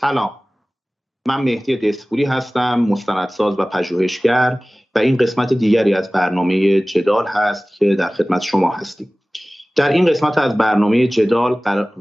سلام. من مهدی دسپوری هستم مستندساز و پژوهشگر و این قسمت دیگری از برنامه جدال هست که در خدمت شما هستیم. در این قسمت از برنامه جدال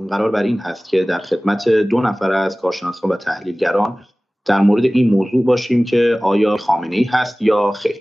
قرار بر این هست که در خدمت دو نفر از کارشناسان و تحلیلگران در مورد این موضوع باشیم که آیا خامنه ای هست یا خیر.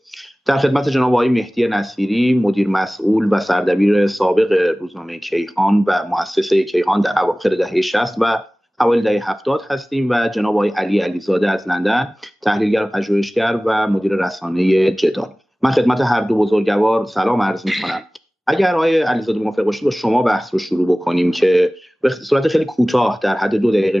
در خدمت جناب آقای مهدی نصیری مدیر مسئول و سردبیر سابق روزنامه کیهان و مؤسسه کیهان در اواخر دهه 60 و اوایل دهه 70 هستیم و جناب آقای علی علیزاده از لندن تحلیلگر و پژوهشگر و مدیر رسانه جدال. من خدمت هر دو بزرگوار سلام عرض می کنم اگر آقای علیزاده موافق باشید با شما بحث رو شروع بکنیم که به صورت خیلی کوتاه در حد دو دقیقه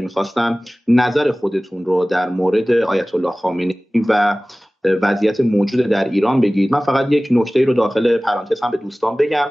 می‌خواستم نظر خودتون رو در مورد آیت الله خامنه‌ای و وضعیت موجود در ایران بگید. من فقط یک نکته رو داخل پرانتز هم به دوستان بگم.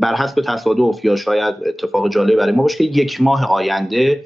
بر حسب تصادف یا شاید اتفاق جالب برای ما باشه که یک ماه آینده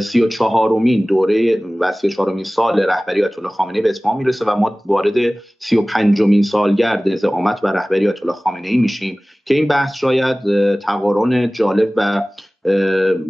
سی و چهارمین دوره و سی و چهارمین سال رهبری آیت الله خامنه به اتمام می‌رسه و ما وارد سی و پنجمین سالگرد زعامت و رهبری آیت الله خامنه ای میشیم که این بحث شاید تقارن جالب و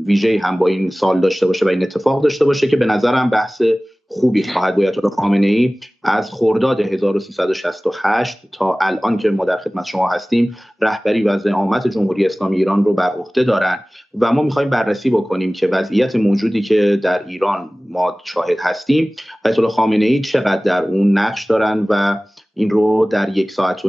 ویژه هم با این سال داشته باشه و این اتفاق داشته باشه که به نظرم بحث خوبی خواهد بود. آیت خامنه ای از خرداد 1368 تا الان که ما در خدمت شما هستیم رهبری و زعامت جمهوری اسلامی ایران رو بر عهده دارن و ما می‌خوایم بررسی بکنیم که وضعیت موجودی که در ایران ما شاهد هستیم آیت الله خامنه ای چقدر در اون نقش دارن و این رو در یک ساعت و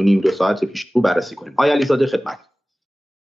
نیم دو ساعت پیش رو بررسی کنیم. آیا علیزاده خدمت.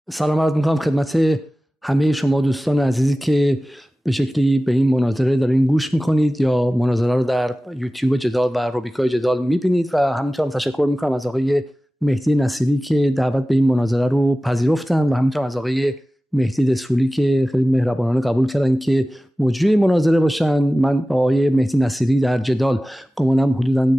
سلام عرض می‌کنم خدمت همه شما دوستان عزیزی که به شکلی به این مناظره دارین گوش می‌کنید یا مناظره رو در یوتیوب جدال و روبیکای جدال می‌بینید و همینطور هم تشکر می‌کنم از آقای مهدی نصیری که دعوت به این مناظره رو پذیرفتن و همینطور از آقای مهدی دسفولی که خیلی مهربانانه قبول کردن که مجری مناظره باشن. من با آقای مهدی نصیری در جدال گمانم حدودا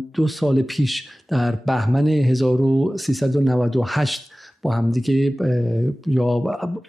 دو سال پیش در بهمن 1398 با همدیگه یا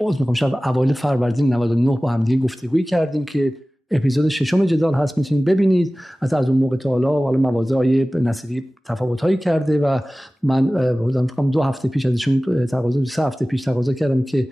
از می‌خوام شب اوایل فروردین 99 با همدیگه گفتگویی کردیم که اپیزود ششم جدال هست می‌تونید ببینید. از از اون موقع تا حالا حالا مواضع های نصیری تفاوت هایی کرده و من حدودا دو هفته پیش ازشون تقاضا سه هفته پیش تقاضا کردم که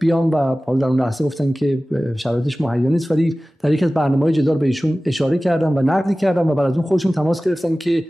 بیام و حالا در اون لحظه گفتن که شرایطش مهیا نیست. ولی در یک از برنامه‌های جدال به ایشون اشاره کردم و نقدی کردم و بعد از اون خودشون تماس گرفتن که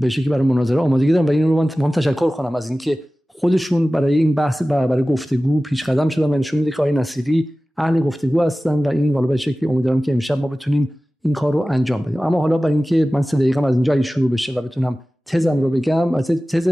به شکلی برای مناظره آمادگی دارن و این رو من تشکر کنم از اینکه خودشون برای این بحث برای گفتگو پیش قدم شدن و نشون میده که آقای نصیری اهل گفتگو هستن و این والا به شکلی امیدوارم که امشب ما بتونیم این کار رو انجام بدیم. اما حالا برای اینکه من سه دقیقه از اینجا شروع بشه و بتونم تزم رو بگم از تز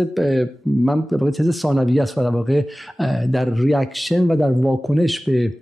من واقع تز ثانویه است و در واقع در ریاکشن و در واکنش به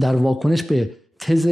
در واکنش به تز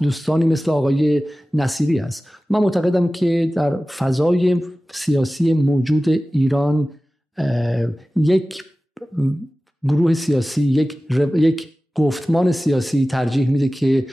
دوستانی مثل آقای نصیری است. من معتقدم که در فضای سیاسی موجود ایران یک گروه سیاسی یک, یک گفتمان سیاسی ترجیح میده که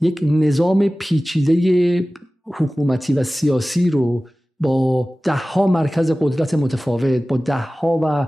یک نظام پیچیده حکومتی و سیاسی رو با ده ها مرکز قدرت متفاوت با ده ها و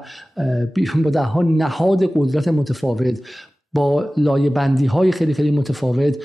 با ده ها نهاد قدرت متفاوت با لایه بندی های خیلی خیلی متفاوت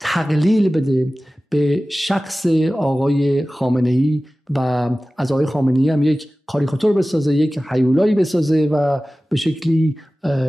تقلیل بده به شخص آقای خامنه ای و از آقای خامنه ای هم یک کاریکاتور بسازه یک حیولایی بسازه و به شکلی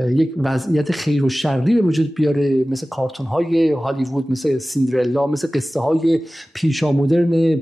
یک وضعیت خیر و شری به وجود بیاره مثل کارتون های هالیوود مثل سیندرلا مثل قصه های پیشا مدرن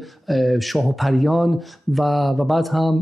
شاه و پریان و, و بعد هم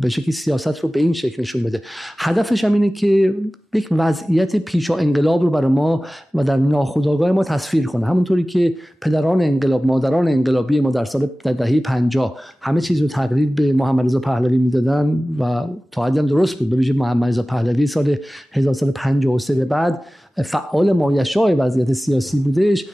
به شکلی سیاست رو به این شکل نشون بده. هدفش هم اینه که یک وضعیت پیشا انقلاب رو برای ما و در ناخودآگاه ما تصویر کنه. همونطوری که پدران انقلاب مادران انقلابی ما در سال دهه 50 همه چیز رو تقریب به محمد رضا پهلوی می‌دادن و تا حدی درست بود. ببینید محمد رضا پهلوی سال 1953 به بعد فعال مایشای وضعیت سیاسی بودش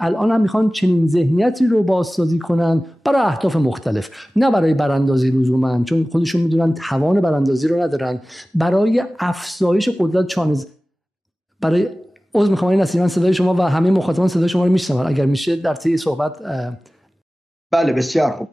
الان هم می‌خوان چنین ذهنیتی رو بازسازی کنن برای اهداف مختلف نه برای براندازی لزوما چون خودشون می‌دونن توان براندازی رو ندارن برای افزایش قدرت چانز برای عذر می‌خوام این من صدای شما و همه مخاطبان صدای شما رو میشنون اگر میشه در طی صحبت بله بسیار خوب.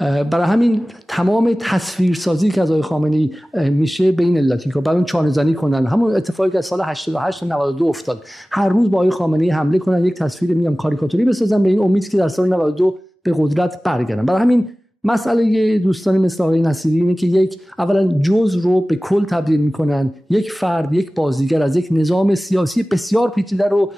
برای همین تمام تصویرسازی که از آقای خامنه‌ای میشه به این علتی که بعد چانه زنی کنن. همون اتفاقی که از سال 88 تا 92 افتاد. هر روز با آقای خامنه‌ای حمله کنن یک تصویر میگم کاریکاتوری بسازن به این امید که در سال 92 به قدرت برگردن. برای همین مسئله دوستانی مثل آقای نصیری اینه که یک اولا جز رو به کل تبدیل می‌کنن یک فرد یک بازیگر از یک نظام سیاسی بسیار پیچیده رو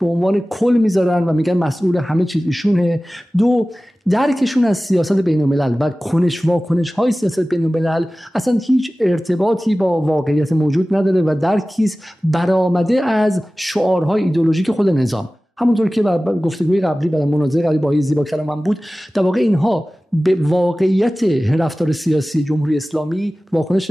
به عنوان کل می‌ذارن و میگن مسئول همه چیز ایشونه. دو درکشون از سیاست بین الملل و کنش واکنش های سیاست بین الملل اصلا هیچ ارتباطی با واقعیت موجود نداره و درکیست برآمده از شعارهای ایدولوژیک خود نظام. همونطور که گفتگوی قبلی و مناظره قبلی با زیبا کلام بود در واقع اینها به واقعیت رفتار سیاسی جمهوری اسلامی واکنش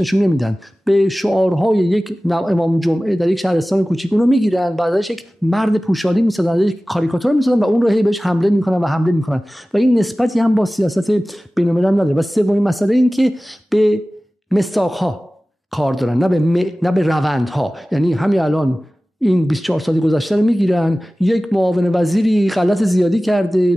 نشون نمیدن. به شعارهای یک امام جمعه در یک شهرستان کوچیک اون رو می‌گیرن و ازش یک مرد پوشالی می‌سازن یک کاریکاتور می‌سازن و اون رو هی بهش حمله می‌کنن و حمله می‌کنن. و این نسبتی هم با سیاست بین‌الملل نداره. و سومین مسئله این که به مستاقها کار دارن نه به, نه به روندها. یعنی همین الان این 24 سالی گذشته رو می‌گیرن. یک معاون وزیری غلط زیادی کرده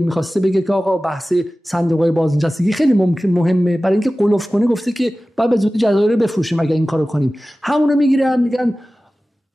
می‌خواسته بگه که آقا بحث صندوق های بازنشستگی خیلی ممکن مهمه. برای اینکه قلوف کنه گفته که بعد به زودی جزایر بفروشیم اگر این کارو کنیم. همونو می‌گیرن میگن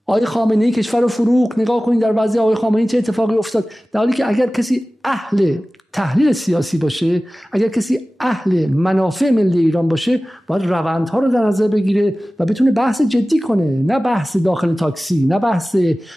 آقای خامنه ای کشور رو نگاه کنید در وضعیت آقای خامنه ای چه اتفاقی افتاد. در حالی که اگر کسی اهل تحلیل سیاسی باشه اگر کسی اهل منافع ملی ایران باشه باید روندها رو در نظر بگیره و بتونه بحث جدی کنه. نه بحث داخل تاکسی نه بحث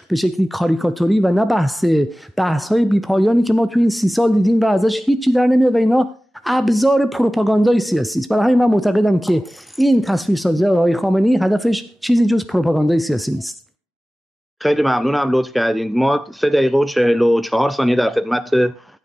به شکلی کاریکاتوری و نه بحث بحث های بیپایانی که ما تو این سی سال دیدیم و ازش هیچی در نمیاد و اینا ابزار پروپاگاندای سیاسی است. برای همین من معتقدم که این تصویرسازی آقای خامنه‌ای هدفش چیزی جز پروپاگاندای سیاسی نیست. خیلی ممنونم لطف کردین. ما سه دقیقه و چهل و چهار ثانیه در خدمت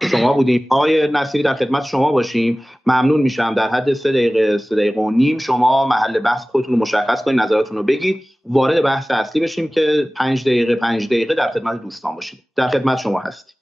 شما بودیم. آقای نصیری در خدمت شما باشیم. ممنون میشم. در حد سه دقیقه سه دقیقه و نیم شما محل بحث خودتون رو مشخص کنید نظراتتون رو بگید. وارد بحث اصلی بشیم که پنج دقیقه پنج دقیقه در خدمت دوستان باشیم. در خدمت شما هستیم.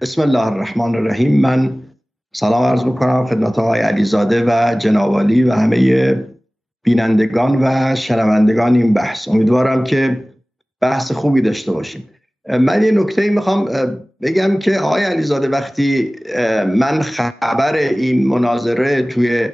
بسم الله الرحمن الرحیم. من سلام عرض می‌کنم خدمت آقای علیزاده و جنابالی و همه بینندگان و شنوندگان این بحث. امیدوارم که بحث خوبی داشته باشیم. من یه نکته می‌خوام بگم که آقای علیزاده وقتی من خبر این مناظره توی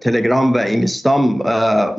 تلگرام و اینستام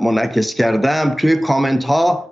منعکس کردم توی کامنت ها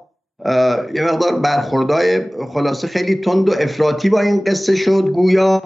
یه مقدار برخوردهای خلاصه خیلی تند و افراطی با این قصه شد. گویا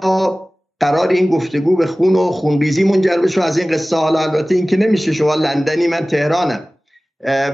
قرار این گفتگو به خون و خونریزی منجر بشه از این قصه حالا البته این که نمیشه شما لندنی من تهرانم.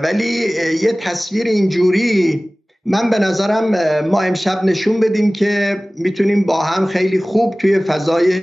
ولی یه تصویر اینجوری من به نظرم ما امشب نشون بدیم که می‌تونیم با هم خیلی خوب توی فضای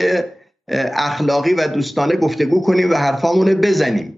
اخلاقی و دوستانه گفتگو کنیم و حرفامون بزنیم.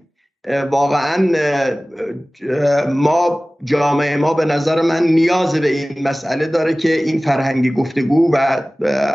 واقعا ما جامعه ما به نظر من نیاز به این مسئله داره که این فرهنگی گفتگو و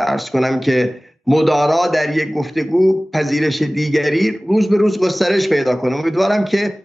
ارز کنم که مدارا در یک گفتگو پذیرش دیگری روز به روز گسترش پیدا کنه. امیدوارم که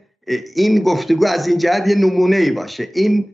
این گفتگو از این جهت یه نمونه ای باشه. این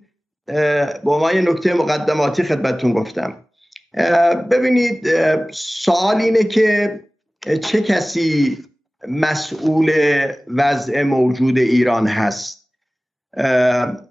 با ما یه نکته مقدماتی خدمتتون گفتم. ببینید سوال اینه که چه کسی مسئول وضع موجود ایران هست؟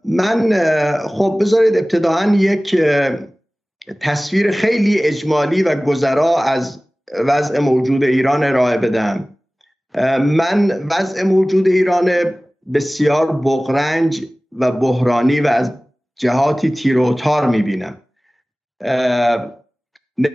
من خب بذارید ابتداعا یک تصویر خیلی اجمالی و گذرا از وضع موجود ایران ارائه بدم. من وضع موجود ایران بسیار بغرنج و بحرانی و از جهاتی تیروتار می‌بینم.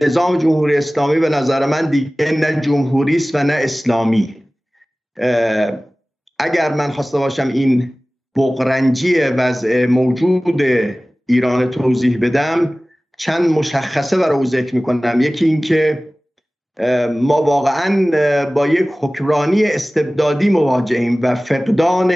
نظام جمهوری اسلامی به نظر من دیگه نه جمهوری است و نه اسلامی. اگر من خواسته باشم این بغرنجی وضع موجود ایران توضیح بدم چند مشخصه برای او ذکر می‌کنم. یکی اینکه ما واقعا با یک حکمرانی استبدادی مواجهیم و فقدان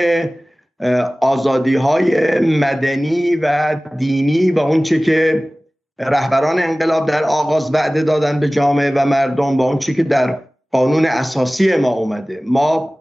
آزادی های مدنی و دینی و اونچه که رهبران انقلاب در آغاز وعده دادن به جامعه و مردم و اونچه که در قانون اساسی ما اومده. ما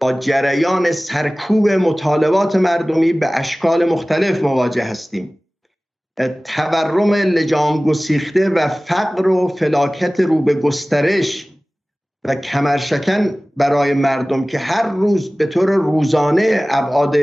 با جریان سرکوب مطالبات مردمی به اشکال مختلف مواجه هستیم. تورم لجام گسیخته و فقر و فلاکت رو به گسترش و کمرشکن برای مردم که هر روز به طور روزانه ابعاد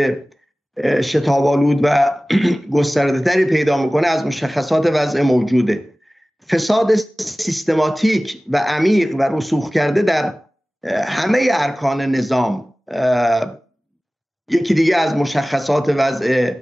شتابالود و گسترده تری پیدا می‌کنه از مشخصات وضع موجوده. فساد سیستماتیک و عمیق و رسوخ کرده در همه ارکان نظام یکی دیگه از مشخصات وضع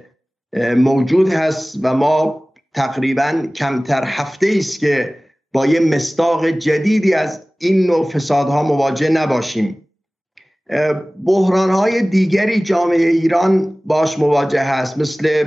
موجود هست و ما تقریبا کمتر هفته است که با یه مستاق جدیدی از این نوع فسادها مواجه نباشیم. بحران های دیگری جامعه ایران باش مواجه هست مثل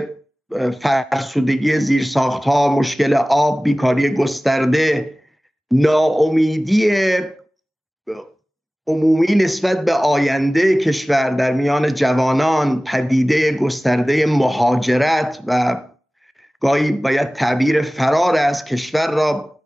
فرسودگی زیرساخت ها مشکل آب بیکاری گسترده ناامیدی عمومی نسبت به آینده کشور در میان جوانان پدیده گسترده مهاجرت و گاهی باید تعبیر فرار از کشور را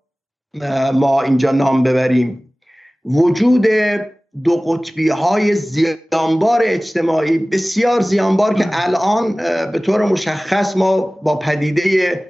ما اینجا نام ببریم. وجود دو قطبی های زیانبار اجتماعی بسیار زیانبار که الان به طور مشخص ما با پدیده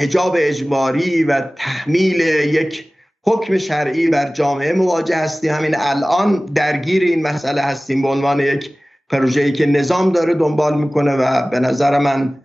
هجاب اجباری و تحمیل یک حکم شرعی بر جامعه مواجه هستیم. همین الان درگیر این مسئله هستیم به عنوان یک پروژه‌ای که نظام داره دنبال می‌کنه و به نظر من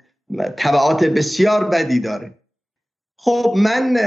طبعات بسیار بدی داره. خب من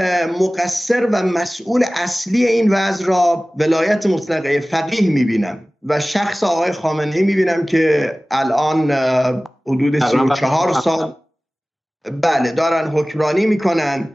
مقصر و مسئول اصلی این وضع را ولایت مطلقه فقیه می‌بینم و شخص آقای خامنه ای می‌بینم که الان حدود 34 سال بله دارن حکمرانی می‌کنن.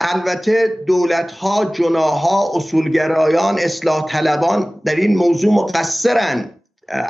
البته دولت ها جناها اصولگرایان اصلاح طلبان در این موضوع مقصرن.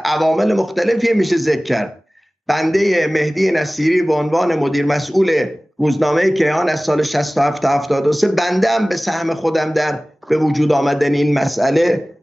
عوامل مختلفی میشه ذکر کرد. بنده مهدی نصیری به عنوان مدیر مسئول روزنامه کیهان از سال 67 تا 73 بنده هم به سهم خودم در به وجود آمدن این مسئله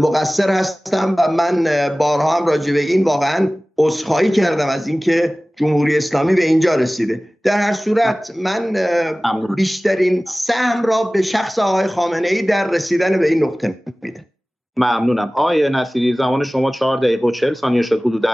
مقصر هستم و من بارها هم راجع به این واقعا عذرخواهی کردم از اینکه جمهوری اسلامی به اینجا رسیده. در هر صورت من بیشترین سهم را به شخص آقای خامنه ای در رسیدن به این نقطه میده ممنونم. آقای نصیری زمان شما چهار دقیقه و چهل ثانیه شد. حدودا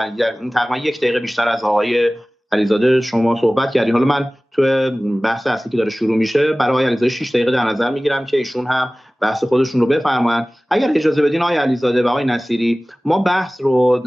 تقریبا یک دقیقه بیشتر از آقای علیزاده شما صحبت کردی. حالا من تو بحث اصلی که داره شروع میشه برای علیزاده 6 دقیقه در نظر می‌گیرم که ایشون هم بحث خودشون رو بفرمایند اگر اجازه بدین آقای علیزاده و آقای نصیری ما بحث رو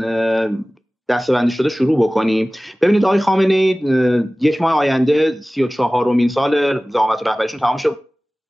دستبندی شده شروع بکنیم. ببینید آقای خامنه ای یک ماه آینده 34 امین سال زعامت رهبریشون تمام شد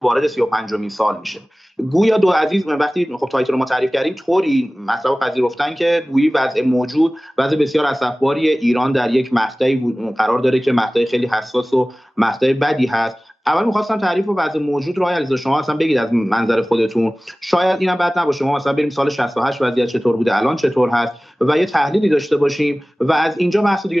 وارد 35 امین سال میشه. گویا دو عزیز وقتی خب title رو ما تعریف کردیم طوری مطلب پذیرفتن که گویی وضع موجود وضع بسیار اسفباری ایران در یک مقطعی قرار داره که مقطع خیلی حساس و مقطع بدی هست. اول می‌خواستم تعریف و وضع موجود رو علیزاده شما اصلا بگید از منظر خودتون. شاید اینم بد نباشه. ما مثلا بریم سال 68 وضعیت چطور بوده الان چطور هست و یه تحلیلی داشته باشیم و از اینجا بحث دیگه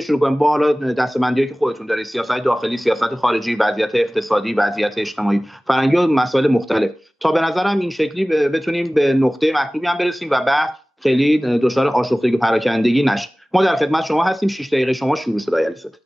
شروع کنیم. با حالا دسته‌بندی که خودتون داره سیاست داخلی سیاست خارجی وضعیت اقتصادی وضعیت اجتماعی فرهنگی و مسائل مختلف. تا به نظرم این شکلی بتونیم به نقطه مطلوبی هم برسیم و بعد خیلی دچار آشفتگی و پراکندگی نشه ما در خدمت شما هستیم. 6 دقیقه شما شروع شد. علیزاده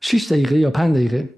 6 دقیقه یا 5 دقیقه؟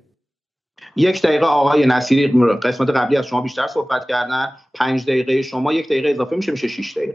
یک دقیقه آقای نصیری قسمت قبلی از شما بیشتر صحبت کردن. پنج دقیقه شما یک دقیقه اضافه میشه میشه 6 دقیقه.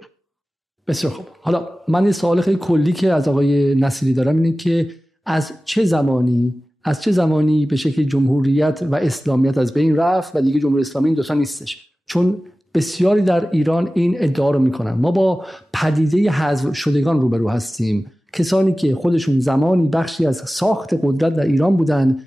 بسیار خوب. حالا من یه سوال خیلی کلی که از آقای نصیری دارم اینه که از چه زمانی از چه زمانی به شکل جمهوریت و اسلامیت از بین رفت و دیگه جمهوری اسلامی این دوتا نیستش؟ چون بسیاری در ایران این ادعا رو می‌کنن. ما با پدیده حذف شدگان روبرو هستیم. کسانی که خودشون زمانی بخشی از ساخت قدرت در ایران بودن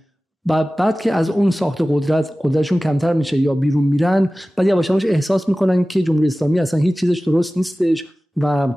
و بعد که از اون ساخت قدرت قدرتشون کمتر میشه یا بیرون میرن بعد یواش یواش احساس می‌کنن که جمهوری اسلامی اصلا هیچ چیزش درست نیستش و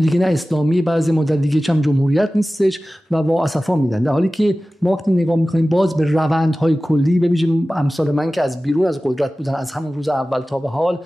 دیگه نه اسلامی بعضی مدت دیگه چم جمهوریت نیستش و وا اسفا میدن. در حالی که ما وقتی نگاه می‌کنیم باز به روندهای کلی ببینیم امثال من که از بیرون از قدرت بودن از همون روز اول تا به حال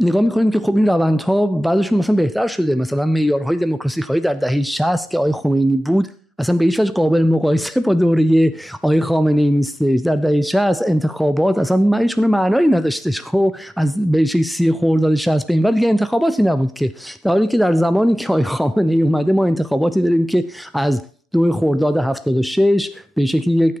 نگاه می‌کنیم که خب این روندها بعدشون مثلا بهتر شده. مثلا معیارهای دموکراسی خواهی در دهه 60 که آقای خمینی بود اصلا به هیچ وجه قابل مقایسه با دوره آقای خامنه ای نیستش. در دهه از انتخابات اصلا ما هیچ معنایی نداشتش. خب از به سی خرداد 60 به این دیگه انتخاباتی نبود که. در حالی که در زمانی که آقای خامنه ای اومده ما انتخاباتی داریم که از دو خرداد 76 به شکلی یک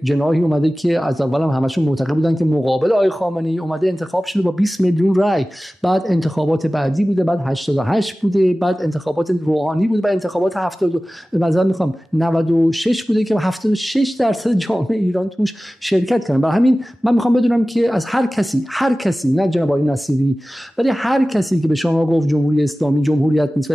جناحی اومده که از اول هم همشون معتقد بودن که مقابل آقای اومده انتخاب شده با 20 میلیون رای. بعد انتخابات بعدی بوده بعد 88 بوده بعد انتخابات روحانی بوده بعد انتخابات 70 مثلا می‌خوام 96 بوده که 76 درصد جامعه ایران توش شرکت کردن برای همین من می‌خوام بدونم که از هر کسی هر کسی نه جناب آقای نصیری ولی هر کسی که به شما گفت جمهوری اسلامی جمهوریت نیست و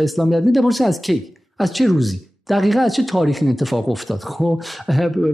اسلامیت نیست از کی؟ از چه روزی؟ دقیقا از چه تاریخی این اتفاق افتاد؟ خب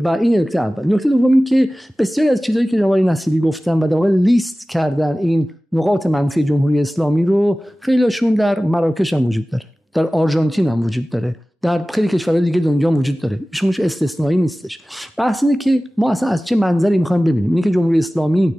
و این نکته اول. نکته دوم این که بسیاری از چیزهایی که جناب نصیری گفتن و در لیست کردن این نقاط منفی جمهوری اسلامی رو خیلیشون در مراکش هم وجود داره. در آرژانتین هم وجود داره. در خیلی کشورهای دیگه دنیا وجود داره. ایشون استثنایی نیستش. بحث اینه که ما اصلا از چه منظری می‌خوایم ببینیم؟ اینه که جمهوری اسلامی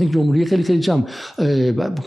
یک جمهوری خیلی خیلی جمع.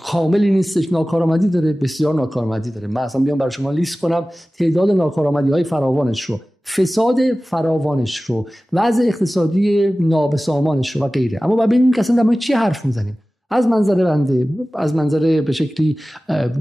کاملی نیستش ناکارآمدی داره بسیار ناکارآمدی داره. من اصلا بیام برای شما لیست کنم. تعداد ناکارآمدی های فراوانش رو فساد فراوانش رو وضع اقتصادی نابسامانش رو و غیره. اما ببینیم که اصلا درباره چی حرف می‌زنیم. از منظر بنده از منظر به شکلی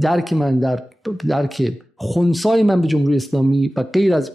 درک من در درک خونسای من به جمهوری اسلامی و غیر از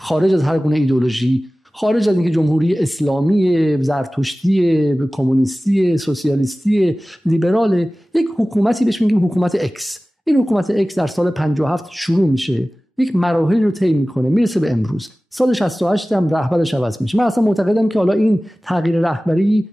خارج از هر گونه ایدولوژی خارج از اینکه جمهوری اسلامی زرتشتی کمونیستی سوسیالیستی لیبرال یک حکومتی بهش میگیم حکومت X این حکومت X در سال 57 شروع میشه. یک مراحل رو طی می‌کنه می‌رسه به امروز. سال 68 هم رهبرش عوض میشه. من اصلا معتقدم که حالا این تغییر رهبری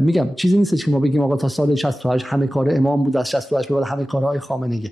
میگم چیزی نیست که ما بگیم آقا تا سال 68 همه کار امام بود از 68 به بعد همه کارهای خامنه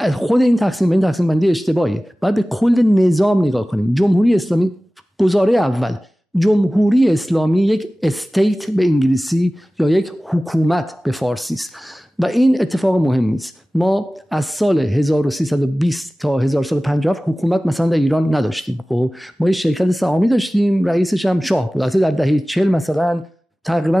خود این تقسیم این تقسیم بندی اشتباهیه. بعد به کل نظام نگاه کنیم. جمهوری اسلامی گزاره اول جمهوری اسلامی یک استیت به انگلیسی یا یک حکومت به فارسی است. و این اتفاق مهمی است ما از سال 1320 تا 1357 حکومت مثلا در ایران نداشتیم. خب ما یه شرکت سهامی داشتیم رئیسش هم شاه بود. در دهه 40 مثلا تقریبا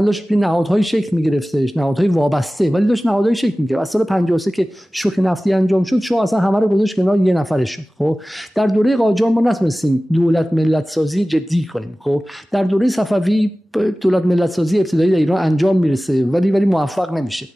داشت به نهادهای شکل میگرفتش نهادهای وابسته ولی داشت نهادهای شکل می‌گرفت. از سال 53 که شوک نفتی انجام شد شو اصلا همه رو گذاشت کنار یه نفره شد خب؟ در دوره قاجار ما نتونستیم دولت ملت سازی جدی کنیم خب؟ در دوره صفوی دولت ملت سازی ابتدایی در ایران انجام می‌رسه ولی ولی موفق نمیشه.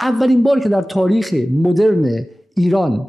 اولین بار که در تاریخ مدرن ایران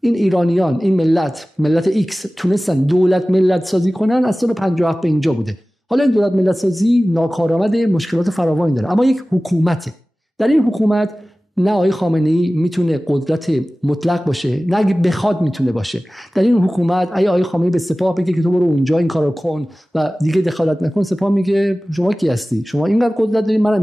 این ایرانیان این ملت ملت X تونستن دولت ملت سازی کنن از سال 57 به اینجا بوده. حالا این دولت ملت سازی ناکارآمد مشکلات فراوانی داره. اما یک حکومته. در این حکومت نه آقای خامنه ای می‌تونه قدرت مطلق باشه نه اگه بخواد می‌تونه باشه. در این حکومت اگه آقای خامنه‌ای به سپاه بگه که تو برو اونجا این کارو کن و دیگه دخالت نکن سپاه میگه شما کی هستی؟ شما اینقدر قدرت داری منم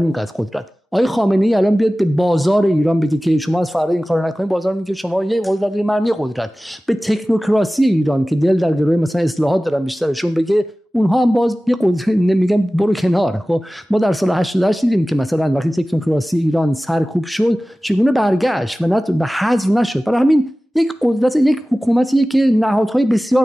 اینقدر قدرت. آقای خامنه ای الان بیاد به بازار ایران بگه که شما از فردا این کارو نکنید بازار میگه شما یه قدرت داری من یه قدرت. به تکنوکراسی ایران که دل در گروه مثلا اصلاحات دارن بیشترشون بگه اونها هم باز یه قدرت نمیگم برو کنار. خب ما در سال 88 دیدیم که مثلا وقتی تکنوکراسی ایران سرکوب شد چگونه برگشت و نه به حذف نشد. برای همین یک قدرت یک حکومتیه که نهادهای بسیار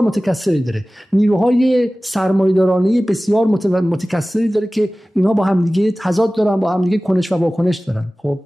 متکثری داره. نیروهای سرمایه‌دارانه بسیار متکثری داره که اینها با همدیگه تضاد دارن با همدیگه کنش و واکنش دارن. خب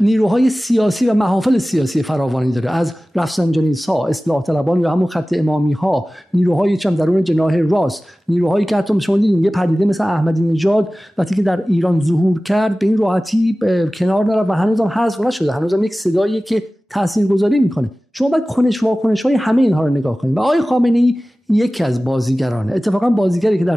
نیروهای سیاسی و محافل سیاسی فراوانی داره. از رفسنجانیس ها اصلاح طلبان یا همون خط امامی ها نیروهای چم درون جناح راست نیروهایی که حتی شما دیدین یه پدیده مثل احمدی نژاد وقتی که در ایران ظهور کرد به این راحتی کنار نرفت و هنوزم حذف نشده. هنوزم یک صدایی که تاثیرگذاری می‌کنه. شما باید کنش واکنش های همه اینها رو نگاه کنید. و آقای خامنه ای یکی از بازیگرانه. اتفاقا بازیگری که در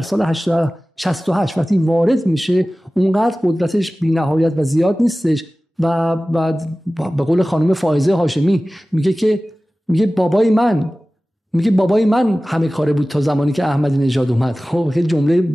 سال 68 وقتی وارد میشه اونقدر قدرتش بینهایت و زیاد نیستش. و بعد به قول خانم فائزه هاشمی میگه که میگه بابای من میگه بابای من همه کاره بود تا زمانی که احمدی نژاد اومد. خب خیلی جمله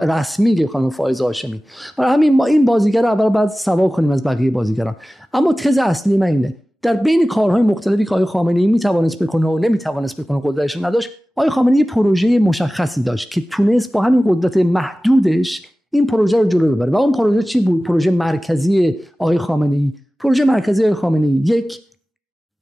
رسمی که خانم فائزه هاشمی. برای همین ما این بازیگر رو اول بعد سوا کنیم از بقیه بازیگران. اما تز اصلی من اینه. در بین کارهای مختلفی که آقای خامنه ای می‌توانست بکنه و نمی‌توانست بکنه قدرتش نداشت آقای خامنه ای پروژه مشخصی داشت که تونست با همین قدرت محدودش این پروژه رو جلو ببره. و اون پروژه چی بود؟ پروژه مرکزی آقای خامنه ای پروژه مرکزی آقای خامنه ای یک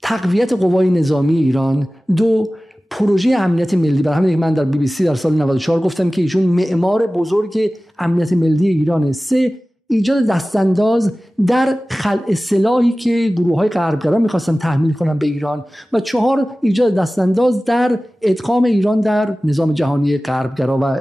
تقویت قوای نظامی ایران. دو پروژه امنیت ملی. برای همین من در بی بی سی در سال 94 گفتم که ایشون معمار بزرگ امنیت ملی ایرانه. سه ایجاد دستانداز در خلع سلاحی که گروه های غربگرا می‌خواستن تحمیل کنن به ایران و چهار ایجاد دستانداز در ادغام ایران در نظام جهانی غربگرا و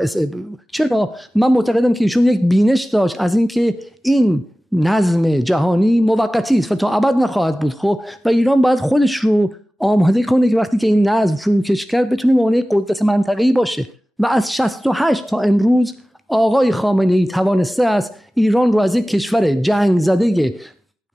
چرا؟ من معتقدم که ایشون یک بینش داشت از اینکه این نظم جهانی موقتی است و تا ابد نخواهد بود خب؟ و ایران باید خودش رو آماده کنه که وقتی که این نظم فروکش کرد بتونه به قدرت منطقه‌ای باشه. و از 68 تا امروز آقای خامنه ای توانسته است ایران رو از یک کشور جنگ زده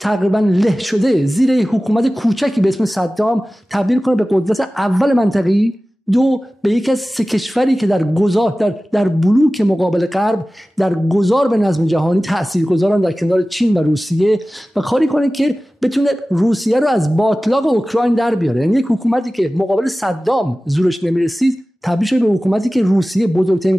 تقریبا له شده زیر حکومت کوچکی به اسم صدام تبدیل کنه به قدرت اول منطقی دو به یک از سه کشوری که در گذار در, در بلوک مقابل غرب در گذار به نظم جهانی تأثیر گذارن در کنار چین و روسیه و کاری کنه که بتونه روسیه رو از باطلاق اوکراین در بیاره. یعنی یک حکومتی که مقابل صدام زورش نمی‌رسید تبدیل شده به حکومتی که روسیه بزرگترین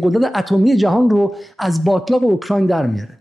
قدرت اتمی جهان رو از باطلاق اوکراین در میاره.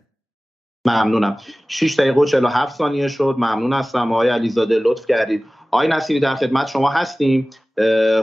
ممنونم. 6 دقیقه و 47 ثانیه شد. ممنون هستم. آقای علیزاده لطف کردید. آقای نصیری در خدمت شما هستیم.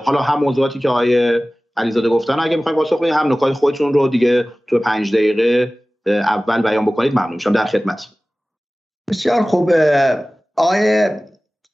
حالا هم موضوعاتی که آقای علیزاده گفتن اگه می‌خواید پاسخ بدید هم نکات خودتون رو دیگه تو پنج دقیقه اول بیان بکنید. ممنون میشم. در خدمت. بسیار خوب. آقای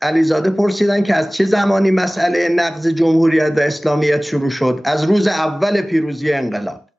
علیزاده پرسیدن که از چه زمانی مسئله نقض جمهوریت و اسلامیت شروع شد؟ از روز اول پیروزی انقلاب.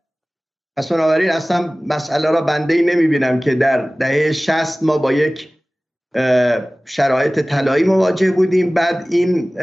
پس بنابراین اصلا مسئله را بنده ای نمی بینم که در دهه 60 ما با یک شرایط طلایی مواجه بودیم. بعد این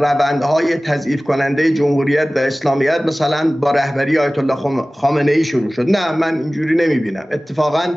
روندهای تضعیف کننده جمهوریت و اسلامیت مثلا با رهبری آیت الله خامنه ای شروع شد. نه من اینجوری نمی بینم اتفاقا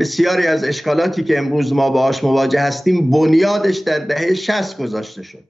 بسیاری از اشکالاتی که امروز ما باهاش مواجه هستیم بنیادش در دهه 60 گذاشته شد.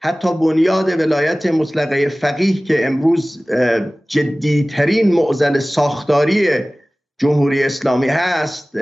حتی بنیاد ولایت مطلقه فقیه که امروز جدیترین معضل ساختاری جمهوری اسلامی هست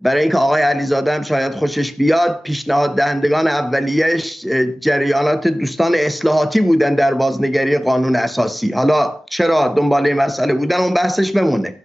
برای اینکه آقای علیزاده هم شاید خوشش بیاد پیشنهاد دهندگان اولیش جریانات دوستان اصلاحاتی بودن در بازنگری قانون اساسی. حالا چرا دنبال این مسئله بودن؟ اون بحثش بمونه.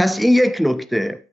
پس این یک نکته.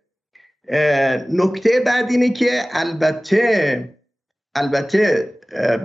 نکته بعد اینه که البته البته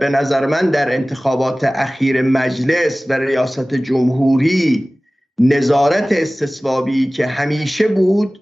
به نظر من در انتخابات اخیر مجلس و ریاست جمهوری نظارت استصوابی که همیشه بود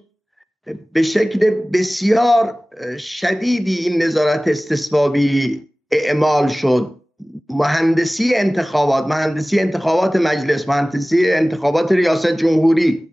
به شکل بسیار شدیدی این نظارت استصوابی اعمال شد. مهندسی انتخابات مهندسی انتخابات مجلس مهندسی انتخابات ریاست جمهوری.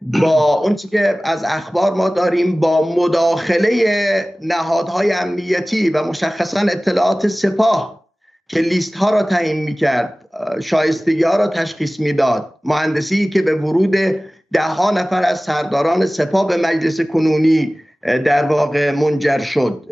با اون که از اخبار ما داریم با مداخله نهادهای امنیتی و مشخصا اطلاعات سپاه که لیست ها را تعیین می‌کرد شایستگی ها را تشخیص می‌داد. مهندسی که به ورود ده ها نفر از سرداران سپاه به مجلس کنونی در واقع منجر شد.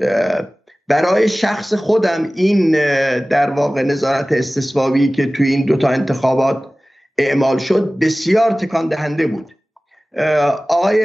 برای شخص خودم این در واقع نظارت استثبابی که توی این دوتا انتخابات اعمال شد بسیار تکان دهنده بود. آقای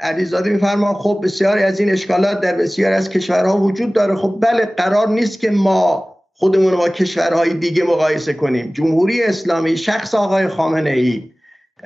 علیزاده میفرما خب بسیاری از این اشکالات در بسیاری از کشورها وجود داره. خب بله قرار نیست که ما خودمون با کشورهای دیگه مقایسه کنیم. جمهوری اسلامی شخص آقای خامنه ای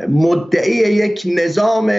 مدعی یک نظام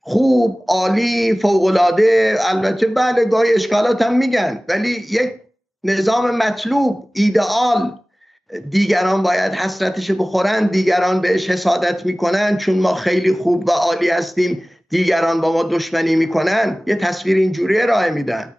خوب عالی فوقالعاده البته بله گاهی اشکالات هم میگن ولی یک نظام مطلوب ایدئال دیگران باید حسرتش بخورن دیگران بهش حسادت می‌کنن چون ما خیلی خوب و عالی هستیم دیگران با ما دشمنی می‌کنن. یه تصویر اینجوری ارائه میدن.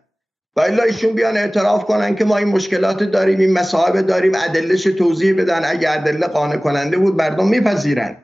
و الا ایشون بیان اعتراف کنن که ما این مشکلات داریم این مصاحب داریم ادلش توضیح بدن. اگه ادله قانع کننده بود مردم میپذیرن.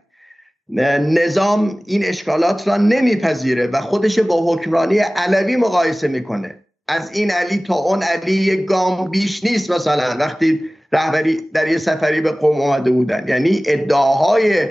نظام این اشکالات را نمیپذیره و خودش با حکمرانی علوی مقایسه می‌کنه. از این علی تا اون علی یک گام بیش نیست مثلا. وقتی رهبری در یه سفری به قوم آمده بودن. یعنی ادعاهای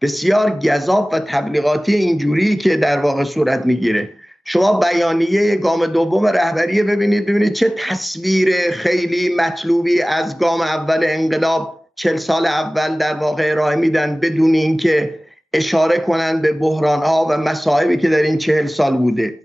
بسیار گذاب و تبلیغاتی اینجوری که در واقع صورت می‌گیره. شما بیانیه گام دوم رهبری ببینید ببینید چه تصویر خیلی مطلوبی از گام اول انقلاب چل سال اول در واقع ارائه میدن بدون اینکه اشاره کنند به بحران ها و مصائبی که در این چهل سال بوده.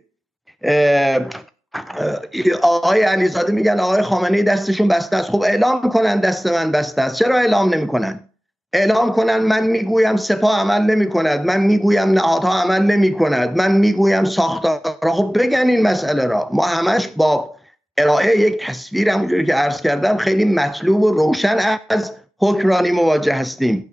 آقای علیزاده میگن آقای خامنه دستشون بسته است. خب اعلام می‌کنن دست من بسته است. چرا اعلام نمی‌کنن؟ اعلام کنن من می‌گویم سپاه عمل نمی کند من می‌گویم نهادها عمل نمی کند من می‌گویم ساختار خب بگن این مسئله را. ما همش با ارائه یک تصویر همونجوری که عرض کردم خیلی مطلوب و روشن از حکمرانی مواجه هستیم.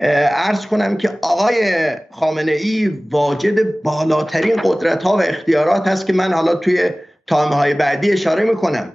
ارز کنم که آقای خامنه ای واجد بالاترین قدرت ها و اختیارات هست که من حالا توی تایم های بعدی اشاره می‌کنم.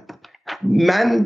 من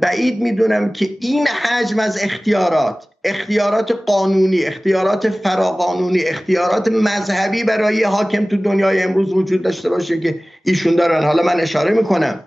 بعید می‌دونم که این حجم از اختیارات اختیارات قانونی اختیارات فراقانونی اختیارات مذهبی برای حاکم تو دنیای امروز وجود داشته باشه که ایشون دارن. حالا من اشاره می‌کنم.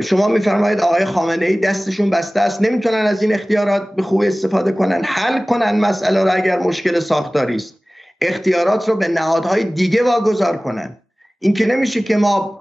شما میفرمایید آقای خامنه ای دستشون بسته است. نمی‌تونن از این اختیارات به خوبی استفاده کنن. حل کنن مسئله را اگر مشکل ساختاری است. اختیارات رو به نهادهای دیگه واگذار کنن. این که نمیشه که ما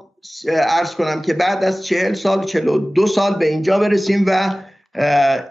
عرض کنم که بعد از چهل سال چلو دو سال به اینجا برسیم و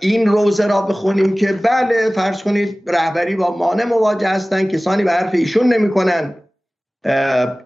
این روزه را بخونیم که بله فرض کنید رهبری با مانع مواجه هستن کسانی به حرف ایشون نمی‌کنن.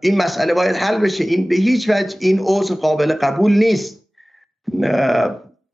این مسئله باید حل بشه. این به هیچ وجه این عضو قابل قبول نیست.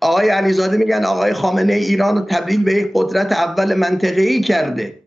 آقای علیزاده میگن آقای خامنه ایران رو تبدیل به یک قدرت اول منطقه ای کرده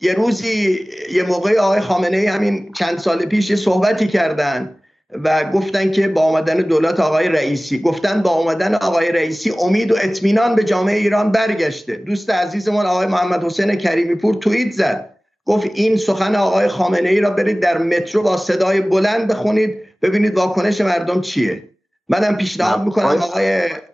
یه روزی یه موقع آقای خامنه ای همین چند سال پیش یه صحبتی کردن و گفتن که با آمدن دولت آقای رئیسی گفتن با آمدن آقای رئیسی امید و اطمینان به جامعه ایران برگشته. دوست عزیزمون آقای محمد حسین کریمی پور توییت زد. گفت این سخن آقای خامنه ای را برید در مترو با صدای بلند بخونید ببینید واکنش مردم چیه. منم پیشنهاد می‌کنم آقای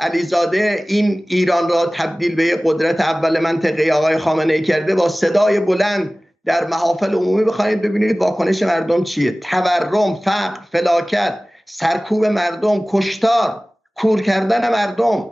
علیزاده این ایران را تبدیل به قدرت اول منطقه آقای خامنه ای کرده با صدای بلند در محافل عمومی بخواید ببینید واکنش مردم چیه. تورم فقر فلاکت سرکوب مردم کشتار کور کردن مردم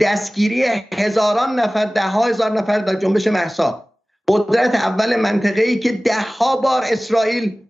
دستگیری هزاران نفر ده ها هزار نفر در جنبش محسا قدرت اول منطقه ای که ده ها بار اسرائیل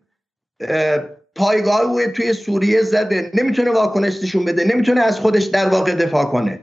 پایگاه توی سوریه زده. نمی‌تونه واکنش نشون بده. نمی‌تونه از خودش در واقع دفاع کنه.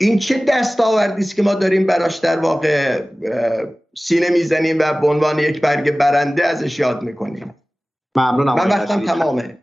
این چه دستاوردی است که ما داریم براش در واقع سینه می‌زنیم و به عنوان یک برگ برنده ازش یاد می‌کنیم؟ ممنونم من وقتم تمامه.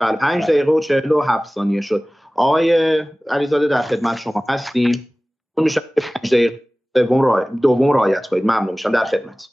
بله 5 دقیقه و 47 ثانیه شد. آقای علیزاده در خدمت شما هستیم. اون میشه 5 دقیقه. دوم دوم رعایت کنید. ممنون میشم. در خدمت.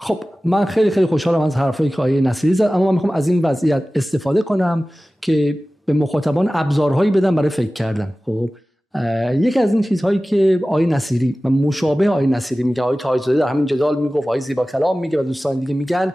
خب من خیلی خیلی خوشحالم از حرفایی که آقای نصیری زد اما من می‌خوام از این وضعیت استفاده کنم که به مخاطبان ابزارهایی بدم برای فکر کردن. خب یکی از این چیزهایی که آقای نصیری و مشابه آقای نصیری میگه آقای تاجزاده در همین جدال می‌گفت آقای زیبا کلام میگه و دوستان دیگه میگن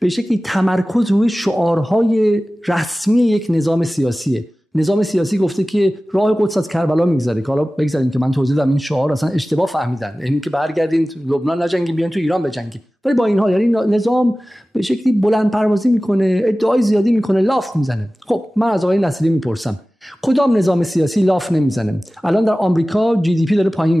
به شکلی تمرکز روی شعارهای رسمی یک نظام سیاسیه. نظام سیاسی گفته که راه قدس از کربلا میگذره که حالا بگذاریم که من توضیح دادم این شعار اصلا اشتباه فهمیدن یعنی که برگردین لبنان نجنگین بیان تو ایران بجنگین. ولی با این حال یعنی نظام به شکلی بلند پروازی می‌کنه ادعای زیادی می‌کنه لاف می‌زنه. خب من از آقای نصیری می‌پرسم. کدام نظام سیاسی لاف نمی‌زنه؟ الان در آمریکا جی دی پی داره پایین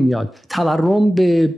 میاد. تورم به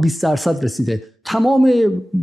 20 درصد رسیده. تمام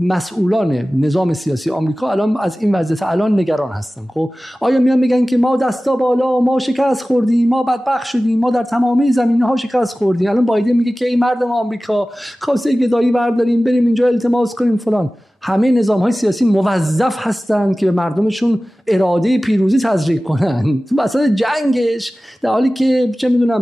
مسئولان نظام سیاسی آمریکا الان از این وضعیت الان نگران هستن. خب آیا میان میگن که ما دستا بالا ما شکست خوردیم ما بدبخت شدیم ما در تمامی زمینه ها شکست خوردیم. الان بایدن میگه که این مردم آمریکا کاسه گدایی برداریم بریم اینجا التماس کنیم فلان. همه نظام های سیاسی موظف هستند که به مردمشون اراده پیروزی تزریق کنن. تو وسط جنگش در حالی که چه می‌دونم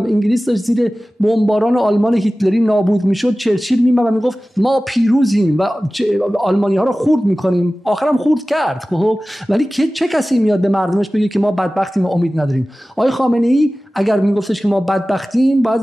انگلیس داشت زیر بمباران آلمان هیتلری نابود می‌شد چرچیل میمد و می‌گفت ما پیروزیم و آلمانی ها رو خورد می‌کنیم. آخرم خورد کرد خب؟ ولی چه کسی میاد به مردمش بگه که ما بدبختیم و امید نداریم؟ آقای خامنه ای اگر میگفتش که ما بدبختیم باید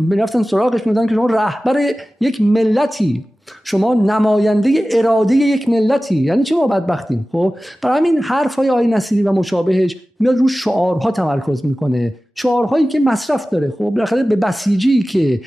می‌رفتن سراغش میدن که شما رهبر یک ملتی شما نماینده اراده یک ملتی یعنی چه ما بدبختیم؟ خب برای همین حرف های آی نصیری و مشابهش میاد رو شعارها تمرکز می‌کنه. شعارهایی که مصرف داره. خب بالاخره به بسیجی که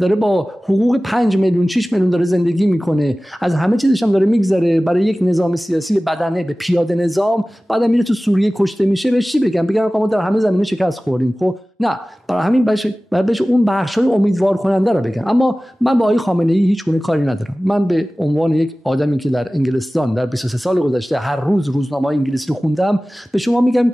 داره با حقوق 5 میلیون 6 میلیون داره زندگی می‌کنه. از همه چیزش هم داره میگذره. برای یک نظام سیاسی به بدنه به پیاده نظام بعد میره تو سوریه کشته میشه. بهش چی بگم؟ بگم ما در همه زمینه شکست خوردیم. خب نه. برای همین بهش بهش اون بخش های امیدوار کننده رو بگم. اما من با آقای خامنه ای هیچ گونه کاری ندارم. من به عنوان یک آدمی که در انگلستان در 23 سال گذشته هر روز روزنامه انگلیسی رو خوندم به شما میگم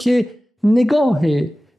که نگاه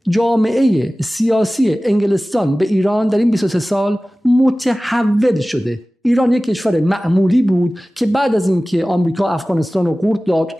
جامعه سیاسی انگلستان به ایران در این 23 سال متحول شده. ایران یک کشور معمولی بود که بعد از اینکه آمریکا افغانستان رو قورت داد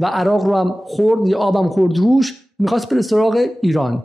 و عراق رو هم خورد یا آبم خورد روش می‌خواست بره سراغ ایران.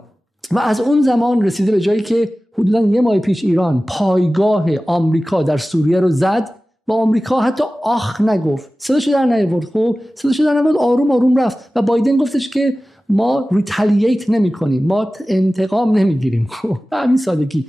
و از اون زمان رسیده به جایی که حدودا یه ماه پیش ایران پایگاه آمریکا در سوریه رو زد. و آمریکا حتی آخ نگفت. صداشو در نیاورد خب؟ صداشو در نیاورد آروم آروم رفت و بایدن گفتش که ما ریتالییت نمی کنیم ما انتقام نمی‌گیریم. خب به همین سادگی.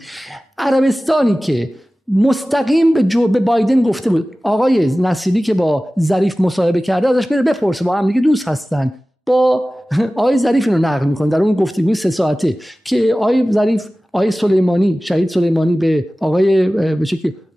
عربستانی که مستقیم به, جو به بایدن گفته بود آقای نصیری که با ظریف مصاحبه کرده ازش بره بپرسه با هم دیگه دوست هستن. با آقای ظریف اینو نقل می‌کنه در اون گفتگوی سه ساعته که آقای ظریف آقای سلیمانی شهید سلیمانی به آقای به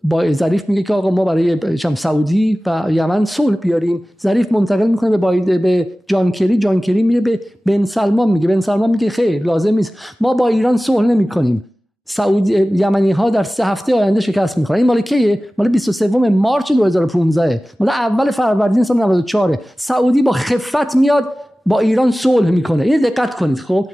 با ظریف میگه که آقا ما برای شم سعودی و یمن صلح بیاریم. ظریف منتقل می‌کنه به باید به جان کری. جان کری میره به بن سلمان میگه. بن سلمان میگه خیر لازم نیست. ما با ایران صلح نمی‌کنیم. سعودی یمنی ها در سه هفته آینده شکست می‌خورن. این مال کیه؟ مال 23 مارچ 2015 مال اول فروردین سال 94 سعودی با خفت میاد. با ایران صلح می‌کنه. یه دقت کنید خب؟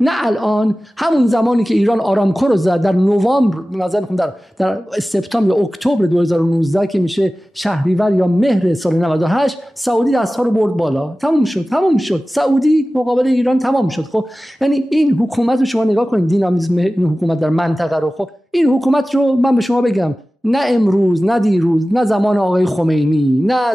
نه الان همون زمانی که ایران آرامکو رو زد در نوامبر نظر در در سپتامبر یا اکتبر 2019 که میشه شهریور یا مهر سال 98 سعودی دستها رو برد بالا. تموم شد تموم شد. سعودی مقابل ایران تمام شد خب؟ یعنی این حکومت رو شما نگاه کنید دینامیزم این حکومت در منطقه رو خب؟ این حکومت رو من به شما بگم نه امروز نه دیروز نه زمان آقای خمینی نه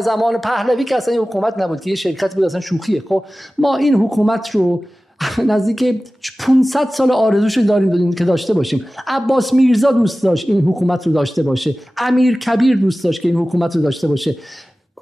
زمان پهلوی که اصلا حکومت نبود که یه شرکت بود اصلا شوخیه. خب ما این حکومت رو نزدیک 500 سال آرزوش داریم که داشته باشیم. عباس میرزا دوست داشت این حکومت رو داشته باشه. امیر کبیر دوست داشت که این حکومت رو داشته باشه.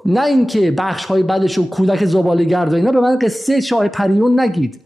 نه اینکه بخش های بعدش و کودک زباله گرد اینا به من قصه شاه پریون نگید.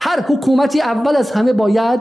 هر حکومتی اول از همه باید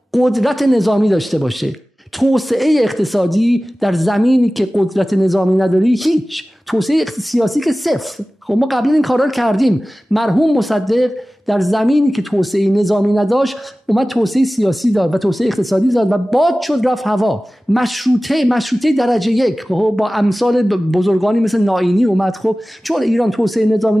قدرت نظامی داشته باشه. توسعه اقتصادی در زمینی که قدرت نظامی نداری هیچ. توسعه سیاسی که صفر. خب ما قبل این کارا کردیم. مرحوم مصدق در زمینی که توسعه نظامی نداشت اومد توسعه سیاسی داد و توسعه اقتصادی داد و باد شد رفت هوا. مشروطه مشروطه درجه یک. خب با امثال بزرگانی مثل ناینی اومد. خب چون ایران توسعه نظامی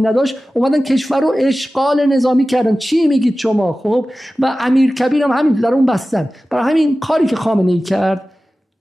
نداشت اومدن کشور رو اشغال نظامی کردن. چی میگید شما؟ خب و امیر کبیر هم همین در اون بستن. برای همین کاری که خامنه ای کرد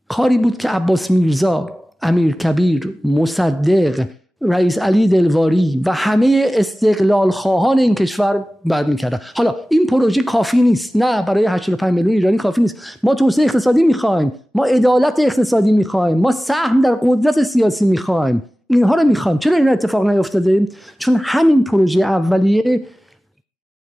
کاری بود که عباس میرزا امیر کبیر مصدق رئیس علی دلواری و همه استقلال خواهان این کشور بعد می‌کردن. حالا این پروژه کافی نیست. نه برای 85 میلیون ایرانی کافی نیست. ما توسعه اقتصادی می‌خوایم. ما عدالت اقتصادی می‌خوایم. ما سهم در قدرت سیاسی می‌خوایم. اینها رو می‌خوایم. چرا این اتفاق نیفتاده؟ چون همین پروژه اولیه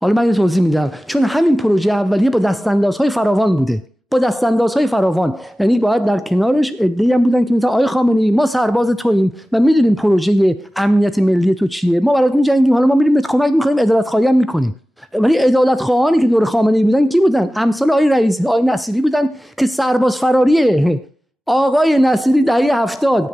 حالا من یه توضیح میدم. چون همین پروژه اولیه با دستاندازهای فراوان بوده. با دستاندازهای فراوان. یعنی باید در کنارش ادعی هم بودن که مثلا آقای خامنه ای ما سرباز توییم و می‌دونیم پروژه امنیت ملی تو چیه. ما برات میجنگیم حالا ما میریم بهت کمک می‌کنیم عدالت خواهی هم می‌کنیم. ولی عدالت خواهانی که دور خامنه ای بودن کی بودن؟ امثال آقای رئیس آقای نصیری بودن که سرباز فراریه آقای نصیری دهه هفتاد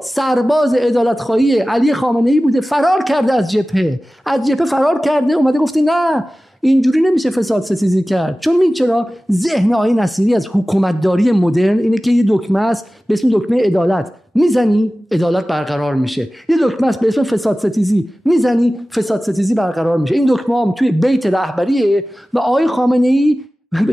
سرباز عدالت علی خامنه ای بوده فرار کرده از جبهه. از جبهه فرار کرده اومده گفته نه اینجوری نمیشه فساد ستیزی کرد. چون می چرا؟ ذهن آقای نصیری از حکومتداری مدرن اینه که یه دکمه است به اسم دکمه عدالت. می‌زنی عدالت برقرار میشه. یه دکمه است به اسم فساد ستیزی. می‌زنی فساد ستیزی برقرار میشه. این دکمه هم توی بیت رهبریه و آقای خامنه ای به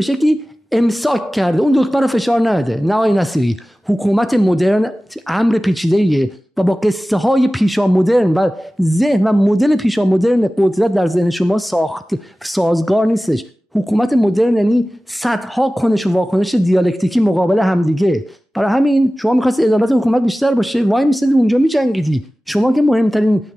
شکلی امساک کرده. اون دکمه رو فشار نده. نه آقای نصیری. حکومت مدرن امر پیچیده و با قصه های پیشا مدرن و ذهن و مدل پیشا مدرن قدرت در ذهن شما ساخت سازگار نیستش. حکومت مدرن یعنی صدها کنش و واکنش دیالکتیکی مقابل همدیگه. برای همین شما می‌خواست عدالت حکومت بیشتر باشه وای میسدی اونجا میجنگیدی. شما که مهمترین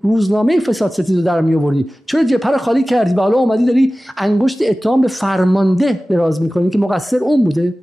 روزنامه فساد ستیز رو در میآوردی. چرا جبهه خالی کردی و حالا اومدی داری انگشت اتهام به فرمانده دراز می‌کنی که مقصر اون بوده؟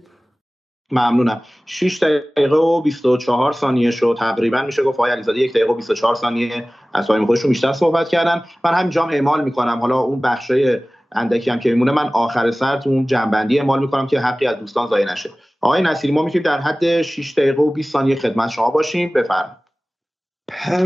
ممنونم. 6 دقیقه و 24 ثانیه شد. تقریبا میشه گفت آقای علیزاده یک دقیقه و 24 ثانیه از تایم خودشون بیشتر صحبت کردن. من همینجا اعمال می‌کنم. حالا اون بخشای اندکی هم که میمونه من آخر سر تو اون جنبندی اعمال می‌کنم که حقی از دوستان ضایع نشه. آقای نصیری ما می‌تونیم در حد 6 دقیقه و 20 ثانیه خدمت شما باشیم. بفرمایید.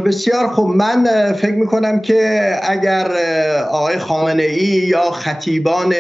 بسیار خوب. من فکر می‌کنم که اگر آقای خامنه ای یا خطیبان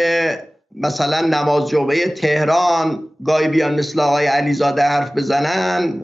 مثلا نماز جمعه تهران گاهی بیان مثل آقای علیزاده حرف بزنن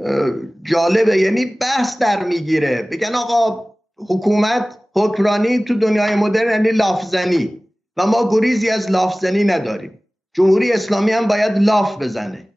جالبه یعنی بحث در می‌گیره. بگن آقا حکومت حکمرانی تو دنیای مدرن یعنی لافزنی. و ما گریزی از لافزنی نداریم. جمهوری اسلامی هم باید لاف بزنه.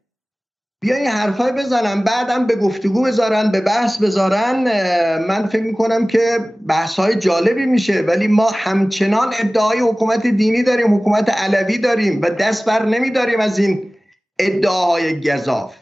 بیا این حرفای بزنن بعدم به گفتگو بذارن به بحث بذارن. من فکر می‌کنم که بحث های جالبی میشه ولی ما همچنان ادعای حکومت دینی داریم حکومت علوی داریم و دست بر نمیداریم از این ادعاهای گذاف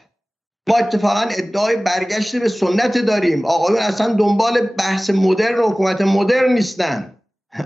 ما اتفاقا ادعای برگشت به سنت داریم. آقایون اصلا دنبال بحث مدرن و حکومت مدرن نیستن.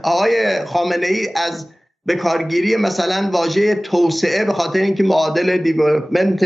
آقای خامنه ای از به کارگیری مثلا واژه توسعه به خاطر اینکه معادل دیولپمنت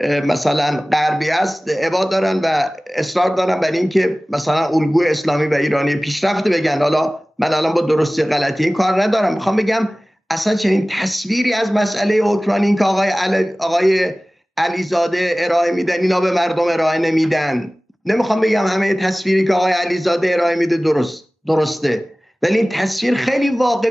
مثلا غربی است عباد دارن و اصرار دارن بر اینکه مثلا الگوی اسلامی و ایرانی پیشرفته بگن. حالا من الان با درستی غلطی این کار ندارم. می‌خوام بگم اصلا چنین تصویری از مسئله اوکراینی که آقای آقای علیزاده ارائه میدن اینا به مردم ارائه نمیدن. نمی‌خوام بگم همه تصویری که آقای علیزاده ارائه میده درست درسته. ولی این تصویر خیلی واقع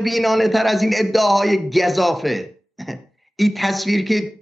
بینانه تر از این ادعاهای گذافه این تصویر که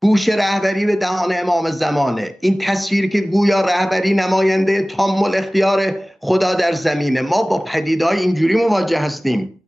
گوش رهبری به دهان امام زمانه. این تصویر که گویا رهبری نماینده تامل اختیار خدا در زمینه. ما با پدیدهای اینجوری مواجه هستیم.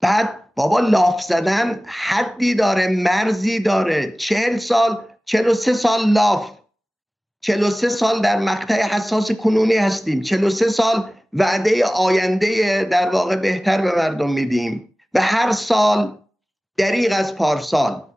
بعد بابا لاف زدن حدی داره مرزی داره. چهل سال چهل سه سال لاف. چهل سه سال در مقطع حساس کنونی هستیم. چهل سه سال وعده آینده در واقع بهتر به مردم میدیم. و هر سال دریغ از پارسال.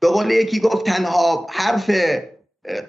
به قول یکی گفت تنها حرف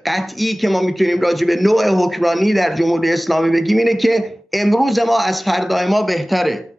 قطعی که ما می‌تونیم راجع به نوع حکمرانی در جمهوری اسلامی بگیم اینه که امروز ما از فردای ما بهتره.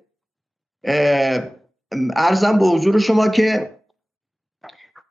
ارزم به حضور شما که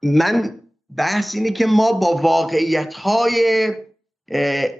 من بحث اینه که ما با واقعیت های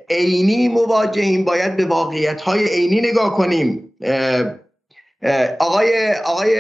عینی مواجهیم باید به واقعیت های عینی نگاه کنیم. آقای آقای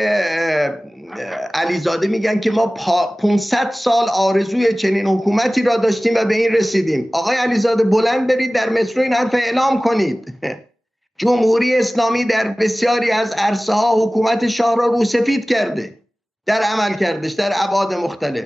علیزاده میگن که ما 500 سال آرزوی چنین حکومتی را داشتیم و به این رسیدیم. آقای علیزاده بلند برید در مترو این حرف اعلام کنید. جمهوری اسلامی در بسیاری از عرصه ها حکومت شاه را روسفید کرده. در عمل کردش در ابعاد مختلف.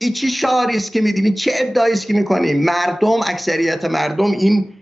این چی شعاری است که میدیم چه ادعایی است که می‌کنیم؟ مردم اکثریت مردم این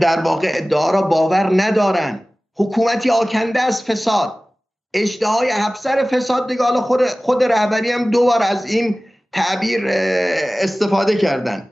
در واقع ادعا را باور ندارن. حکومتی آکنده از فساد. اشتهای افسر فساد دیگه حالا خود, خود رهبری هم دو بار از این تعبیر استفاده کردن.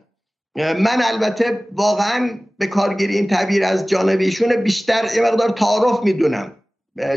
من البته واقعا به کارگیری این تعبیر از جانب ایشون بیشتر یه مقدار تعارف می‌دونم.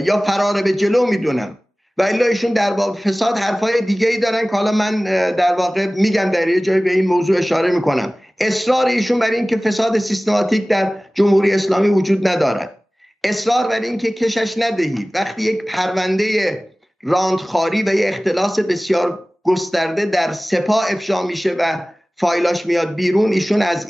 یا فرار به جلو می‌دونم. و الا ایشون در واقع فساد حرفای دیگه ای دارن که حالا من در واقع میگم در یه جایی به این موضوع اشاره می‌کنم. اصرار ایشون بر این که فساد سیستماتیک در جمهوری اسلامی وجود ندارد. اصرار بر این که کشش ندهید وقتی یک پرونده راندخاری و یه اختلاس بسیار گسترده در سپاه افشا میشه و فایلاش میاد بیرون ایشون از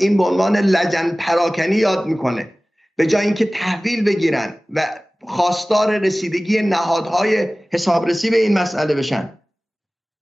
این به عنوان لجن پراکنی یاد می‌کنه. به جای اینکه تحویل بگیرن و خواستار رسیدگی نهادهای حسابرسی به این مسئله بشن.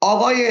آقای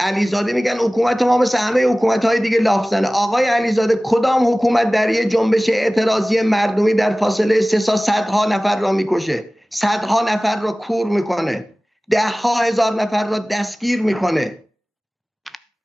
علیزاده میگن حکومت ما مثل همه حکومت های دیگه لافزنه آقای علیزاده کدام حکومت در یه جنبش اعتراضی مردمی در فاصله سه سال صدها نفر را می‌کشه؟ صدها نفر را کور می‌کنه. ده ها هزار نفر را دستگیر می‌کنه.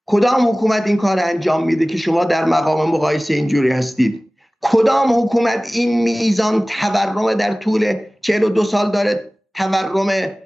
کدام حکومت این کار انجام میده که شما در مقام مقایسه اینجوری هستید؟ کدام حکومت این میزان تورم در طول 42 سال داره؟ تورم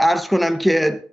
ارز کنم که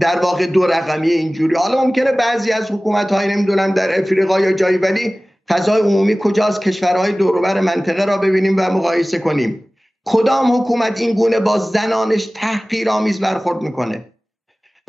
در واقع دو رقمی اینجوری. حالا ممکنه بعضی از حکومت های نمی‌دونم در افریقا یا جایی ولی فضای عمومی کجاست؟ کشورهای دوروبر منطقه را ببینیم و مقایسه کنیم. کدام حکومت این گونه با زنانش تحقیرآمیز برخورد می‌کنه؟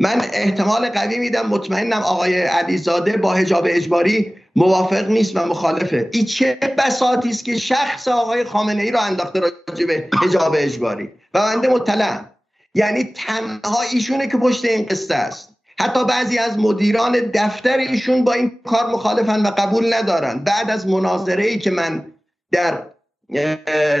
من احتمال قوی میدم مطمئنم آقای علیزاده با حجاب اجباری موافق نیست و مخالفه. این چه بساطی است که شخص آقای خامنه ای را انداخته راجع به حجاب اجباری. و بنده مطلعم. یعنی تنها ایشونه که پشت این قصه است. حتی بعضی از مدیران دفتر ایشون با این کار مخالفن و قبول ندارن. بعد از مناظره ای که من در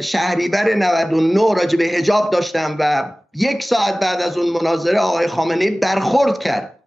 شهریور 99 راجع به حجاب داشتم و یک ساعت بعد از اون مناظره آقای خامنه برخورد کرد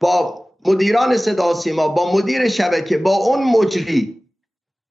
با مدیران صدا سیما با مدیر شبکه با اون مجری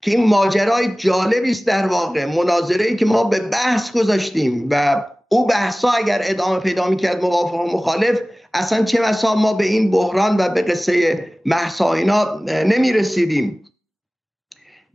که این ماجرای جالبی است در واقع. مناظره ای که ما به بحث گذاشتیم و او بحثا اگر ادامه پیدا می‌کرد موافق و مخالف اصلا چه مسا ما به این بحران و به قصه محسا اینا نمی رسیدیم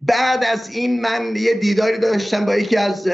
بعد از این من یه دیداری داشتم با یکی از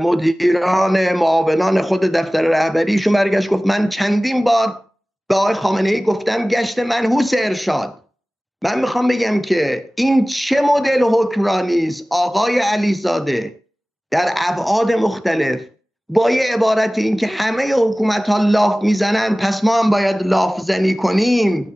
مدیران معاونان خود دفتر رهبری. ایشون برگشت گفت من چندین بار به آقای خامنه ای گفتم گشت منحوس ارشاد. من می‌خوام بگم که این چه مدل حکمرانی است؟ آقای علیزاده در ابعاد مختلف با یه عبارت این که همه حکومت ها لاف می‌زنن پس ما هم باید لاف زنی کنیم.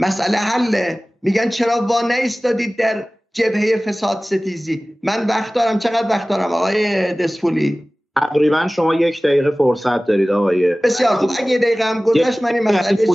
مسئله حله میگن چرا وا نیستادید در جبهه فساد ستیزی؟ من وقت دارم. چقدر وقت دارم آقای دسپولی؟ تقریبا شما یک دقیقه فرصت دارید آقای بسیار خوب. اگه دقیقه هم گذشت من این مسئله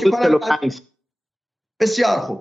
بسیار خوب.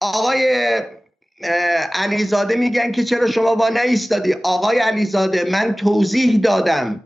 آقای علیزاده میگن که چرا شما با نیستادی آقای علیزاده من توضیح دادم.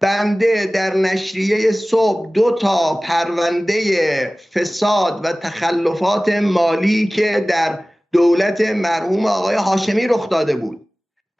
بنده در نشریه صبح دو تا پرونده فساد و تخلفات مالی که در دولت مرحوم آقای هاشمی رخ داده بود.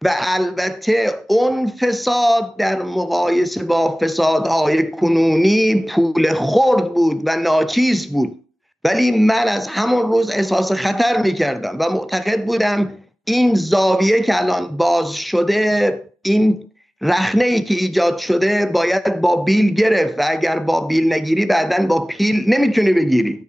و البته اون فساد در مقایسه با فسادهای کنونی پول خورد بود و ناچیز بود. ولی من از همون روز احساس خطر می‌کردم و معتقد بودم این زاویه که الان باز شده این رخنه ای که ایجاد شده باید با بیل گرفت و اگر با بیل نگیری بعدا با پیل نمی‌تونی بگیری.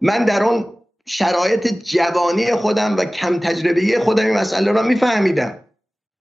من در اون شرایط جوانی خودم و کم تجربه خودم این مسئله را میفهمیدم.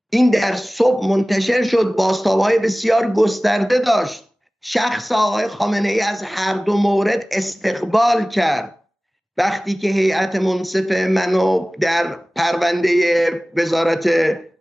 این در صبح منتشر شد باستابهای بسیار گسترده داشت. شخص آقای خامنه ای از هر دو مورد استقبال کرد. وقتی که هیئت منصف منو در پرونده وزارت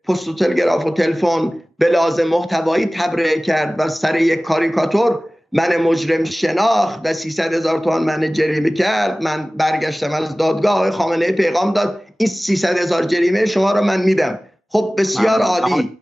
پست و تلگراف و تلفن به لازم محتوایی تبرئه کرد و سر یک کاریکاتور من مجرم شناخت و 300 هزار تومان من جریمه کرد. من برگشتم از دادگاه خامنه پیغام داد این 300 هزار جریمه شما رو من میدم. خب بسیار عالی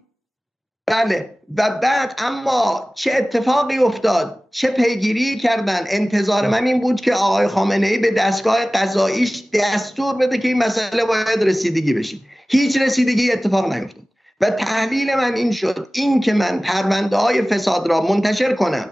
بله. و بعد اما چه اتفاقی افتاد چه پیگیری کردن انتظار من این بود که آقای خامنه ای به دستگاه قضاییش دستور بده که این مسئله باید رسیدگی بشه. هیچ رسیدگی اتفاق نیفتاد. و تحلیل من این شد این که من پرونده های فساد را منتشر کنم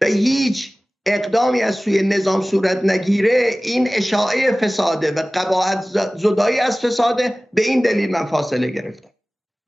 و هیچ اقدامی از سوی نظام صورت نگیره این اشاعه فساده و قباحت زدایی از فساده به این دلیل من فاصله گرفتم.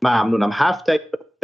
ممنونم. هفت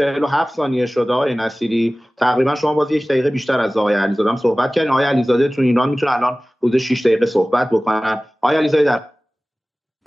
دقیقه و هفت ثانیه شده آقای نصیری. تقریبا شما باز یک دقیقه بیشتر از آقای علیزاده هم صحبت کردین. آقای علیزاده تو ایران می‌تونه الان حدود 6 دقیقه صحبت بکنن. آقای علیزاده در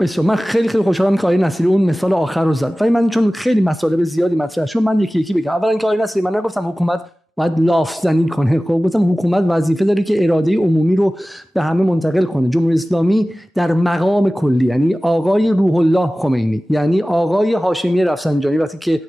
بسیار. من خیلی خیلی خوشحالم که آقای نصیری اون مثال آخر رو زد. ولی من چون خیلی مطالب زیادی مطرح شد من یکی یکی بگم. اولا که آقای نصیری من نگفتم حکومت باید لاف زنی کنه. خب گفتم حکومت وظیفه داره که اراده عمومی رو به همه منتقل کنه. جمهوری اسلامی در مقام کلی یعنی آقای روح الله خمینی یعنی آقای هاشمی رفسنجانی وقتی که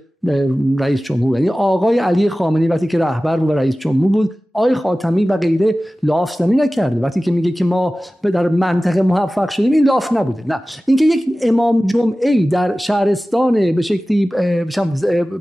رئیس جمهور. یعنی آقای علی خامنه‌ای وقتی که رهبر بود و رئیس جمهور بود آقای خاتمی و غیره لافزنی نکرده. وقتی که میگه که ما در منطقه موفق شدیم این لاف نبوده. نه. اینکه یک امام جمعه در شهرستان به شکلی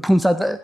500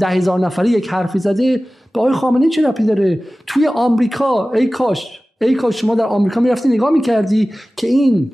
ده هزار نفری یک حرفی زده به آقای خامنه‌ای چه ربطی داره؟ توی آمریکا ای کاش ای کاش شما در آمریکا می‌رفتی نگاه می‌کردی که این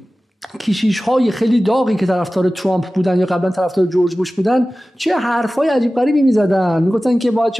کشیش های خیلی داغی که طرفدار ترامپ بودن یا قبلا طرفدار جورج بوش بودن چه حرفای عجیب غریبی می‌زدن. می‌گفتن که باید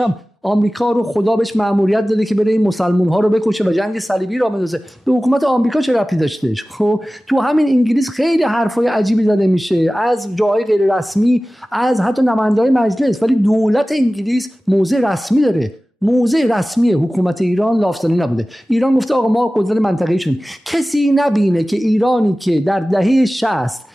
آمریکا رو خدا بهش مأموریت داده که بره این مسلمون ها رو بکشه و جنگ صلیبی را بندازه. به حکومت آمریکا چه ربطی داشتش خب تو همین انگلیس خیلی حرفای عجیبی زده میشه. از جاهای غیر رسمی از حتی نمایندگان مجلس. ولی دولت انگلیس موضع رسمی داره. موضع رسمی حکومت ایران لافزنی نبوده. ایران گفته آقا ما قدرت منطقه‌ای شدیم. کسی نبینه که ایرانی که در دهه 60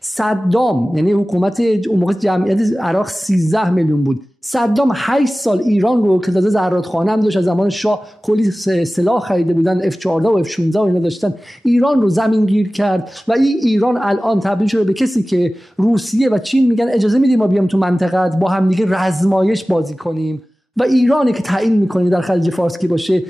صدام یعنی حکومت اون موقع جمعیت عراق 13 میلیون بود صدام 8 سال ایران رو که تازه زرادخانه هم داشت از زمان شاه کلی سلاح خریده بودن F14 و F16 و اینا داشتن. ایران رو زمین گیر کرد و این ایران الان تبدیل شده به کسی که روسیه و چین میگن اجازه میدیم ما بیام تو منطقه با هم دیگه رزمایش بازی کنیم. و ایرانی که تعیین می‌کنه در خلیج فارس کی باشه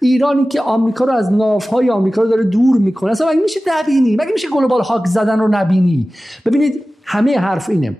ایرانی که آمریکا رو از نافهای آمریکا رو داره دور می‌کنه. اصلا مگه میشه نبینی؟ مگه میشه گلوبال هاک زدن رو نبینی؟ ببینید همه حرف اینه.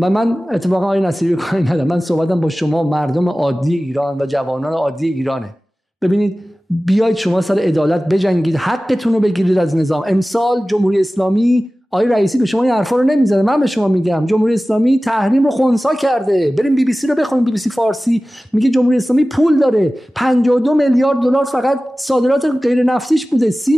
و من اتفاقا آقای نصیری کاری ندارم. من صحبتم با شما مردم عادی ایران و جوانان عادی ایرانه. ببینید بیاید شما سر عدالت بجنگید حقتون رو بگیرید از نظام. امسال جمهوری اسلامی آقای رئیسی به شما این حرفا رو نمی‌زنه. من به شما میگم جمهوری اسلامی تحریم رو خونسا کرده. بریم بی بی سی رو بخونیم بی بی سی فارسی. میگه جمهوری اسلامی پول داره. 52 میلیارد دلار فقط صادرات غیر نفتیش بوده. 30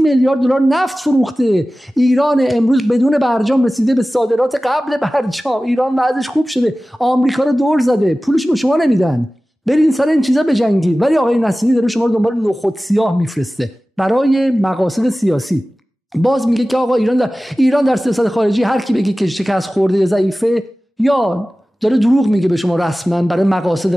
میلیارد دلار نفت فروخته. ایران امروز بدون برجام رسیده به صادرات قبل برجام. ایران وضعش خوب شده. آمریکا رو دور زده. پولش به شما نمیدن. برین سر این چیزا بجنگید. ولی آقای نصیری داره شما رو دنبال نخود سیاه میفرسته. برای مقاصد سیاسی. باز میگه که آقا ایران در ایران در سیاست خارجی هر کی بگه که شکست خورده ضعیفه یا داره دروغ میگه به شما رسما برای مقاصد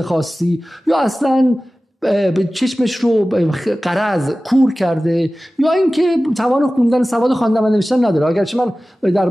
خاصی یا اصلا به چشمش رو غرض کور کرده یا اینکه توان خوندن سواد خواندن و نوشتن نداره. اگرچه من در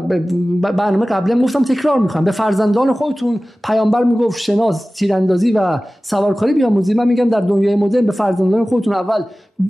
برنامه قبلا گفتم تکرار می‌کنم. به فرزندان خودتون پیامبر می‌گفت شنا تیراندازی و سوارکاری بیاموزید. من میگم در دنیای مدرن به فرزندان خودتون اول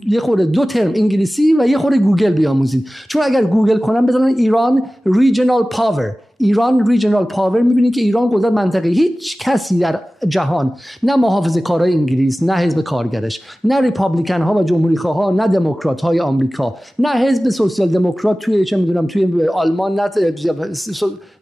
یه خورده دو ترم انگلیسی و یه خورده گوگل بیاموزید. چون اگر گوگل کنن بزنن ایران regional power ایران regional power می‌بینید که ایران قدرت منطقه هیچ کسی در جهان نه محافظ کارهای انگلیس نه حزب کارگرش نه ریپابلیکن ها و جمهوری خواه نه دموکرات های آمریکا نه حزب سوسیال دموکرات توی چه می‌دونم توی آلمان نه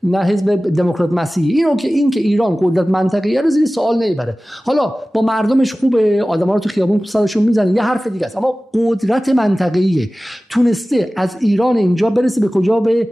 نه حزب دموکرات مسیحی. اینو که این که ایران قدرت منطقه رو زیر سوال نمی‌بره حالا با مردمش خوبه آدما رو تو خیابون سرشون می‌زنن یه حرف دیگه است. اما قدرت منطقه‌ایه. تونسته از ایران اینجا برسه به کجا؟ به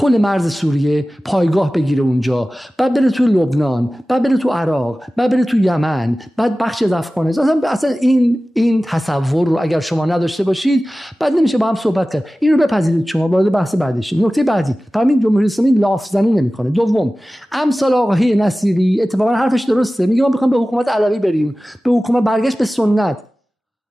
کل مرز سوریه پایگاه بگیره اونجا. بعد بره تو لبنان بعد بره تو عراق بعد بره تو یمن بعد بخش از افغانستان. اصلا, این این تصور رو اگر شما نداشته باشید بعد نمیشه با هم صحبت کرد. این رو بپذیرید شما وارد بحث بعدیش نکته بعدی همین جمهوری اسلامی لاف زنی نمی‌کنه. دوم امثال آقای نصیری اتفاقا حرفش درسته. میگه ما می‌خوام به حکومت علوی بریم به حکومت برگشت به سنت.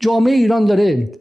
جامعه ایران داره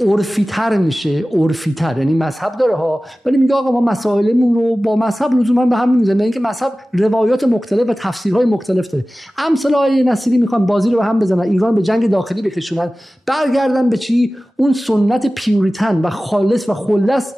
عرفیتر میشه عرفیتر. یعنی مذهب داره ها. ولی میگه آقا ما مسائلمون رو با مذهب لزوما به هم نمی‌زنه اینکه مذهب روایات مختلف و تفسیرهای مختلف داره. امثال آیه نصیری می‌خوان بازی رو به هم بزنن. ایران به جنگ داخلی بکشونن. برگردن به چی؟ اون سنت پیوریتن و خالص و خلص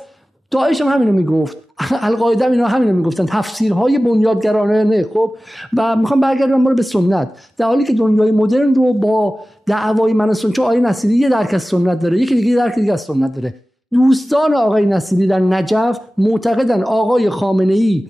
داعش هم همینو می‌گفت. القاعده هم اینا همینو می‌گفتن. تفسیرهای بنیادگرانه خب؟ و می‌خوام برگردم رو به سنت. در حالی که دنیای مدرن رو با دعوای من سنت چون آقای نصیری یه درک از سنت داره یکی دیگه درک دیگه از سنت داره. دوستان آقای نصیری در نجف معتقدن آقای خامنه ای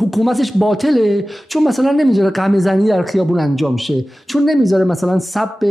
حکومتش باطله چون مثلا نمی‌ذاره قمه زنی در خیابون انجام شه. چون نمی‌ذاره مثلا سب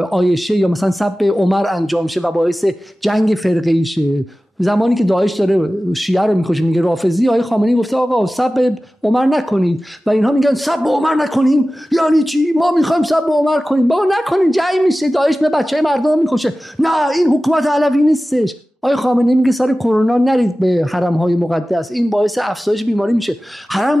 آیشه یا مثلا سب عمر انجام شه و باعث جنگ فرقه شه. زمانی که داعش داره شیعه رو می‌کشه میگه رافضی آقای خامنه‌ای گفته آقا سب عمر نکنید و اینها میگن سب عمر نکنیم. یعنی چی؟ ما می‌خوایم سب عمر کنیم. بابا نکنین. جای میشه. داعش به بچه مردم می‌کشه. نه این حکومت علوی نیستش. آقای خامنه‌ای میگه سر کرونا نرید به حرم های مقدس. این باعث افزایش بیماری میشه. حرم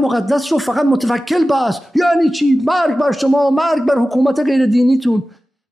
مقدس رو فقط متفکل بس. یعنی چی؟ مرگ بر شما مرگ بر حکومت غیر دینیتون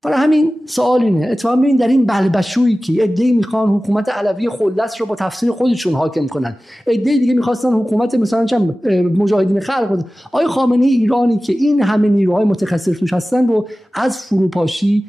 برای همین سوال اینه. اتفاقا ببین در این بلبشویی که ایده می‌خوان حکومت علوی خلص رو با تفسیر خودشون حاکم کنن. ایده دیگه می‌خواستن حکومت مثلا چند مجاهدین خلق آیا خامنه ایرانی که این همه نیروهای متخصص توش هستن رو از فروپاشی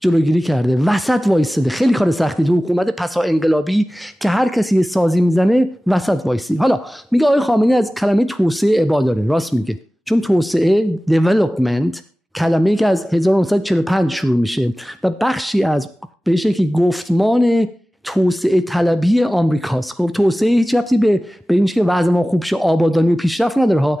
جلوگیری کرده؟ وسط وایساده خیلی کار سختی تو حکومت پسا انقلابی که هر کسی سازی می‌زنه وسط وایسی. حالا میگه آقای خامنه‌ای از کلمه توسعه ابا داره راست میگه. چون توسعه development کلمه که از 1945 شروع میشه و بخشی از به شکلی گفتمان توسعه طلبی آمریکاست. خب توسعه هیچ ربطی به به این که وضع ما خوب شه آبادانی و پیشرفت نداره. ها.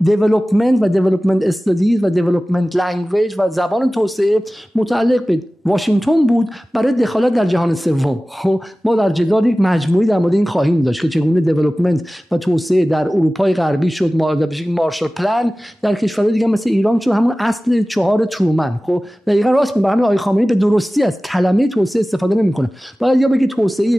development و development studies و development language و زبان توسعه متعلق به واشنگتن بود برای دخالت در جهان سوم. خب ما در جدال یک مجموعی در مورد این خواهیم داشت که چگونه دیولپمنت و توسعه در اروپای غربی شد ما مارشال پلان در کشورهای دیگه مثل ایران شد همون اصل چهار ترومن. خب دقیقا راست میگه. همین آقای خامنه‌ای به درستی از کلمه توسعه استفاده نمی‌کنه. باید یا بگه توسعه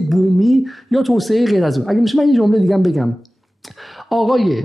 بومی یا توسعه غیر از اون. اگه میشه من یه جمله دیگه بگم. آقای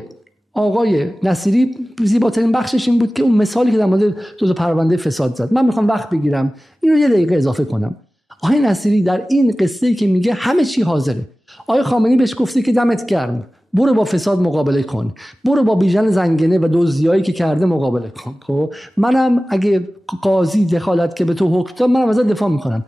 آقای نصیری زیباترین بخشش این بود که اون مثالی که در مورد دو پرونده فساد زد. من می‌خوام وقت بگیرم. این رو یه دقیقه اضافه کنم. آقای نصیری در این قصه که میگه همه چی حاضره. آقای خامنی بهش گفته که دمت گرم. برو با فساد مقابله کن. برو با بیژن زنگنه و دزدیایی که کرده مقابله کن. خب؟ منم اگه قاضی دخالت که به تو حکم داد منم ازت دفاع می‌کنم.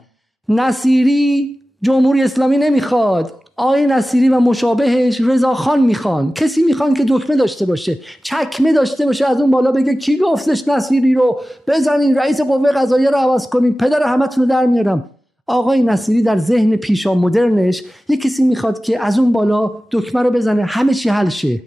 نصیری جمهوری اسلامی نمی‌خواد. آقای نصیری و مشابهش رضاخان می‌خوان. کسی می‌خوان که دکمه داشته باشه چکمه داشته باشه از اون بالا بگه کی گفتش نصیری رو؟ بزنین رئیس قوه قضاییه رو عوض کنین. پدر همتون رو در میارم. آقای نصیری در ذهن پیشا مدرنش یه کسی می‌خواد که از اون بالا دکمه رو بزنه همه چی حل شه.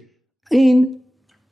این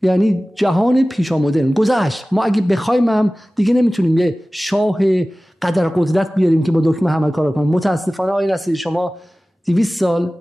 یعنی جهان پیشا مدرن. گذشت. ما اگه بخوایم هم دیگه نمی‌تونیم. یه شاه قدر قدرت بیاریم که با دکمه همه کار کنیم. متاسفانه آقای نصیری شما 200 سال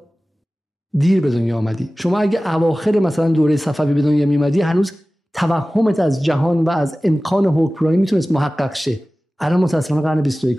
دیر به دنیا آمدی. شما اگه اواخر مثلا دوره صفوی به دنیا میمدی هنوز توهمت از جهان و از امکان حکمرانی می‌تونست محقق شه. الان متاسفانه قرن 21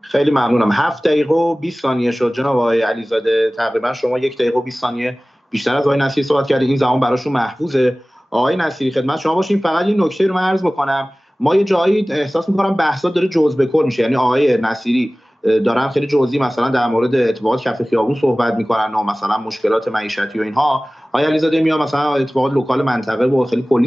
خیلی ممنونم. هفت دقیقه و 20 ثانیه شد. جناب آقای علیزاده تقریبا شما یک دقیقه و 20 ثانیه بیشتر از آقای نصیری صحبت کردید این زمان براشون محفوظه. آقای نصیری خدمت شما باشین فقط یه نکته رو من عرض بکنم. ما یه جایی احساس می‌کنم بحثا داره جزء به کل میشه. یعنی آقای نصیری دارن خیلی جزئی مثلا در مورد اتفاقات کف خیابون صحبت می‌کنن و مثلا مشکلات معیشتی و اینها. آیا علیزاده میاد مثلا اتفاقات لوکال منطقه و خیلی کلی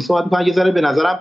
صحبت می‌کنن یه ذره به نظرم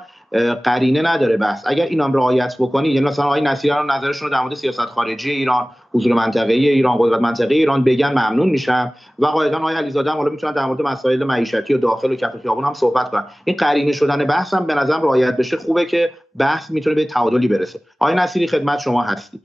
قرینه نداره بس. اگر اینام رعایت بکنی یعنی مثلا آقای نصیران نظرشون رو در مورد سیاست خارجی ایران حضور منطقه ایران قدرت منطقه ایران بگن ممنون میشم. و قاعدتا آقای علیزاده هم حالا می‌تونن در مورد مسائل معیشتی و داخل و کف خیابون هم صحبت کنن. این قرینه شدن بحث هم به نظرم رعایت بشه. خوبه که بحث می‌تونه به تعادلی برسه. آقای نصیری خدمت شما هستید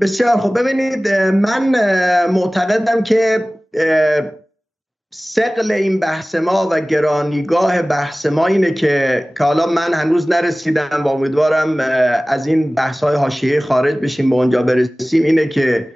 بسیار خب ببینید من معتقدم که سقل این بحث ما و گرانیگاه بحث ما اینه که که حالا من هنوز نرسیدم و امیدوارم از این بحث های حاشیه خارج بشیم به اونجا برسیم. اینه که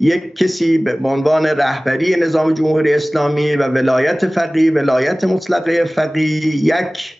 یک کسی به عنوان رهبری نظام جمهوری اسلامی و ولایت فقی ولایت مطلقه فقی یک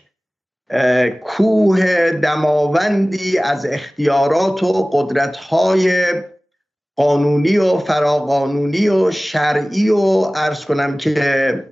کوه دماوندی از اختیارات و قدرت‌های قانونی و فراقانونی و شرعی و ارز کنم که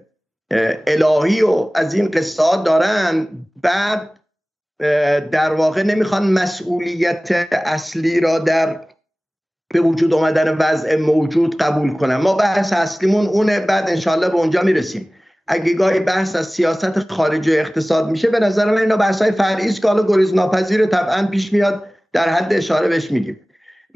الهی و از این قصه دارن. بعد در واقع نمی‌خوان مسئولیت اصلی را در به وجود آمدن وضع موجود قبول کنم ما بحث اصلیمون اونه بعد انشالله به اونجا می‌رسیم. اگه گاهی بحث از سیاست خارجی اقتصاد میشه به نظر من اینا بحث های فرعی است که حالا گریز ناپذیر طبعا پیش میاد در حد اشاره بهش میگیم.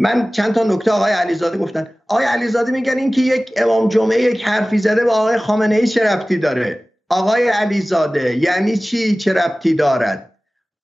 من چند تا نکته آقای علیزاده گفتن. آقای علیزاده میگن اینکه یک امام جمعه یک حرفی زده به آقای خامنه ای چه ربطی داره؟ آقای علیزاده یعنی چی؟ چه ربطی دارد؟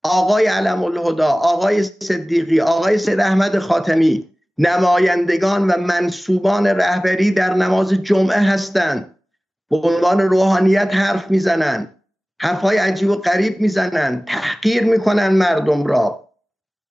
آقای علم الهدا آقای صدیقی آقای سید احمد خاتمی نمایندگان و منصوبان رهبری در نماز جمعه هستند. به عنوان روحانیت حرف می‌زنن. حرفهای عجیب و غریب می‌زنن. تحقیر می‌کنن مردم را.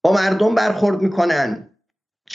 با مردم برخورد می‌کنن.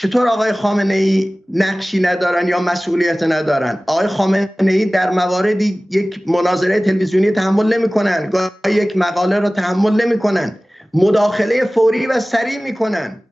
چطور آقای خامنه ای نقشی ندارن یا مسئولیت ندارن؟ آقای خامنه ای در مواردی یک مناظره تلویزیونی تحمل نمی‌کنن. گاهی یک مقاله را تحمل نمی‌کنن. مداخله فوری و سریع می‌کنن.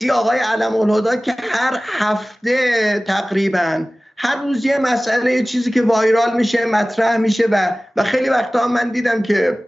این آقای علم الهدا که هر هفته تقریبا هر روز یه مسئله یه چیزی که وایرال میشه مطرح میشه و و خیلی وقتا من دیدم که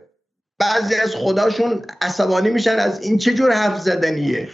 بعضی از خداشون عصبانی میشن از این چه جور حرف زدنیه.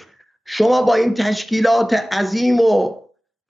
شما با این تشکیلات عظیم و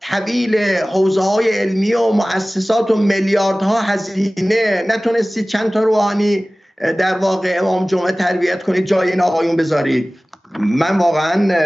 طویل حوزه های علمی و مؤسسات و میلیاردها هزینه نتونستید چند تا روحانی در واقع امام جمعه تربیت کنید جای این آقایون بذارید؟ من واقعا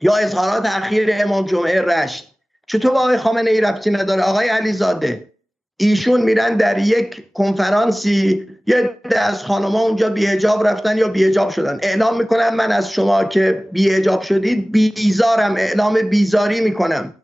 یا اظهارات اخیر امام جمعه رشت. چطور با آقای خامنه ای ربطی نداره؟ آقای علیزاده ایشون میرن در یک کنفرانسی یه از خانما اونجا بیهجاب رفتن یا بیهجاب شدن. اعلام می‌کنم من از شما که بیهجاب شدید بیزارم اعلام بیزاری می‌کنم.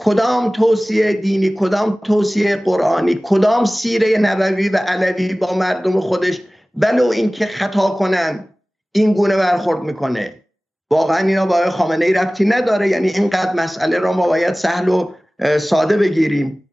کدام توصیه دینی کدام توصیه قرآنی کدام سیره نبوی و علوی با مردم خودش ولو اینکه خطا کنن این گونه برخورد می‌کنه. واقعا اینا با خامنه ای ربطی نداره یعنی اینقدر مسئله را ما باید سهل و ساده بگیریم.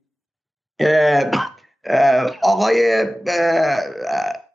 آقای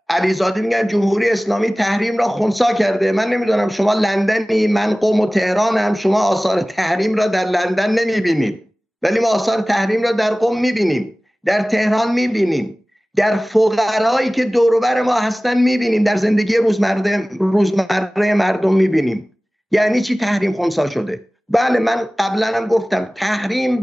علیزاده میگن جمهوری اسلامی تحریم را خونسا کرده. من نمی‌دونم شما لندنی من قوم و تهرانم شما آثار تحریم را در لندن نمی‌بینید. ولی ما آثار تحریم را در قوم می‌بینیم در تهران می‌بینیم در فقرایی که دوروبر ما هستن می‌بینیم در زندگی روزمره روزمره مردم می‌بینیم. یعنی چی تحریم خونسا شده؟ بله من قبلا هم گفتم تحریم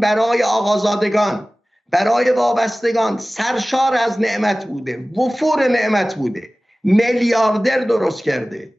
برای آقازادگان. برای وابستگان سرشار از نعمت بوده وفور نعمت بوده میلیاردر درست کرده.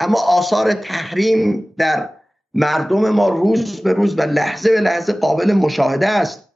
اما آثار تحریم در مردم ما روز به روز و لحظه به لحظه قابل مشاهده است.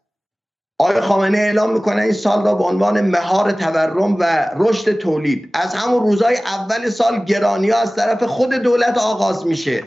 آقای خامنه اعلام می‌کنه این سال را به عنوان مهار تورم و رشد تولید. از همون روزهای اول سال گرانی از طرف خود دولت آغاز میشه.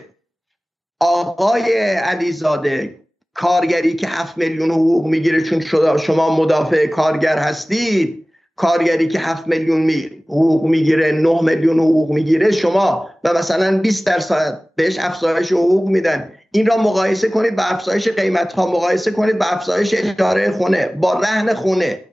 آقای علیزاده کارگری که هفت میلیون حقوق می‌گیره چون شما مدافع کارگر هستید کارگری که هفت میلیون حقوق می‌گیره نه میلیون حقوق می‌گیره شما و مثلا 20 درصد بهش افزایش حقوق میدن. این را مقایسه کنید با افزایش قیمت ها مقایسه کنید با افزایش اجاره خونه با رهن خونه.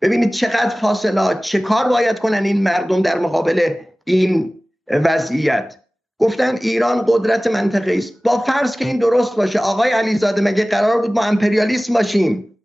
ببینید چقدر فاصله چه کار باید کنن این مردم در مقابل این وضعیت. گفتن ایران قدرت منطقه است. با فرض که این درست باشه آقای علیزاده مگه قرار بود ما امپریالیسم باشیم؟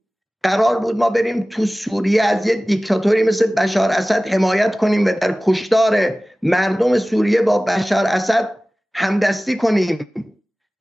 قرار بود ما بریم تو سوریه از یه دیکتاتوری مثل بشار اسد حمایت کنیم و در کشتار مردم سوریه با بشار اسد همدستی کنیم.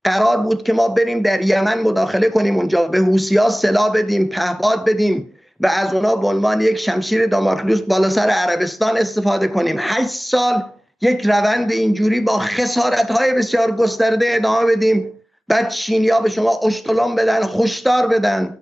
قرار بود که ما بریم در یمن مداخله کنیم اونجا به حوسیا سلاح بدیم پهپاد بدیم و از اونا به عنوان یک شمشیر داماکلوس بالا سر عربستان استفاده کنیم. هشت سال یک روند اینجوری با خسارت های بسیار گسترده ادامه بدیم. بعد چینیا به شما اشتلام بدن خوشدار بدن.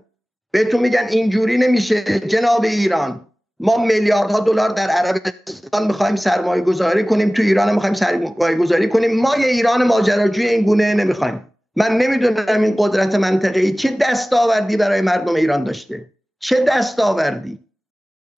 بهتون میگن اینجوری نمیشه جناب ایران. ما میلیاردها دلار در عربستان می‌خوایم سرمایه گذاری کنیم تو ایران می‌خوایم سرمایه گذاری کنیم. ما یه ایران ماجراجوی این گونه نمی‌خوایم. من نمی‌دونم این قدرت منطقه‌ای چه دستاوردی برای مردم ایران داشته. چه دستاوردی؟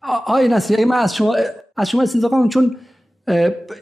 آقای نصیری من از شما از شما استفاده چون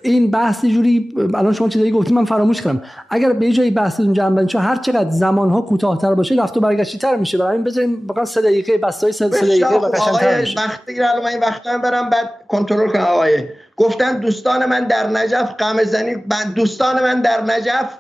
این بحث جوری الان شما چیزایی گفتید من فراموش کردم. اگر به جای بحثتون جمع بندی هر چقدر زمان ها کوتاه‌تر باشه رفت و برگشتی تر میشه. برای این بذاریم واقعا 3 دقیقه بسای 3 دقیقه و قشنگ‌تر میشه. وقتی الان من وقتا برم بعد کنترل کنم. آقای گفتن دوستان من در نجف قمه زنی دوستان من در نجف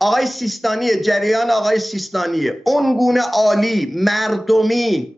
آقای سیستانی جریان آقای سیستانی اون گونه عالی مردمی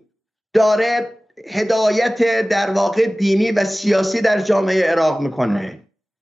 داره هدایت در واقع دینی و سیاسی در جامعه عراق می‌کنه.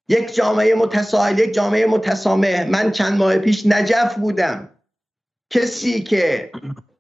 یک جامعه متساهل یک جامعه متسامح. من چند ماه پیش نجف بودم. کسی که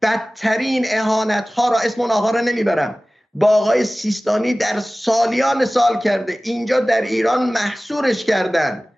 بدترین اهانت ها را اسم اون آقا را نمی‌برم. با آقای سیستانی در سالیان سال کرده. اینجا در ایران محصورش کردن.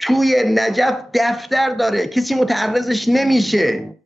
توی نجف دفتر داره. کسی متعرضش نمیشه.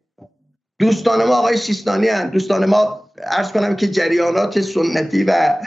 دوستان ما آقای سیستانی هن. دوستان ما ارز کنم که جریانات سنتی و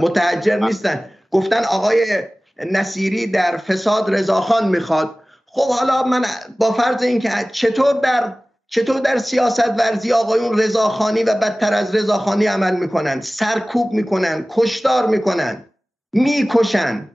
متحجر نیستن. گفتن آقای نصیری در فساد رضاخان می‌خواد. خب حالا من با فرض اینکه چطور در چطور در سیاست ورزی آقایون رضاخانی و بدتر از رضاخانی عمل می‌کنن؟ سرکوب می‌کنن کشتار می‌کنن می‌کشن.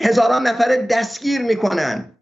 هزاران نفر دستگیر می‌کنن.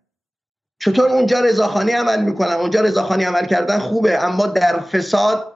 چطور اونجا رضاخانی عمل می‌کنن؟ اونجا رضاخانی عمل کردن خوبه اما در فساد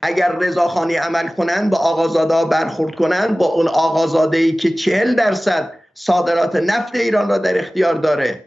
اگر رضاخانی عمل کنن با آقازاده برخورد کنن با اون آقازاده ای که چهل درصد صادرات نفت ایران را در اختیار داره.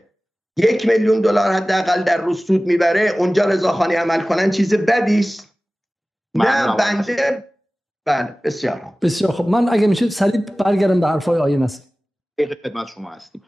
یک میلیون دلار حداقل در روز سود می‌بره. اونجا رضاخانی عمل کنن چیز بدی است. نه بنده. بله بسیار بسیار خب من اگه میشه سریع برگردم به حرفای آیه نصر. خدمت شما هستیم.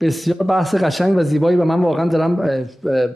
بسیار بحث قشنگ و زیبایی و من واقعا دارم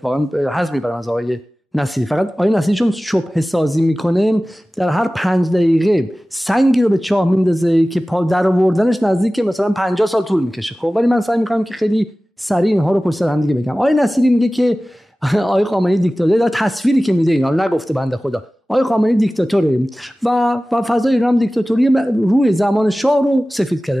واقعا حظ می‌برم از آقای نصیری. فقط آقای نصیری چون شبه سازی می‌کنه در هر پنج دقیقه سنگی رو به چاه میندازه که پا در آوردنش نزدیک مثلا 50 سال طول می‌کشه. خب ولی من سعی می‌کنم که خیلی سریع اینها رو پشت هم دیگه بگم. آقای نصیری میگه که آقای خامنه‌ای دیکتاتور در تصویری که میده اینا نگفته بنده خدا. آقای خامنه‌ای دیکتاتوره. و و فضای ایران دیکتاتوری. روی زمان شاه رو سفید کرده.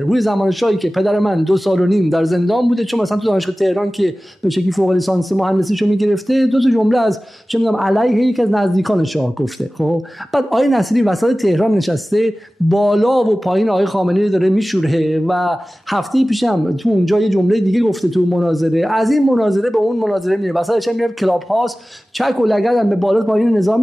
روی زمان شاهی که پدر من دو سال و نیم در زندان بوده چون مثلا تو دانشگاه تهران که به شکلی فوق لیسانس مهندسیشو می‌گرفته دو تا جمله از چه می‌دونم علیه یک از نزدیکان شاه گفته. خب؟ بعد آقای نصیری وسط تهران نشسته بالا و پایین آقای خامنه‌ای داره میشوره و هفته پیشم تو اونجا یه جمله دیگه گفته تو مناظره. از این مناظره به اون مناظره میره وسطش میره کلاب هاست چک و لگد به بالا پایین نظام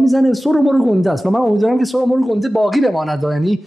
می‌زنه سر رو گنده است. و من امیدوارم که سر رو گنده باقی بماند. یعنی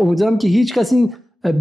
امیدوارم که هیچ کسی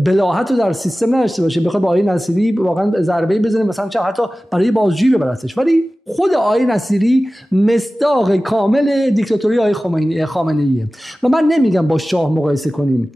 بلاحت رو در سیستم نداشته باشه. بخواد با آقای نصیری واقعا ضربه بزنه مثلا چه حتی برای بازجویی ببرتش. ولی خود آقای نصیری مصداق کامل دیکتاتوری آقای خمینی خامنه‌ایه. و من نمیگم با شاه مقایسه کنیم.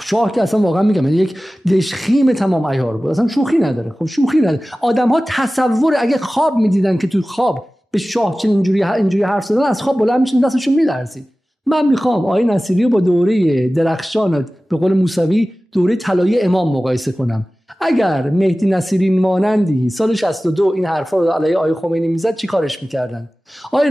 شاه که اصلا واقعا میگم یعنی یک دشخیم تمام ایار بود. اصلا شوخی نداره. خب شوخی نداره. آدم ها تصور اگه خواب می‌دیدن که تو خواب به شاه چنین اینجوری اینجوری حرف زدن از خواب بلند میشن دستشون میلرزید من می‌خوام آقای نصیری رو با دوره درخشان به قول موسوی دوره طلایی امام مقایسه کنم. اگر مهدی نصیری مانندی سال 62 این حرفا رو علیه آقای خمینی می‌زد چی کارش می‌کردن؟ آقای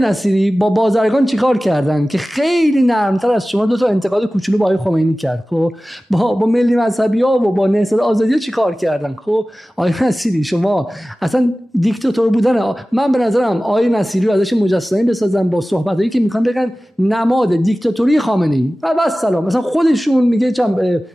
نصیری با بازرگان چیکار کردن؟ که خیلی نرمتر از شما دو تا انتقاد کوچولو با آقای خمینی کرد خب؟ با با ملی مذهبی ها و با نهضت آزادی ها چیکار کردن؟ خب؟ آقای نصیری شما اصلا دیکتاتور بودن من به نظرم آقای نصیری ازش مجسمه بسازن با صحبتایی که می‌خوان بگن نماد دیکتاتوری خامنه ای و سلام. مثلا خودشون میگه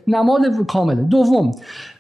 نماد کامله. دوم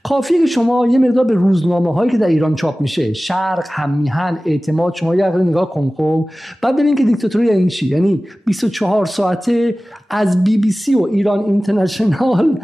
کافیه که شما یه مقدار به روزنامه هایی که در ایران چاپ میشه شرق همیهن اعتماد شما یه نگاه کن خب؟ بعد ببین که دیکتاتوری یعنی چی؟ یعنی 24 ساعته از بی بی سی و ایران اینترنشنال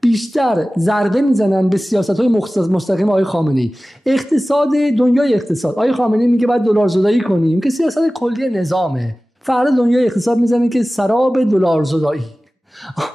بیشتر ضربه می‌زنن به سیاست های مستقیم آقای خامنه ای اقتصاد دنیای اقتصاد. آقای خامنه میگه بعد دلار زدایی کنیم که سیاست کلی نظامه. فردا دنیای اقتصاد می‌زنه که سراب دلار زدایی.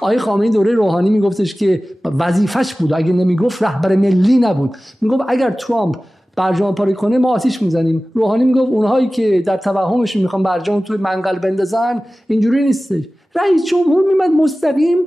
آقای خامنه‌ای دوره روحانی میگفتش که وظیفش بود. اگه نمی‌گفت رهبر ملی نبود. می‌گفت اگر ترامپ برجام پاری کنه ما آتیش می‌زنیم. روحانی می‌گفت اونهایی که در توهمشون می‌خوان برجام توی منقل بندازن اینجوری نیستش. رئیس جمهور میومد مستقیم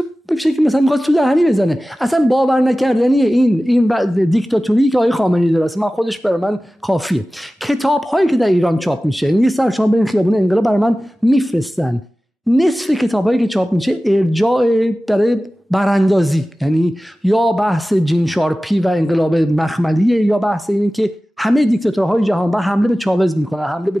به شکلی مثلا می‌خواست تو دهنی بزنه. اصلا باور نکردنی این این دیکتاتوری که آقای خامنه‌ای داره من خودش برای من کافیه. کتاب هایی که در ایران چاپ میشه یعنی یه سر شما برین خیابون انقلاب برای من میفرستن. نصف کتابایی که چاپ میشه ارجاع برای براندازی. یعنی یا بحث جین شارپی و انقلاب مخملیه یا بحث اینه که همه دیکتاتورهای جهان با حمله به چاوز می‌کنن حمله به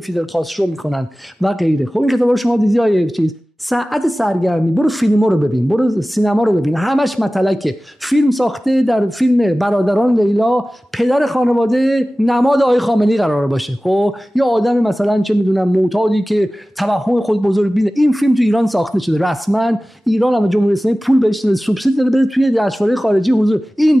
فیدل کاسترو می‌کنن و غیره. خب این کتاب رو شما دیدی چیز؟ ساعت سرگرمی. برو فیلمو رو ببین برو سینما رو ببین. همش متلکه. فیلم ساخته در فیلم برادران لیلا پدر خانواده نماد آقای خامنه‌ای قرار باشه. خب یا آدم مثلا چه می‌دونم معتادی که توهم خود بزرگ بینه. این فیلم تو ایران ساخته شده. رسما ایران هم جمهوری اسلامی پول بهش داده سوبسید داده بره توی جشنواره خارجی حضور. این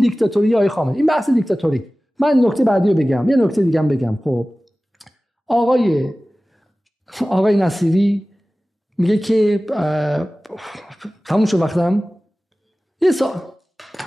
دیکتاتوری آقای خامنه‌ای. این بحث دیکتاتوری. من نکته بعدی رو بگم. یه نکته دیگه بگم. خب آقای آقای نصیری میگه که تموم شد وقتم. یه سال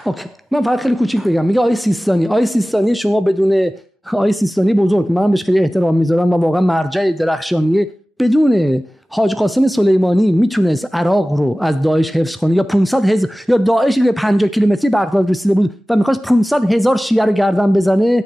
اوکی. من فقط خیلی کوچیک بگم. میگه آقای سیستانی. آقای سیستانی شما بدون آقای سیستانی بزرگ. من بهش خیلی احترام می‌ذارم و واقعا مرجع درخشانیه. بدون حاج قاسم سلیمانی می‌تونست عراق رو از داعش حفظ کنه یا 500 هزار یا داعشی که 50 کیلومتری بغداد رسیده بود و می‌خواست 500 هزار شیعه رو گردن بزنه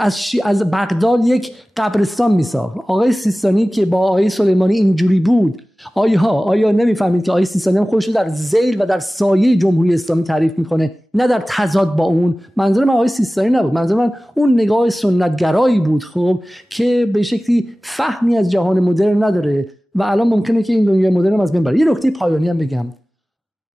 از, شی... از بغداد یک قبرستان میساخت. آقای سیستانی که با آقای سلیمانی اینجوری بود آیا آیا نمی‌فهمید که آقای سیستانی هم خودش رو در زیل و در سایه جمهوری اسلامی تعریف می‌کنه نه در تضاد با اون؟ منظور من آقای سیستانی نبود. منظور من اون نگاه سنتگرایی بود خب که به شکلی فهمی از جهان مدرن نداره و الان ممکنه که این دنیای مدرن از بین بره. یه نکته پایانی هم بگم.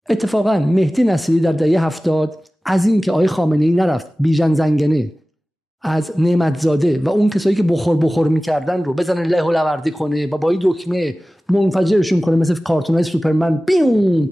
اتفاقا مهدی نصیری در دهه هفتاد از این که آقای خامنه ای نرفت بیژن زنگنه از زاده و اون کسایی که بخور بخور می‌کردن رو بزنه له و کنه و با این دکمه منفجرشون کنه مثل کارتون های سوپرمن. بیوم!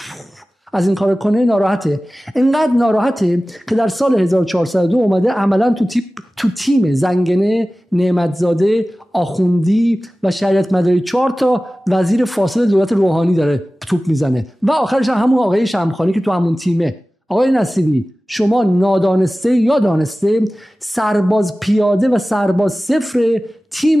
از این کار کنه ناراحته. اینقدر ناراحته که در سال 1402 اومده عملا تو, تیپ تو تیم زنگنه نعمتزاده آخوندی و شریعت مداری چهار تا وزیر فاصل دولت روحانی داره توپ می‌زنه. و آخرش همون آقای شمخانی که تو همون تیمه. آقای نصیبی شما نادانسته یا دانسته سرباز پیاده و سرباز صفر تیم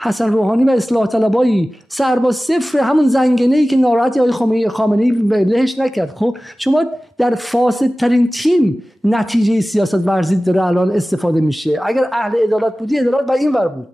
حسن روحانی و اصلاح طلبایی. سرباز صفر همون زنگنه ای که ناراحتی آقای خامنه ای لهش نکرد. خب شما در فاسد ترین تیم نتیجه سیاست ورزی داره الان استفاده میشه. اگر اهل عدالت بودی عدالت بر این ور بود.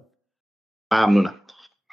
ممنونم.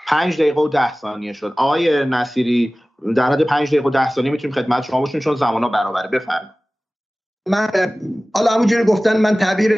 پنج دقیقه و ده ثانیه شد. آقای نصیری در حد پنج دقیقه و ده ثانیه می‌تونیم خدمت شما باشیم چون زمان ها برابره. بفرمایید. من حالا همونجوری گفتن من تعبیر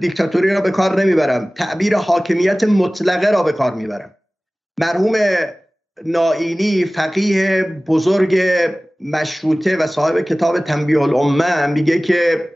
دیکتاتوری را به کار نمی‌برم. تعبیر حاکمیت مطلقه را به کار می‌برم. مرحوم نائینی فقیه بزرگ مشروطه و صاحب کتاب تنبیه الامه میگه که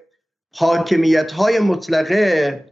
حاکمیت های مطلقه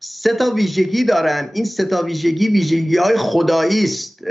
سه تا ویژگی دارن. این سه تا ویژگی ویژگی های خدایی است.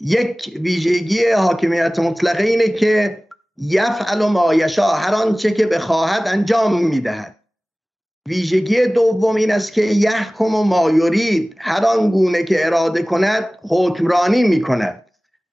یک ویژگی حاکمیت مطلقه اینه که یفعل ما یشا هر آنچه که بخواهد انجام می‌دهد. ویژگی دوم این است که یحکم و ما یرید هر آن گونه که اراده کند حکمرانی می‌کند.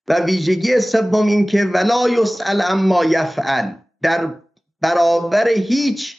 و ویژگی سوم این که ولا یسأل اما یفعل در برابر هیچ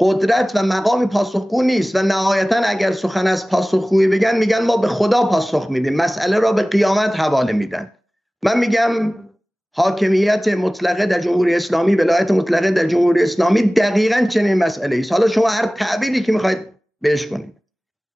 قدرت و مقامی پاسخگو نیست. و نهایتا اگر سخن از پاسخگویی بگن میگن ما به خدا پاسخ میدیم. مسئله را به قیامت حواله میدن. من میگم حاکمیت مطلقه در جمهوری اسلامی ولایت مطلقه در جمهوری اسلامی دقیقا چنین مسئله است. حالا شما هر تعبیری که می‌خواید بهش کنید.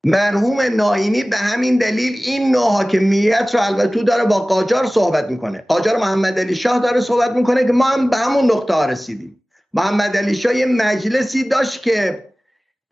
مرحوم ناینی به همین دلیل این نوع حاکمیت رو البته داره با قاجار صحبت می‌کنه. قاجار محمد علی شاه داره صحبت می‌کنه که ما هم به همون نقطه ها رسیدیم. محمد علی شاه یه مجلسی داشت که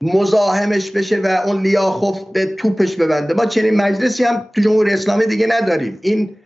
مزاحمش بشه و اون لیاخوف به توپش ببنده. ما چنین مجلسی هم تو جمهوری اسلامی دیگه نداریم. این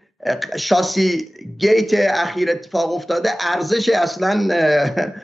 شاسی گیت اخیر اتفاق افتاده ارزش اصلا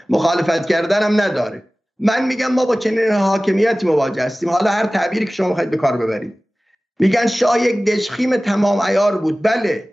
مخالفت کردن هم نداره. من میگم ما با چنین حاکمیتی مواجه هستیم. حالا هر تعبیری که شما می‌خواید به کار ببرید. میگن شاه یک دشخیم تمام ایار بود. بله.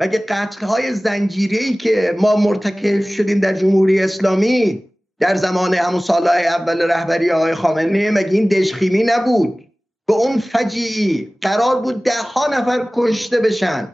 مگه قتل های زنجیری که ما مرتکب شدیم در جمهوری اسلامی در زمان همون سالهای اول رهبری آقای خامنه مگه این دشخیمی نبود؟ به اون فجیعی قرار بود ده ها نفر کشته بشن.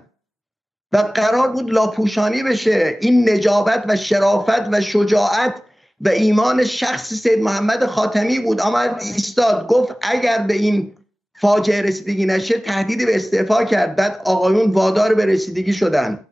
و قرار بود لاپوشانی بشه. این نجابت و شرافت و شجاعت و ایمان شخص سید محمد خاتمی بود. آمد ایستاد گفت اگر به این فاجعه رسیدگی نشه تهدید به استعفا کرد. بعد آقایون وادار به رسیدگی شدن.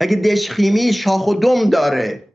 اگه دشخیمی شاخ و دم داره؟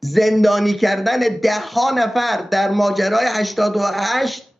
زندانی کردن ده ها نفر در ماجرای 88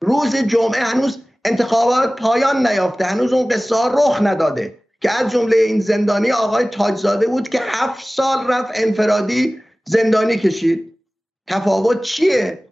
روز جمعه هنوز انتخابات پایان نیافته. هنوز اون قصه ها رخ نداده. که از جمله این زندانی آقای تاجزاده بود که هفت سال رفت انفرادی زندانی کشید. تفاوت چیه؟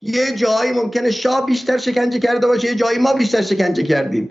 یه جایی ممکنه شاه بیشتر شکنجه کرده باشه یه جایی ما بیشتر شکنجه کردیم.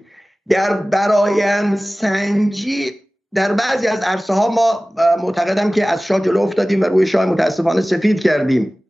در براین سنجی در بعضی از عرصه ها ما معتقدم که از شاه جلو افتادیم و روی شاه متاسفانه سفید کردیم.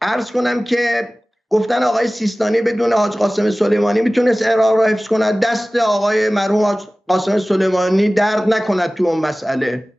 ارز کنم که گفتن آقای سیستانی بدون حاج قاسم سلیمانی می‌تونست عراق را حفظ کند. دست آقای مرحوم حاج قاسم سلیمانی درد نکند تو اون مسئله.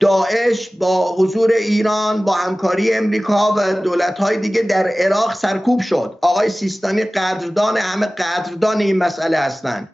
داعش با حضور ایران با همکاری امریکا و دولت‌های دیگه در عراق سرکوب شد. آقای سیستانی قدردان همه قدردان این مسئله هستند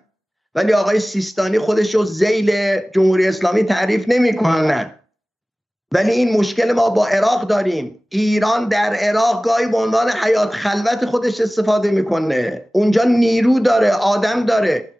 ولی آقای سیستانی خودش رو زیل جمهوری اسلامی تعریف نمی‌کنن. ولی این مشکل ما با عراق داریم. ایران در عراق گاهی به عنوان حیات خلوت خودش استفاده می‌کنه. اونجا نیرو داره آدم داره.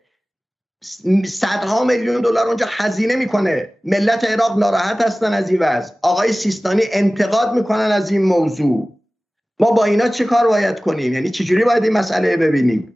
صدها میلیون دلار اونجا هزینه می‌کنه. ملت عراق ناراحت هستن از این وضع. آقای سیستانی انتقاد می‌کنن از این موضوع. ما با اینا چه کار باید کنیم؟ یعنی چجوری باید این مسئله ببینیم؟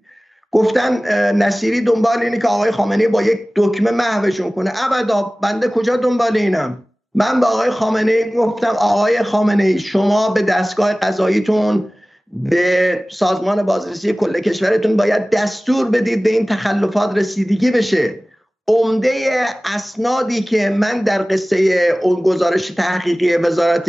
گفتن نصیری دنبال اینه که آقای خامنه با یک دکمه محوشون کنه. ابدا بنده کجا دنبال اینم؟ من به آقای خامنه گفتم آقای خامنه شما به دستگاه قضاییتون به سازمان بازرسی کل کشورتون باید دستور بدید به این تخلفات رسیدگی بشه. عمده اسنادی که من در قصه اون گزارش تحقیقی وزارت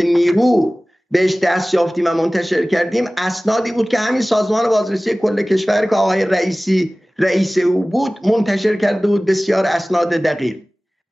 نیرو بهش دست یافتیم و منتشر کردیم اسنادی بود که همین سازمان بازرسی کل کشور که آقای رئیسی رئیس او بود منتشر کرده بود. بسیار اسناد دقیق.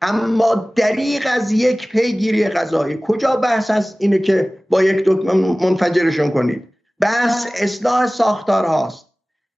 اما دریغ از یک پیگیری غذایی. کجا بحث از اینه که با یک دکمه منفجرشون کنید؟ بحث اصلاح ساختار هاست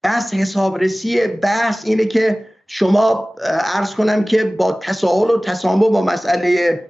بحث حسابرسی. بحث اینه که شما ارز کنم که با تساهل و تسامح با مسئله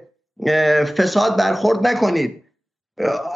فساد برخورد نکنید.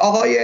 آقای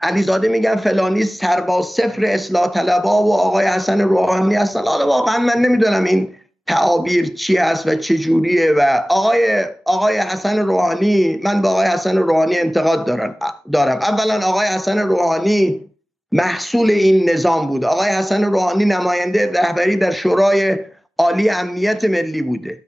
علیزاده میگن فلانی سرباز صفر اصلاح طلبا و آقای حسن روحانی هستن. حالا واقعا من نمی‌دونم این تعابیر چی هست و چه جوریه و آقای آقای حسن روحانی من با آقای حسن روحانی انتقاد دارم دارم. اولا آقای حسن روحانی محصول این نظام بود. آقای حسن روحانی نماینده رهبری در شورای عالی امنیت ملی بوده.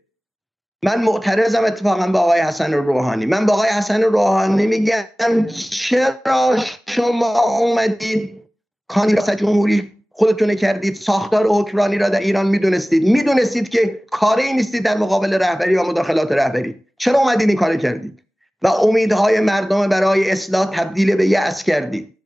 من معترضم اتفاقا با آقای حسن روحانی. من با آقای حسن روحانی میگم چرا شما اومدید کاندیدا جمهوری خودتونه کردید. ساختار حکمرانی را در ایران می‌دونستید. می‌دونستید که کاری نیستید در مقابل رهبری و مداخلات رهبری. چرا اومدید این کار کردید؟ و امیدهای مردم برای اصلاح تبدیل به یأس کردید.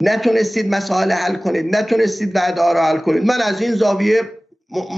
نتونستید مسائل حل کنید. نتونستید وعده را حل کنید. من از این زاویه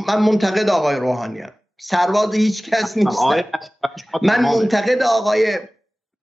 من منتقد آقای روحانی هم. سرواز هیچ کس نیست من منتقد آقای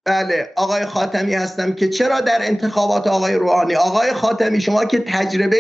بله آقای خاتمی هستم که چرا در انتخابات آقای روحانی؟ آقای خاتمی شما که تجربه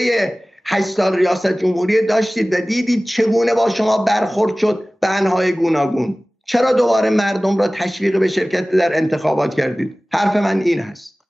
هشت سال ریاست جمهوری داشتید و دیدید چگونه با شما برخورد شد به انهای گوناگون. چرا دوباره مردم را تشویق به شرکت در انتخابات کردید؟ حرف من این هست.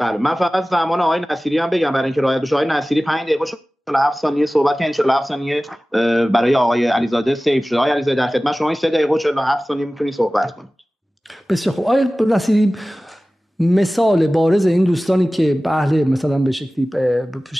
بله من فقط زمان آقای نصیری هم بگم برای اینکه رعایت بشه. آقای نصیری 5 دقیقه 47 ثانیه صحبت که 47 ثانیه برای آقای علیزاده save شده آقای علیزاده در خدمت شما این 3 دقیقه و 47 ثانیه می‌تونید صحبت کنید. بسیار خوب. آقای نصیری مثال بارز این دوستانی که اهل مثلا به شکلی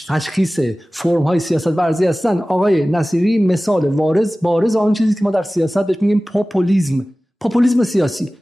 تشخیص فرم های سیاست ورزی هستن. آقای نصیری مثال بارز بارز آن چیزی که ما در سیاست بهش میگیم پاپولیزم. پاپولیسم سیاسی.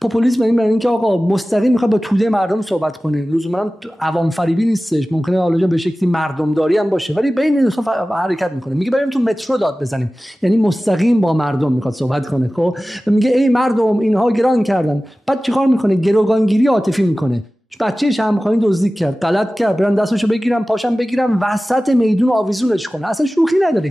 پاپولیسم این معنی اینکه آقا مستقیم می‌خواد با توده مردم صحبت کنه. لزوما عوام فریبی نیستش. ممکنه حالا به شکلی مردمداری هم باشه ولی بین این حرکت می‌کنه. میگه بریم تو مترو داد بزنیم. یعنی مستقیم با مردم می‌خواد صحبت کنه خب؟ میگه ای مردم اینها گران کردن. بعد چیکار می‌کنه؟ گروگانگیری عاطفی می‌کنه. بچه شمخانی دزدی کرد غلط کرد. برن دستشو بگیرم پاشم بگیرم وسط میدون آویزونش کنه. اصلا شوخی نداره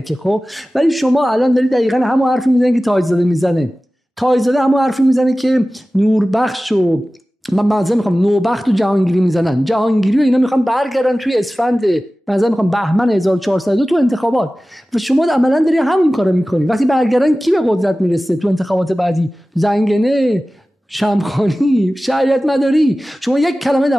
که خب؟ ولی شما الان دارید دقیقا همون حرفی می‌زنید که تاجزاده می‌زنه. تایزاده همون حرفی می‌زنه که نوربخش و من بعضا می‌خوام نوبخت و جهانگیری می‌زنن. جهانگیری و اینا می‌خوام برگردن توی اسفند مثلا می‌خوام بهمن 1402 تو انتخابات. و شما عملا داری همون کارو می‌کنی. وقتی برگردن کی به قدرت می‌رسه تو انتخابات بعدی؟ زنگنه شمخانی شریعت مداری شما یک کلمه در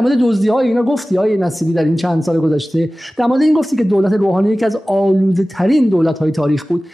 مورد دزدی های اینا گفتی های نصیری در این چند سال گذشته. در مورد این گفتی که دولت روحانی یکی از آلوده ترین دولت های تاریخ بود.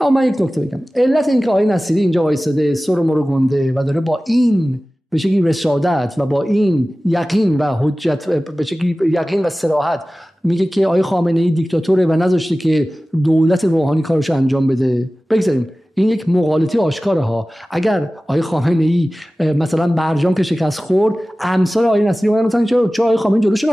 اما من یک نکته بگم. علت اینکه آقای نصیری اینجا وایساده سر و مرو گنده و داره با این به شکلی رسادت و با این یقین و حجت به شکلی یقین و سراحت میگه که آقای خامنه ای دیکتاتوره و نذاشته که دولت روحانی کارش انجام بده. بگذاریم. این یک مقالطه آشکاره ها اگر آقای خامنه ای مثلا برجام که شکست خورد امثال آقای نصیری اومدن مثلا چرا آقای خامنه جلوشو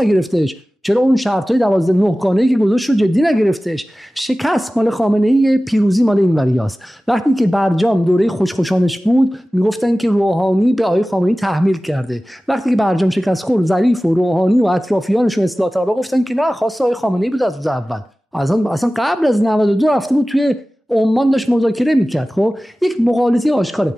نگرفتش؟ چرا اون شرط های 12 نه که گذاشت رو جدی نگرفتش؟ شکست مال خامنه ای پیروزی مال این وریاست وقتی که برجام دوره خوشخوشانش بود می‌گفتن که روحانی به آقای خامنه ای تحمیل کرده. وقتی که برجام شکست خورد ظریف و روحانی و اطرافیانش و اصلاح طلبها گفتن که نه خاص آقای خامنه ای بود از روز اول. اصلا اصلا قبل از 92 رفته بود توی عمان داشت مذاکره می‌کرد خب؟ یک مقالطه آشکاره.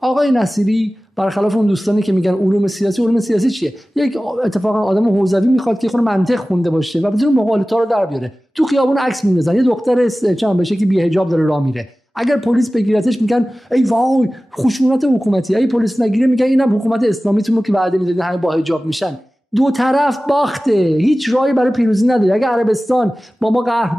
آقای نصیری برخلاف اون دوستانی که میگن علوم سیاسی علوم سیاسی چیه؟ یک اتفاقا آدم حوزوی می‌خواد که خود منطق خونده باشه و بتونه مقالطه رو در بیاره. تو خیابون عکس میندازن. یه دختر چم بشه که بی حجاب داره راه میره. اگر پلیس بگیرتش میگن ای وای خشونت حکومتی. ای پلیس نگیره میگن اینم حکومت اسلامیتون که وعده می‌دادین همه با حجاب میشن. دو طرف باخته. هیچ راهی برای پیروزی نداره اگه عربستان با ما قهر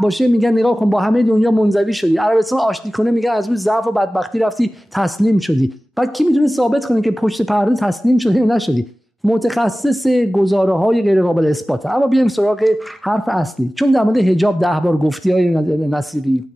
باشه میگن نگاه کن با همه دنیا منزوی شدی. عربستان آشتی کنه میگن از روی ضعف و بدبختی رفتی تسلیم شدی. بعد کی می‌تونه ثابت کنه که پشت پرده تسلیم شدی یا نشدی؟ متخصص گزاره های غیر قابل اثباته اما بیایم سراغ حرف اصلی. چون در مورد حجاب ده بار گفتی های نصیری.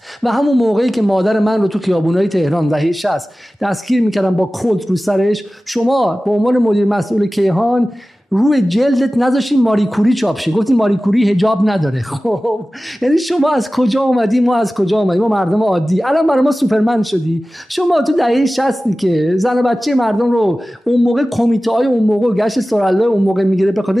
و همون موقعی که مادر من رو تو خیابونای تهران دهه 60 دستگیر می‌کردم با کلت رو سرش. شما به عنوان مدیر مسئول کیهان روی جلدت نذاشین ماریکوری چاپ شه. گفتین ماریکوری هجاب نداره. خب یعنی شما از کجا اومدی؟ ما از کجا اومدیم؟ ما مردم عادی. الان برای ما سوپرمن شدی. شما تو دهه 60 که زن و بچه مردم رو اون موقع کمیته های اون موقع گشت سرالله اون موقع می‌گیره به خاطر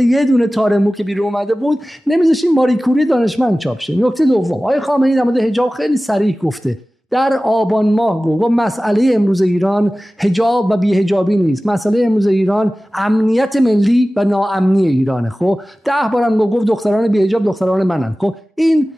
یه دونه تار مو که بیرون اومده بود نمیذاشین ماریکوری دانشمند چاپ شه. نکته دوم آقای خامنه‌ای در مورد حجاب خیلی صریح گفته. در آبان ماه گفت مسئله امروز ایران هجاب و بیهجابی نیست. مسئله امروز ایران امنیت ملی و ناامنی ایرانه. خب ده بارم گفت دختران بیهجاب دختران منن. خب این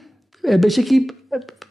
به شکلی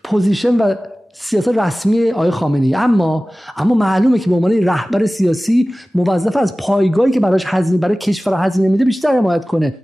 position و سیاست رسمی آقای خامنه‌ای. اما اما معلومه که به عنوان رهبر سیاسی موظفه از پایگاهی که براش هزینه برای کشور هزینه میده بیشتر حمایت کنه.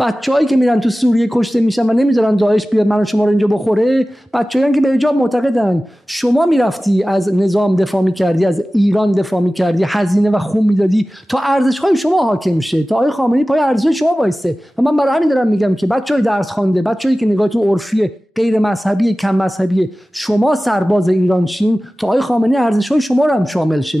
بچههایی که میرن تو سوریه کشته میشن و نمی‌ذارن داعش بیاد من شما رو اینجا بخوره بچه‌ای که به حجاب معتقدن. شما می‌رفتی از نظام دفاع می‌کردی از ایران دفاع می‌کردی هزینه و خون می‌دادی تا ارزش های شما حاکم شه تا آقای خامنه‌ای پای ارزش شما وایسته و من برای همین دارم میگم که بچهای درس خوانده بچه‌ای که نگاهتون عرفیه غیر مذهبی کم مذهبی شما سرباز ایران شین تا آقای خامنه‌ای ارزش های شما رو هم شامل شه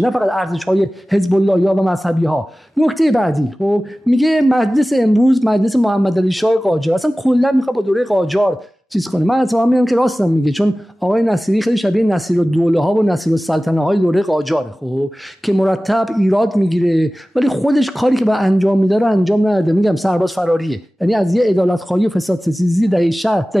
نه فقط ارزش های حزب الله یا مذهبی ها نکته بعدی خب میگه مجلس امروز مجلس محمد علی شاه قاجار. اصلا کلا می‌خواد با دوره قاجار چیز کنه. من اتفاقا میگم که راستم میگه چون آقای نصیری خیلی شبیه نصیر و دوله ها و نصیر سلطنه های دوره قاجاره خب که مرتب ایراد می‌گیره ولی خودش کاری که با انجام میده رو انجام نده میگم سرباز فراریه یعنی از یه عدالت خواهی و فساد ستیزی در شهر در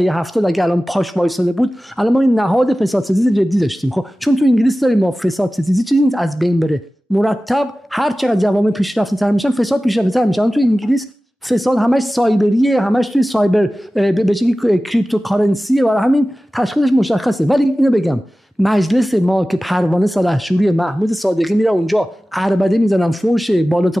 رفته اگه الان پاش وایساده بود الان ما این نهاد فساد ستیزی جدی داشتیم. خب چون تو انگلیس داریم ما فساد ستیزی چیزی از بین بره. مرتب هر چقدر جوامع پیشرفته تر میشن فساد پیشرفته تر میشن. تو انگلیس فساد همش سایبریه همش توی cyber به شکلی cryptocurrency ه برای همین تشخیصش مشخصه. ولی اینو بگم مجلس ما که پروانه سلحشوری محمود صادقی میره اونجا عربده می‌زنن فوش بالا تا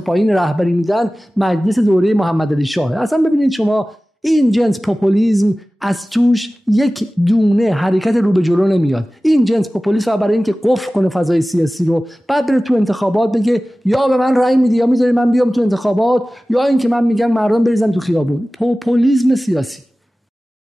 پایین رهبری میدن مجلس دوره محمد علی شاه. اصلا ببینید شما این جنس پوپولیزم از توش یک دونه حرکت رو به جلو نمیاد. این جنس پوپولیسم برای اینکه قفل کنه فضای سیاسی رو بعد بره تو انتخابات بگه یا به من رأی میدی یا می‌ذاری من بیام تو انتخابات یا اینکه من میگم مردم بریزن تو خیابون. پوپولیسم سیاسی.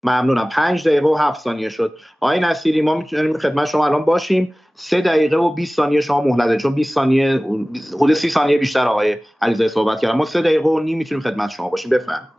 ممنونم. پنج دقیقه و هفت ثانیه شد. آقای نصیری ما می‌تونیم خدمت شما الان باشیم. سه دقیقه و 20 ثانیه شما مهلته چون 20 ثانیه حدود 30 ثانیه بیشتر آقای علیزاده صحبت کردن. ما سه دقیقه و نیم می‌تونیم خدمت شما باشیم. بفرمایید.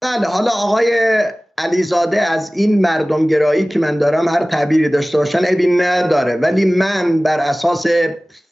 بله حالا آقای علیزاده از این مردمگرایی که من دارم هر تعبیری داشته باشن ابی نداره. ولی من بر اساس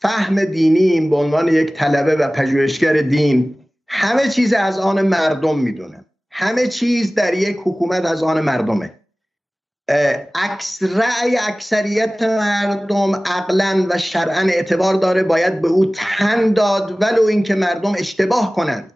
فهم دینی به عنوان یک طلبه و پژوهشگر دین همه چیز از آن مردم می‌دونم. همه چیز در یک حکومت از آن مردمه. اکس رأی اکثریت مردم عقلا و شرعا اعتبار داره باید به او تن داد ولو اینکه مردم اشتباه کنند.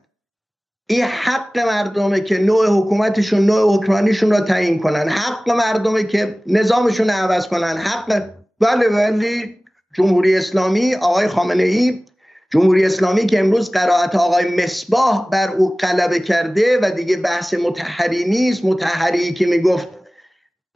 این حق مردمه که نوع حکومتشون نوع حکمرانیشون را تعیین کنن. حق مردمه که نظامشون عوض کنن. حق بله ولی جمهوری اسلامی آقای خامنه ای جمهوری اسلامی که امروز قرائت آقای مصباح بر او غلبه کرده و دیگه بحث متحری نیست. متحری که می‌گفت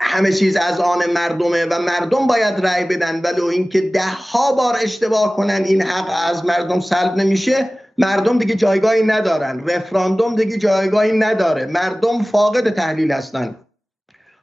همه چیز از آن مردمه و مردم باید رأی بدن. ولو اینکه ده ها بار اشتباه کنن این حق از مردم سلب نمیشه. مردم دیگه جایگاهی ندارن. رفراندوم دیگه جایگاهی نداره. مردم فاقد تحلیل هستن.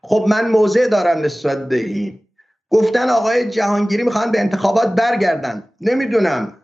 خب من موضع دارم نسبت به این. گفتن آقای جهانگیری می‌خوان به انتخابات برگردن. نمی‌دونم.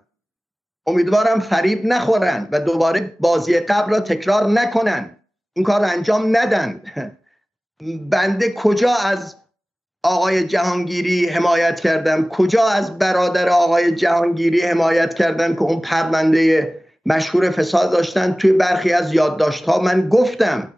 امیدوارم فریب نخورن و دوباره بازی قبل را تکرار نکنن. این کار انجام ندن. بنده کجا از آقای جهانگیری حمایت کردم. کجا از برادر آقای جهانگیری حمایت کردم که اون پرونده مشهور فساد داشتن توی برخی از یادداشت ها من گفتم.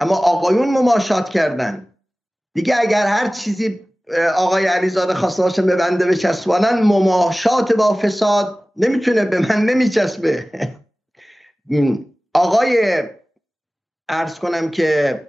اما آقایون مماشات کردن. دیگه اگر هر چیزی آقای علیزاده خواسته باشن به بنده بچسبانن مماشات با فساد نمی‌تونه به من نمیچسبه. آقای ارز کنم که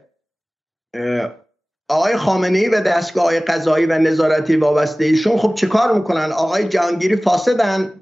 آقای خامنه ای و دستگاه قضایی و نظارتی وابسته ایشون خب چه کار می‌کنن؟ آقای جهانگیری فاسدن.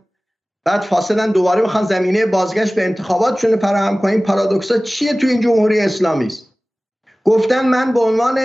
بعد فاسدن دوباره می‌خوان زمینه بازگشت به انتخاباتشون فراهم کنیم پارادوکسا چیه تو این جمهوری اسلامی است؟ گفتن من به عنوان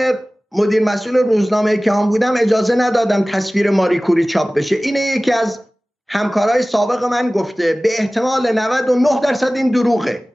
مدیر مسئول روزنامه که هم بودم اجازه ندادم تصویر ماری کوری چاپ بشه. اینه یکی از همکارای سابق من گفته به احتمال 99 درصد این دروغه.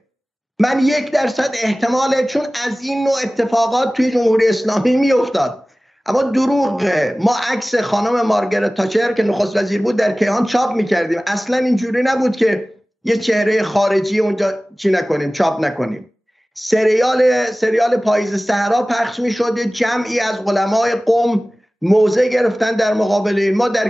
من یک درصد احتماله چون از این نوع اتفاقات توی جمهوری اسلامی میافتاد. اما دروغه ما عکس خانم مارگرت تاچر که نخست وزیر بود در کیهان چاپ می‌کردیم. اصلا اینجوری نبود که یه چهره خارجی اونجا چی نکنیم چاپ نکنیم. سریال سریال پاییز صحرا پخش می‌شد جمعی از علمای قوم موضع گرفتن در مقابل ما در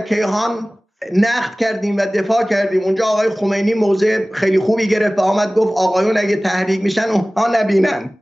کیهان نقد کردیم و دفاع کردیم. اونجا آقای خمینی موضع خیلی خوبی گرفت و آمد گفت آقایون اگه تحریک میشن اونها نبینن.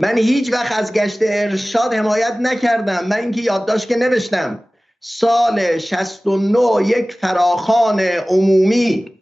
من هیچ وقت از گشت ارشاد حمایت نکردم. من اینکه یادداشت که نوشتم. سال 69 یک فراخان عمومی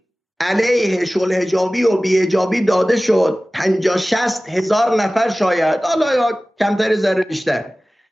علیه شل هجابی و بی داده شد. 50 60 هزار نفر شاید. حالا یا کمتر ذره بیشتر.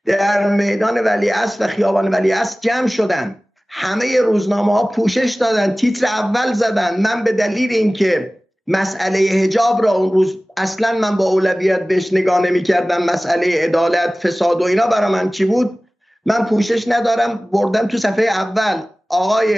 در میدان ولی و خیابان ولی جمع شدن. همه روزنامه ها پوشش دادن تیتر اول زدن. من به دلیل اینکه مسئله هجاب را اون روز اصلا من با اولویت بهش نگاه نمی کردم مسئله عدالت فساد و اینا برای من چی بود؟ من پوشش ندارم بردم تو صفحه اول. آقای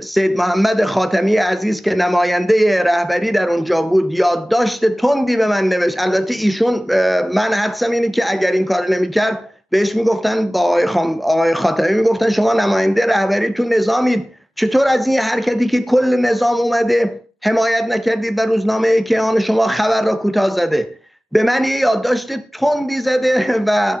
سید محمد خاتمی عزیز که نماینده رهبری در اونجا بود یادداشت تندی به من نوشت. البته ایشون من حدسم اینه که اگر این کار نمی‌کرد بهش می‌گفتن با آقای, خام... آقای خاتمی می‌گفتن شما نماینده رهبری تو نظامید. چطور از این حرکتی که کل نظام اومده حمایت نکردید و روزنامه که آن شما خبر را کوتاه زده؟ به من یه یادداشت تندی زده و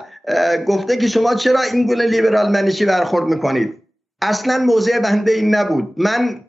گفته که شما چرا این گونه لیبرال منشی برخورد می‌کنید؟ اصلا موضع بنده این نبود. من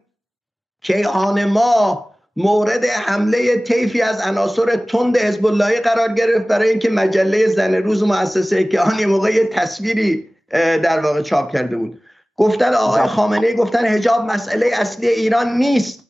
کیهان ما مورد حمله طیفی از عناصر تند حزب قرار گرفت برای اینکه مجله زن روز مؤسسه که آن موقع یه تصویری در واقع چاپ کرده بود. گفتن آقای خامنه گفتن حجاب مسئله اصلی ایران نیست.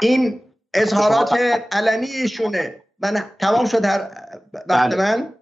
این اظهارات علنی ایشونه. من تمام شد هر وقت بله. من؟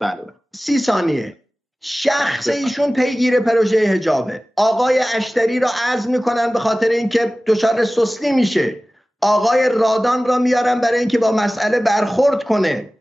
بله. سی ثانیه. شخص ایشون پیگیر پروژه هجابه آقای اشتری را عزم می‌کنن به خاطر اینکه دچار سستی میشه. آقای رادان را میارن برای اینکه با مسئله برخورد کنه.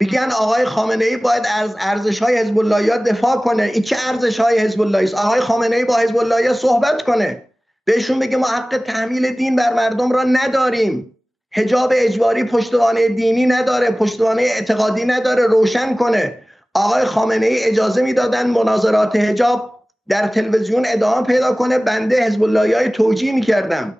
میگن آقای خامنه ای باید از ارزش های حزب الله دفاع کنه. این چه ارزش های حزب الله است؟ آقای خامنه ای با حزب الله صحبت کنه. بهشون بگه ما حق تحمیل دین بر مردم را نداریم. حجاب اجباری پشتوانه دینی نداره پشتوانه اعتقادی نداره روشن کنه. آقای خامنه ای اجازه می‌دادن مناظرات حجاب در تلویزیون ادامه پیدا کنه. بنده حزب اللهی های توجیه می‌کردم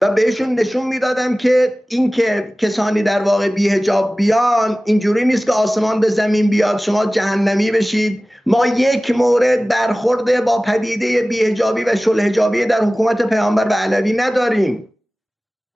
و بهشون نشون می‌دادم که این که کسانی در واقع بی هجاب بیان اینجوری نیست که آسمان به زمین بیاد شما جهنمی بشید. ما یک مورد برخورده با پدیده بیهجابی و شلهجابی در حکومت پیامبر و علوی نداریم.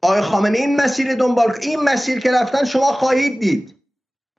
آقای خامنه این مسیر دنبال این مسیر که رفتن شما خواهید دید.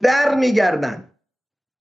در میگردن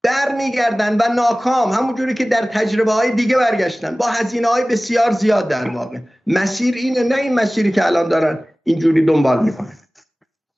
در میگردن و ناکام همونجوری که در تجربه های دیگه برگشتن با هزینه های بسیار زیاد در واقع. مسیر اینه نه این مسیری که الان دارن اینجوری دنبال می‌کنن.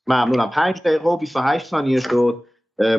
ممنونم. 5 دقیقه و 28 ثانیه شد.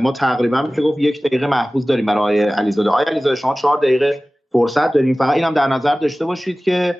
ما تقریبا میشه گفت یک دقیقه محفوظ داریم برای علیزاده. آقای علیزاده شما چهار دقیقه فرصت داریم. فقط اینم در نظر داشته باشید که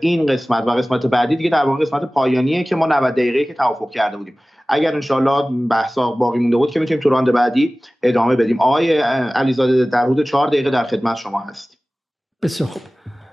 این قسمت و قسمت بعدی دیگه در واقع قسمت پایانیه که ما 90 دقیقه که توافق کرده بودیم. اگر انشالله بحثا باقی مونده بود که می‌تونیم تو راند بعدی ادامه بدیم. آقای علیزاده در حدود چهار دقیقه در خدمت شما هستیم. بسیار خوب.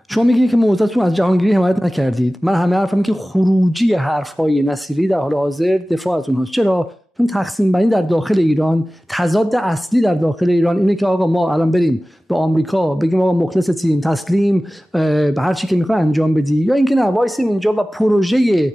شما میگید که موضوعتون از جهانگیری حمایت نکردید. من همه حرفم که خروجی حرفهای نصیری در حال حاضر دفاع از اونهاست. چرا؟ چون تقسیم بندی در داخل ایران تضاد اصلی در داخل ایران اینه که آقا ما الان بریم به آمریکا بگیم آقا مخلص تیم تسلیم به هر چی که می‌خوای انجام بدی. یا اینکه نه وایسیم اینجا و پروژه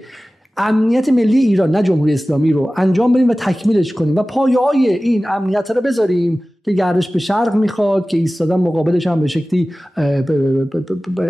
امنیت ملی ایران نه جمهوری اسلامی رو انجام بدیم و تکمیلش کنیم و پایه‌های این امنیت رو بذاریم که گردش به شرق می‌خواد که ایستادن مقابلش هم به شکلی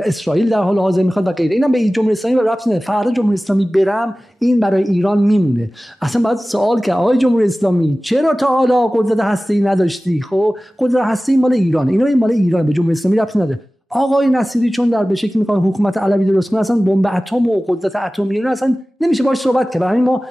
اسرائیل در حال حاضر می‌خواد و غیره. اینم به جمهوری اسلامی و رفت فردا جمهوری اسلامی برم این برای ایران میمونه. اصلا باید سوال که آقای جمهوری اسلامی چرا تا حالا قدرت هسته نداشتی؟ خب قدرت هسته مال ایران اینا این مال ایران به جمهوری اسلامی رفت نداره. آقای نصیری چون در به شکلی می‌خواد حکومت علوی درست کنه اصلا بمب اتم و قدرت اتمی اصلا نمیشه باش صحبت کرد. برای ما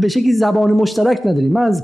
به شکلی زبان مشترک نداریم. من از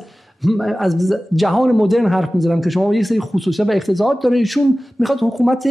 از جهان مدرن حرف می‌زنم که شما یک سری خصوصیت و اقتضاعات داره. ایشون می‌خواد حکومت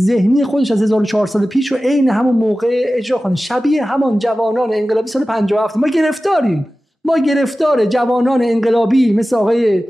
ذهنی خودش از 1400 پیش و عین همون موقع اجرا کنه. شبیه همان جوانان انقلابی سال 57 ما گرفتاریم. ما گرفتار جوانان انقلابی مثل آقای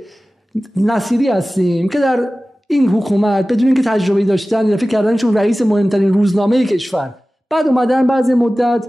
نصیری هستیم که در این حکومت بدون اینکه تجربه داشتن دفعه کردنشون رئیس مهمترین روزنامه کشور. بعد اومدن بعضی مدت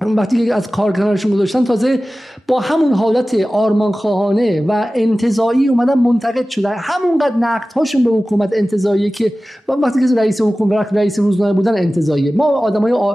وقتی که از کارکنانشون گذاشتن تازه با همون حالت آرمانخواهانه و انتظایی اومدن منتقد شدن. همونقدر نقد هاشون به حکومت انتظاییه که وقتی که رئیس حکومت رئیس روزنامه بودن انتظاییه. ما آدمای آ...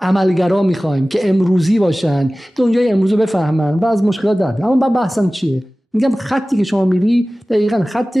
عملگرا می‌خوایم که امروزی باشن دنیای امروز رو بفهمن و از مشکلات در اما بعد بحثم چیه؟ میگم خطی که شما میری دقیقا خط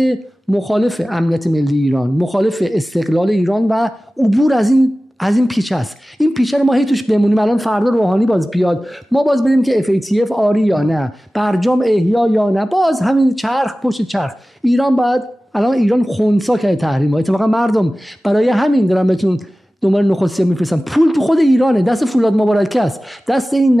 مخالف امنیت ملی ایران مخالف استقلال ایران و عبور از این از این پیچ است. این پیچه رو ما هی توش بمونیم. الان فردا روحانی باز بیاد. ما باز بریم که FATF آری یا نه. برجام احیا یا نه. باز همین چرخ پشت چرخ. ایران باید الان ایران خونسا کرده تحریم ها. اتفاقا مردم برای همین دارن بهتون دنبال نخستی میفرستن پول تو خود ایرانه. دست فولاد مبارکه است دست این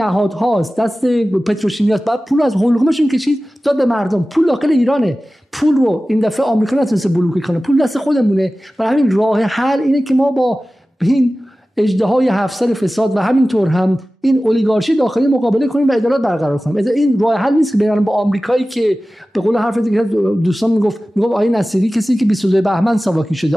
نهادهاست دست پتروشیمی بعد پول از حلقومشون کشید داد به مردم. پول داخل ایرانه. پول رو این دفعه آمریکا نتونسته بلوک کنه. پول دست خودمونه. برای همین راه حل اینه که ما با این اجده های فساد و همینطور هم این اولیگارشی داخلی مقابله کنیم و عدالت برقرار کنیم. این راه حل نیست که برن با آمریکایی که به قول حرف دیگه دوستان می‌گفت می‌گفت آقای نصیری کسی که 22 بهمن ساواکی شده.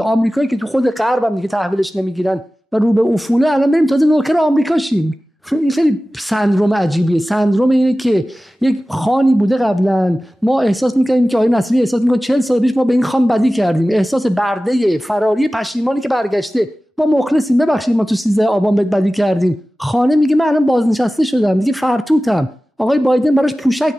آمریکایی که تو خود غرب هم دیگه تحویلش نمی‌گیرن و رو به افوله الان بریم تازه نوکر آمریکا شیم. این خیلی سندروم عجیبیه. سندروم اینه که یک خانی بوده قبلا ما احساس می‌کنیم که آقای نصیری احساس می‌کنه 40 سال پیش ما به این خان بدی کردیم. احساس برده فراری پشیمانی که برگشته. ما مخلصیم. ببخشید ما تو 13 آبان بد بدی کردیم. خانه میگه من الان بازنشسته شدم. دیگه فرتوتم. آقای بایدن براش پوشک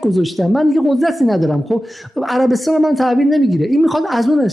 گذاشتم. من دیگه قدرتی ندارم. خب عربستان من تحویل نمی‌گیره. این می‌خواد از اون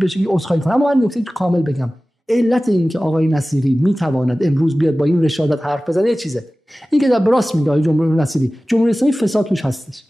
بشه عذرخواهی کنه. اما من نکته کامل بگم. علت این که آقای نصیری می‌تواند امروز بیاد با این رشادت حرف بزنه یه چیزه. این که در براس میگه آقای جمهوری نصیری. جمهوری اسلامی فساد توش هستش.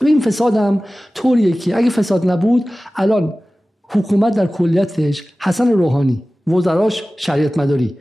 این فساد هم طوریه که اگه فساد نبود الان حکومت در کلیتش حسن روحانی وزراش شریعت مداری.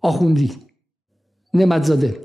آخوندی. نمتزاده.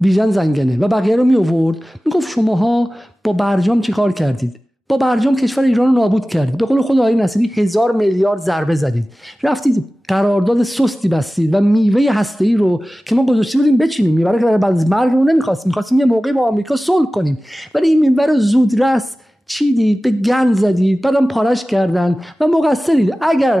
بیژن زنگنه. و بقیه رو می آورد می‌گفت شماها با برجام چی کار کردید؟ با برجام کشور ایران رو نابود کردید. به قول خود آقای نصیری هزار میلیارد ضربه زدید. رفتید قرارداد سستی بستید و میوه هسته ای رو که ما گذاشته بودیم بچینیم. میوه رو بعد از مرگ رو نمی‌خواستیم. می‌خواستیم یه موقعی با آمریکا صلح کنیم. ولی این میوه رو زودرس چیدید به گند زدید بعدم پارش کردن و مقصرید. اگر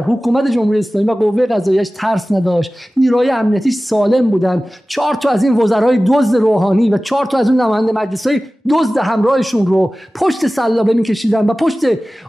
حکومت جمهوری اسلامی و قوه قضاییش ترس نداشت نیروهای امنیتیش سالم بودن چهار تا از این وزرای دزد روحانی و چهار تا از اون نماینده مجلسای دزد همراهشون رو پشت سلابه میکشیدن و پشت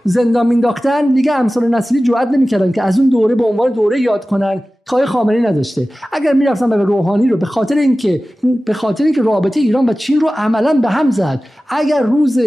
زندان مینداختن دیگه امثال نسلی جرئت نمی‌کردن که از اون دوره به عنوان دوره یاد کنن. کای خامنه‌ای نداشته. اگر می‌رفتن به روحانی رو به خاطر اینکه به خاطر اینکه رابطه ایران و چین رو عملا به هم زد. اگر روز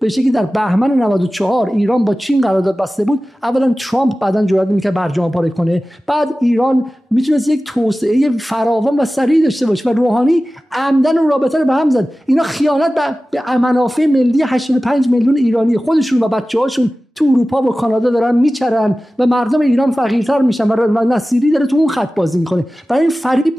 به شکلی در بهمن 94 ایران با چین قرارداد بسته بود اولا ترامپ بعدا جرئت نمی‌کرد برجام پاره کنه. بعد ایران می‌تونست یک توسعه فراوان و سریع داشته باشه و روحانی عمدن اون رابطه رو به هم زد. اینا خیانت به منافع ملی 85 میلیون ایرانی خودشون و بچه‌هاشون تو اروپا و کانادا دارن میچرن و مردم ایران فقیرتر میشن و نصیری داره تو اون خط بازی می‌کنه. برای این فریب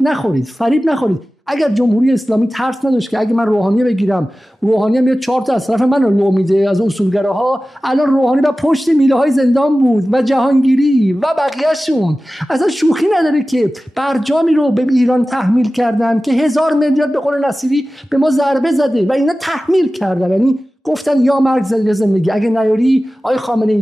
نخورید فریب نخورید. اگر جمهوری اسلامی ترس نداشت که اگه من روحانی بگیرم روحانی میاد چهار تا از طرف من رو لو میده از اصولگراها الان روحانی با پشت میله های زندان بود و جهانگیری و بقیهشون. اصلا شوخی نداره که برجامی رو به ایران تحمیل کردن که هزار میلیارد به قول نصیری به ما ضربه زده و اینا تحمیل کردن. یعنی گفتن یا مرگ زندگی زندگی. اگه نیاری آی خامنه ای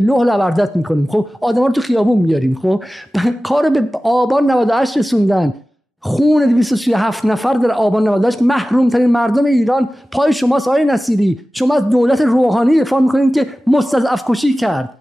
لوح لوردت می‌کنیم. خب آدما رو تو خیابون میاریم. خب کار به آبان 98 رسوندن. خون 237 نفر در آبان 98 محروم ترین مردم ایران. پای شماست آی نصیری. شما از دولت روحانی. دفاع می‌کنین که مستضعف کشی کرد.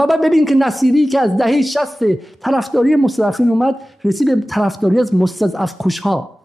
و ببین که نصیری که از دهه 60 طرفداری مستضعفین اومد رسید به طرفداری از مستضعف کشها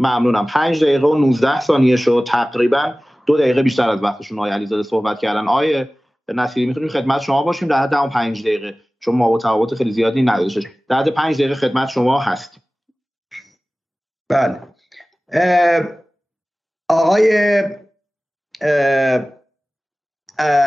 ممنونم. 5 دقیقه و 19 ثانیه شد. تقریبا دو دقیقه بیشتر از وقتشون آقای علیزاده صحبت کردن. آقای نصیری می‌تونیم خدمت شما باشیم؟ در حد اون 5 دقیقه چون ما با تفاوت خیلی زیادی نداشته در حد 5 دقیقه خدمت شما هستیم. بله. آقای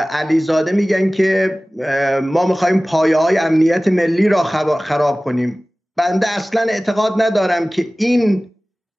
علیزاده میگن که ما می‌خوایم پایه های امنیت ملی را خراب کنیم. بنده اصلا اعتقاد ندارم که این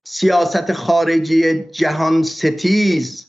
سیاست خارجی جهان ستیز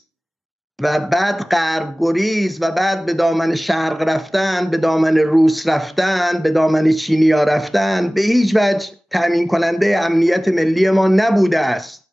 و بعد غرب گریز و بعد به دامن شرق رفتن به دامن روس رفتن به دامن چینیا رفتن به هیچ وجه تأمین کننده امنیت ملی ما نبوده است.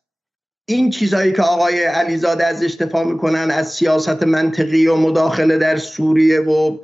این چیزهایی که آقای علیزاده از دفاع می‌کنن از سیاست منطقی و مداخله در سوریه و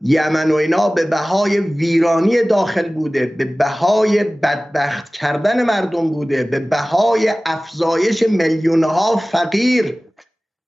یمن و اینا به بهای ویرانی داخل بوده به بهای بدبخت کردن مردم بوده به بهای افزایش میلیونها فقیر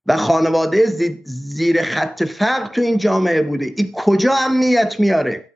و خانواده زیر خط فقر تو این جامعه بوده. این کجا امنیت میاره؟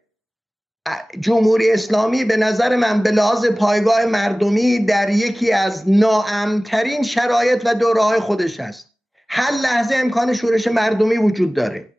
جمهوری اسلامی به نظر من به لحاظ پایگاه مردمی در یکی از ناامترین شرایط و دوره خودش هست. هر لحظه امکان شورش مردمی وجود داره.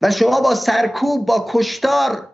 و شما با سرکوب با کشتار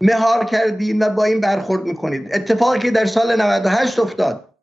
مهار کردید و با این برخورد می‌کنید. اتفاقی که در سال 98 افتاد.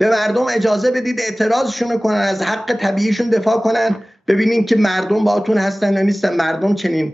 به مردم اجازه بدید اعتراضشون کنن از حق طبیعیشون دفاع کنن. ببینید که مردم باتون هستن یا نیستن. مردم چنین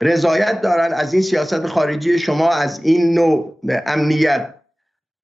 رضایت دارن از این سیاست خارجی شما از این نوع امنیت.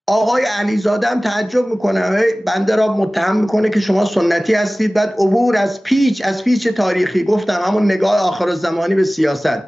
آقای علیزاده هم تعجب می‌کنه. بنده را متهم می‌کنه که شما سنتی هستید. بعد عبور از پیچ از پیچ تاریخی. گفتم همون نگاه آخر زمانی به سیاست.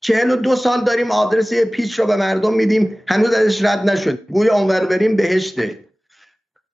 چهل و دو سال داریم آدرس پیچ رو به مردم میدیم. هنوز ازش رد نشد. گوی اونور بریم بهشته.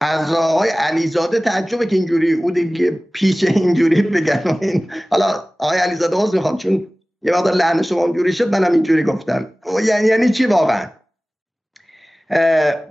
از آقای علیزاده تعجبه که اینجوری او دیگه پیچ اینجوری بگن. این حالا آقای علیزاده عذر می‌خوام چون یه وقت لحن شما اونجوری شد منم اینجوری گفتم. یعنی یعنی چی واقعا؟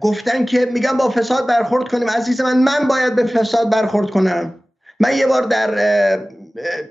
گفتن که میگم با فساد برخورد کنیم. عزیز من من باید به فساد برخورد کنم. من یه بار در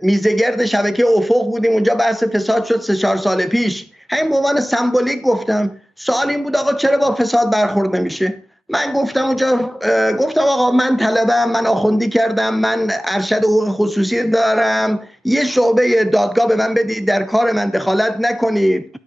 میزگرد شبکه افق بودیم. اونجا بحث فساد شد سه چهار سال پیش. همین به عنوان سمبولیک گفتم. سوال این بود آقا چرا با فساد برخورد نمیشه؟ من گفتم اونجا گفتم آقا من طلبم من آخوندی کردم من ارشد حقوق خصوصی دارم. یه شعبه دادگاه به من بدید در کار من دخالت نکنید.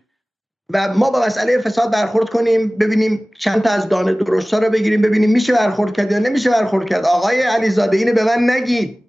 و ما با مسئله فساد برخورد کنیم ببینیم چند تا از دانه درشتا رو بگیریم ببینیم میشه برخورد کرد یا نمیشه برخورد کرد. آقای علیزاده اینو به من نگید.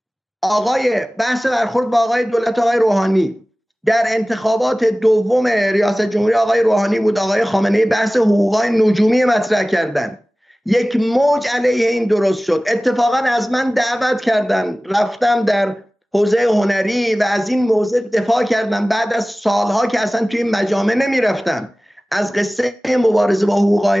آقای بحث برخورد با آقای دولت آقای روحانی. در انتخابات دوم ریاست جمهوری آقای روحانی بود. آقای خامنه بحث حقوقای نجومی مطرح کردن. یک موج علیه این درست شد. اتفاقا از من دعوت کردن. رفتم در حوزه هنری و از این موضوع دفاع کردم. بعد از سالها که اصلا توی مجامع نمی‌رفتم. از قصه مبارزه با حقوقای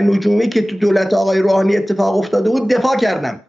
نجومی که تو دولت آقای روحانی اتفاق افتاده بود دفاع کردم.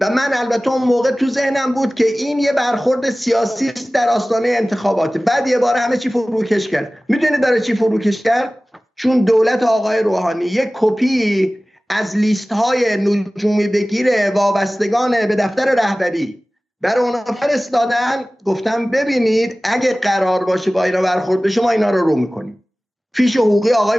و من البته اون موقع تو ذهنم بود که این یه برخورد سیاسی در آستانه انتخابات. بعد یه بار همه چی فروکش کرد. می‌دونی داره چی فروکش کرد؟ چون دولت آقای روحانی یک کپی از لیست های نجومی بگیره وابستگان به دفتر رهبری. برای اونا فرستادن گفتم ببینید اگه قرار باشه با اینا برخورد بشه ما اینا رو رو می‌کنیم. فیش حقوقی آقای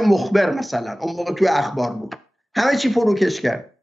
مخبر مثلا اون موقع توی اخبار بود. همه چی فروکش کرد.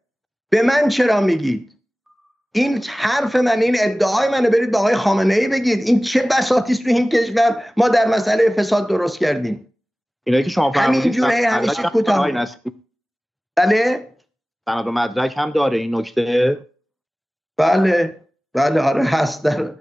به من چرا میگید؟ این حرف من این ادعای منو برید به آقای خامنه ای بگید. این چه بساطی است تو این کشور؟ ما در مسئله فساد درست کردیم. اینایی که شما جوره همیشه کوتاه. بله؟ سند و مدرک هم داره این نکته. بله بله آره هست در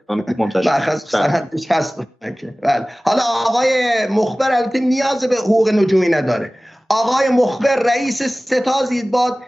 مأخذ سندش هست بله. حالا آقای مخبر البته نیاز به حقوق نجومی نداره. آقای مخبر رئیس ستازید باد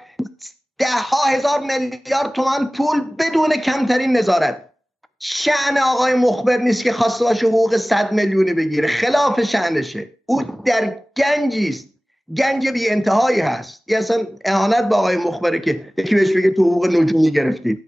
ده ها هزار میلیارد تومان پول بدون کمترین نظارت. شعن آقای مخبر نیست که خواسته باشه حقوق صد میلیونی بگیره. خلاف شعنشه او در گنجی است. گنج بی انتهایی هست. یه اصلا اهانت به آقای مخبره که یکی بهش بگه تو حقوق نجومی گرفتید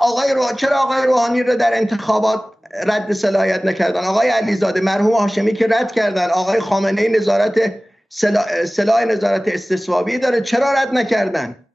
آقای رو... چرا آقای روحانی رو در انتخابات رد صلاحیت نکردن؟ آقای علیزاده مرحوم هاشمی که رد کردن. آقای خامنه نظارت سلاح نظارت استصوابی داره. چرا رد نکردن؟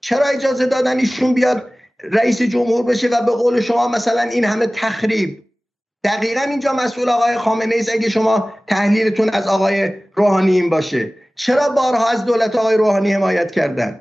چرا اجازه دادن ایشون بیاد رئیس جمهور بشه و به قول شما مثلا این همه تخریب؟ دقیقا اینجا مسئول آقای خامنه ایست اگه شما تحلیلتون از آقای روحانی این باشه. چرا بارها از دولت آقای روحانی حمایت کردن؟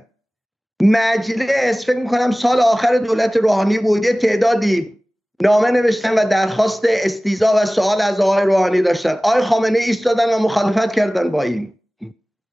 مجلس فکر می‌کنم سال آخر دولت روحانی بود یه تعدادی نامه نوشتن و درخواست استیزا و سوال از آقای روحانی داشتن. آقای خامنه ایستادن و مخالفت کردن با این.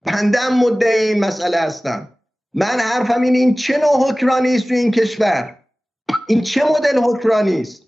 بنده مدعی این مسئله هستم من حرفم این این چه نوع حکرانی است تو این کشور؟ این چه مدل حکرانی است؟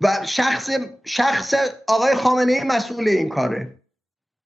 و شخص شخص آقای خامنه ای مسئول این کاره.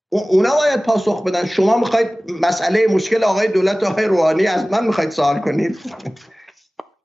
اونا باید پاسخ بدن. شما می‌خواید مسئله مشکل آقای دولت آقای روحانی از من می‌خواید سوال کنید.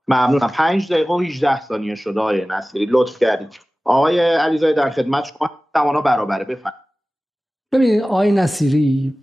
ممنونم. پنج دقیقه و 18 ثانیه شده آقای نصیری. لطف کردید. آقای علیزاده در خدمت شما زمانا برابره. بفهم ببینید آقای نصیری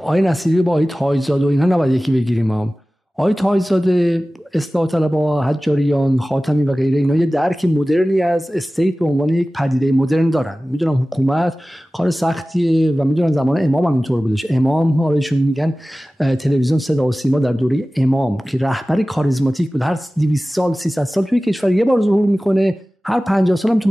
آقای نصیری با آقای تایزاد و اینها نباید یکی بگیریم هم آقای تایزاده اصلاح طلبا حجاریان خاتمی و غیره اینا یه درک مدرنی از استیت به عنوان یک پدیده مدرن دارن. می‌دونم حکومت کار سختیه و می‌دونم زمان امام هم اینطور بودش. امام حالشون میگن تلویزیون صدا و سیما در دوره امام که رهبری کاریزماتیک بود. هر 200 سال 300 سال توی کشور یه بار ظهور می‌کنه. هر 50 سال هم تو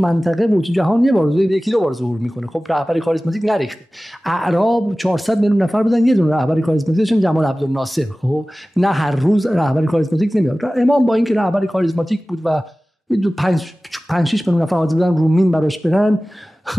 منطقه و تو جهان یه بار یکی دو بار ظهور می‌کنه. خب رهبری کاریزماتیک نریخته. اعراب 400 میلیون نفر بودن یه دونه رهبری کاریزماتیک داشتن جمال عبدالناصر. خب نه هر روز رهبری کاریزماتیک نمیاد. امام با اینکه رهبری کاریزماتیک بود و 5 5 میلیون نفر حاضر بودن رومین براش برن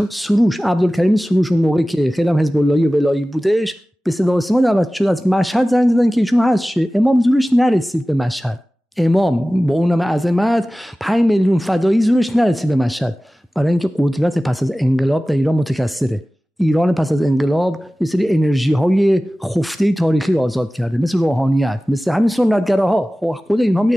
سروش عبدالکریم سروش اون موقع که خیلی هم حزب اللهی و ولایی بودش به صدا سیما دعوت شد از مشهد زنگ زدن که ایشون هست شه. امام زورش نرسید به مشهد. امام با اون عظمت 5 میلیون فدایی زورش نرسید به مشهد. برای اینکه قدرت پس از انقلاب در ایران متکثره. ایران پس از انقلاب یه سری انرژی های خفته تاریخی رو آزاد کرده مثل روحانیت مثل همین سنتگراها. خب خود اینها می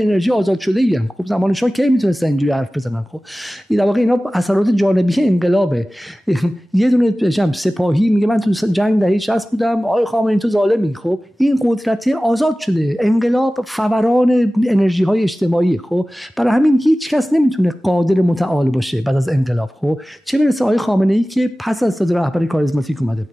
انرژی آزاد شده ای خب زمان شاه کی می‌تونستن اینجوری حرف بزنن؟ خب این در واقع اینا اثرات جانبی انقلابه. یه دونه سپاهی میگه من تو جنگ دهه 60 بودم آقای خامنه‌ای تو ظالمی. خب این قدرت آزاد شده. انقلاب فوران انرژی های اجتماعی. خب برای همین هیچ کس نمی‌تونه قادر متعال باشه بعد از انقلاب. خب چه برسه آقای خامنه ای که پس از رهبری کاریزماتیک اومده.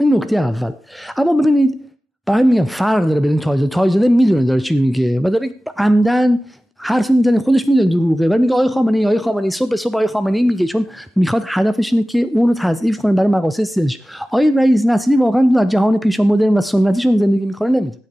این نکته اول. اما ببینید برای میگم فرق داره بین تایزاده تایزاده می‌دونه داره چی میگه و داره عمدن حرف می‌زنه. خودش می‌دونه دروغه ولی میگه آقای خامنه‌ای آقای خامنه‌ای صبح به صبح آقای خامنه‌ای میگه چون می‌خواد هدفش اینه که اون رو تضعیف کنه برای مقاصد سیاسیش آقای رئیس نصیری واقعا در جهان پیشا مدرن و سنتیشون زندگی می‌کنه نمی‌دونه.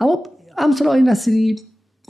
اما امثال آقای نصیری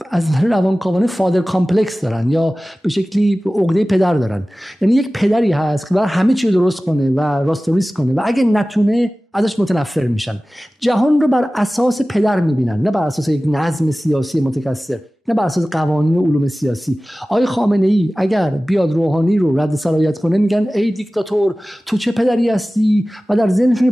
از نظر روانکاوانه father complex دارن یا به شکلی عقده پدر دارن. یعنی یک پدری هست که همه چی درست کنه و راست و ریس کنه و اگه نتونه ازش متنفر میشن. جهان رو بر اساس پدر می‌بینن نه بر اساس یک نظم سیاسی متکثر نه بر اساس قوانین علوم سیاسی. آقای خامنه ای اگر بیاد روحانی رو رد صلاحیت کنه میگن ای دیکتاتور تو چه پدری هستی؟ و در ذهنشون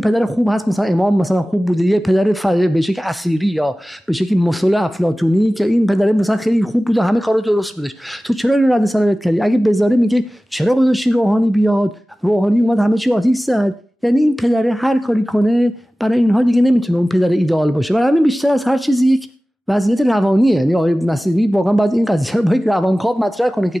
پدر خوب هست مثلا امام مثلا خوب بوده یه پدر به شکل اسیری یا به شکل مسل افلاطونی که این پدر مثلا خیلی خوب بوده همه کارو درست بودش. تو چرا اینو رد صلاحیت کردی؟ اگه بذاره میگه چرا گذاشتی روحانی بیاد؟ روحانی اومد همه چی آتیش زد. یعنی این پدره هر کاری کنه برای اینها دیگه نمی‌تونه اون پدر ایدئال باشه. برای همین بیشتر از هر چیزی یک وضعیت روانیه. یعنی آقای نصیری واقعا باید این قضیه رو با یک روانکاو مطرح کنه که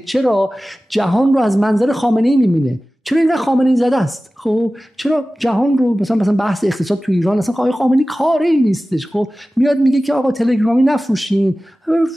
چرا جهان رو از منظر خامنه ای می‌بینه. چرا این خامنه ای زده است؟ خب چرا جهان رو مثلا مثلا بحث اقتصاد تو ایران اصلا آقای خامنه‌ای کاری نیستش. خب میاد میگه که آقا تلگرامی نفروشین.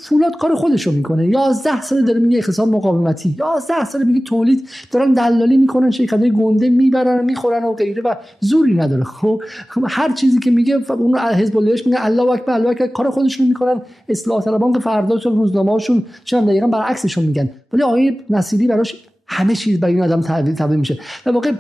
فولاد کار خودشو می‌کنه. 11 سال داره میگه اقتصاد مقاومتی. 11 سال میگه تولید دارن دلالی می‌کنن شرکتای گنده می‌برن می‌خورن و غیره و زوری نداره. خب هر چیزی که میگه اون حزب اللهش میگه الله اکبر الله اکبر کار خودشون می‌کنن. اصلاح طلبان که فردا تو روزنامه‌هاشون چون دقیقاً برعکسشون میگن. ولی آقای نصیری براش همه چیز برای این آدم تبدیل میشه. در واقع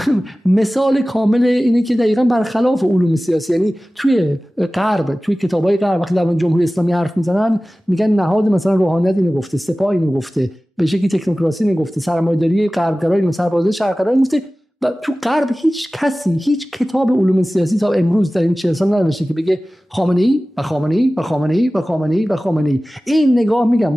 مثال کامل اینه که دقیقا برخلاف علوم سیاسی یعنی توی غرب توی کتابای غرب وقتی در جمهوری اسلامی حرف می‌زنن میگن نهاد مثلا روحانیت اینو گفته سپاه اینو گفته به شکلی تکنوکراسی اینو گفته سرمایه‌داری غربگرایی سربازی شرقگرایی گفته. و تو غرب هیچ کسی هیچ کتاب علوم سیاسی تا امروز در این 40 سال ننوشته که بگه خامنه ای و خامنه ای و خامنه ای و خامنه ای و خامنه ای این نگاه میگم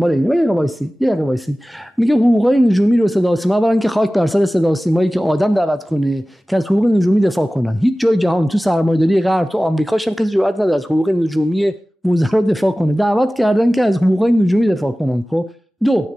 بالا این یه وایسی یه وایسی. میگه حقوقای نجومی رو صدا سیما برن که خاک بر سر صدا سیمایی که آدم دعوت کنه که از حقوق نجومی دفاع کنن. هیچ جای جهان تو سرمایه‌داری غرب تو آمریکا هم کسی جرئت نداره از حقوق نجومی وزرا دفاع کنه. دعوت کردن که از حقوقای نجومی دفاع کنن خب؟ دو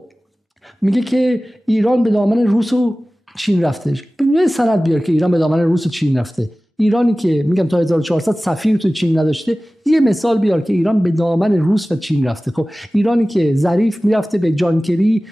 میگه که ایران به دامن روس و چین رفتش یه سند بیار که ایران به دامن روس و چین رفته. ایرانی که میگم تا 1400 سفیر تو چین نداشته یه مثال بیار که ایران به دامن روس و چین رفته. خب ایرانی که ظریف می‌رفته به جانکری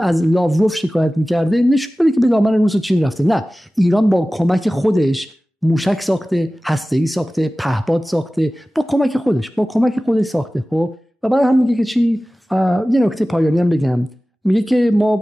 از لاوروف شکایت می‌کرده نشون بده که به دامن روس و چین رفته. نه ایران با کمک خودش موشک ساخته هسته ای ساخته پهپاد ساخته. با کمک خودش با کمک خودش ساخته. خب و بعد هم میگه که چی؟ یه نکته پایانی هم بگم. میگه که ما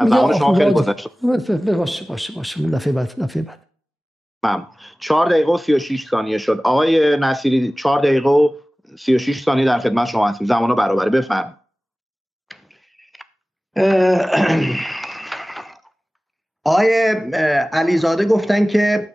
زمان شما خیلی گذشته باشه باشه باشه. دفعه بعد دفعه بعد. مم. 4 دقیقه و 36 ثانیه شد. آقای نصیری 4 دقیقه و 36 ثانیه در خدمت شما هستیم. زمان رو برابره بفرم آقای علیزاده گفتن که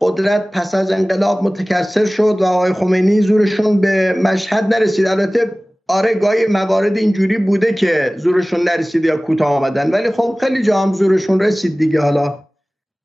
قدرت پس از انقلاب متکثر شد و آقای خمینی زورشون به مشهد نرسید. البته آره گاهی موارد اینجوری بوده که زورشون نرسید یا کوتاه آمدن. ولی خب خیلی جا زورشون رسید دیگه. حالا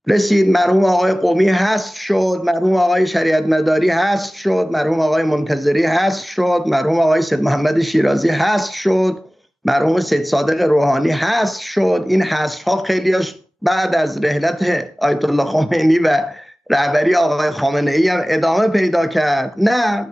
رسید مرحوم آقای قومی هست شد مرحوم آقای شریعت مداری هست شد مرحوم آقای منتظری هست شد مرحوم آقای سید محمد شیرازی هست شد مرحوم سید صادق روحانی هست شد. این هست ها خیلیاش بعد از رحلت آیت الله خمینی و رهبری آقای خامنه ای هم ادامه پیدا کرد. نه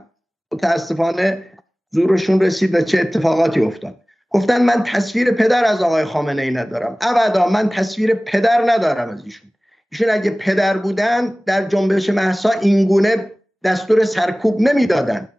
متاسفانه زورشون رسید و چه اتفاقاتی افتاد. گفتن من تصویر پدر از آقای خامنه ای ندارم. ابدا من تصویر پدر ندارم از ایشون. ایشون اگه پدر بودن در جنبش محسا اینگونه دستور سرکوب نمی‌دادن.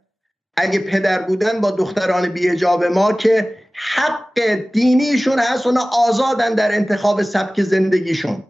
اگه پدر بودن با دختران بیهجاب ما که حق دینیشون هست اونا آزادن در انتخاب سبک زندگیشون.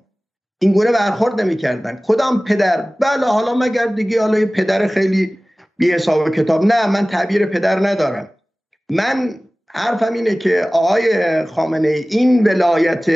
این گونه برخورد نمی‌کردن. کدام پدر؟ بله حالا مگر دیگه حالا یه پدر خیلی بی حساب کتاب. نه من تعبیر پدر ندارم. من حرفم اینه که آقای خامنه این ولایت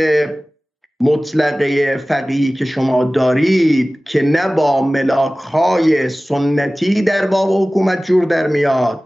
مطلقه فقیهی که شما دارید که نه با ملاک های سنتی در باب حکومت جور در میاد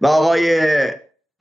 و آقای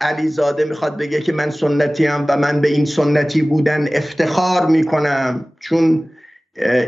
علیزاده می‌خواد بگه که من سنتی هم و من به این سنتی بودن افتخار می‌کنم چون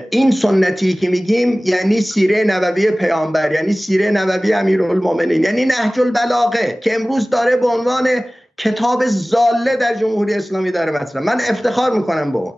این سنتی که میگیم یعنی سیره نبوی پیامبر یعنی سیره نبوی امیرالمومنین یعنی نهج البلاغه که امروز داره به عنوان کتاب زاله در جمهوری اسلامی داره مطرح. من افتخار می‌کنم به اون.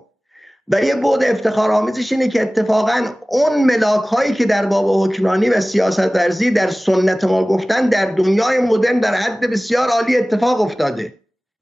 و یه بود افتخار آمیزش اینه که اتفاقا اون ملاک هایی که در باب حکمرانی و سیاست ورزی در سنت ما گفتن در دنیای مدرن در حد بسیار عالی اتفاق افتاده.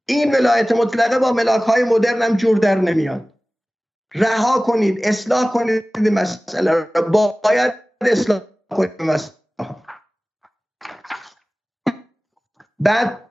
این ولایت مطلقه با ملاک های مدرن هم جور در نمیاد. رها کنید اصلاح کنید مسئله را باید اصلاح کنید مسئله بعد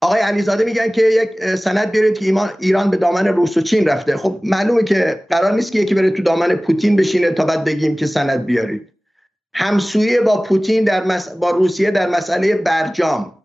آقای علیزاده میگن که یک سند بیارید که ایران به دامن روس و چین رفته. خب معلومه که قرار نیست که یکی بره تو دامن پوتین بشینه تا بعد بگیم که سند بیارید. همسویه با پوتین در با روسیه در مسئله برجام.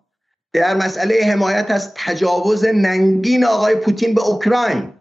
در مسئله حمایت از تجاوز ننگین آقای پوتین به اوکراین.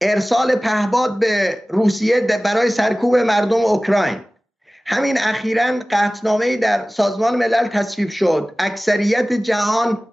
ارسال پهباد به روسیه برای سرکوب مردم اوکراین. همین اخیرا قطنامه در سازمان ملل تصویب شد. اکثریت جهان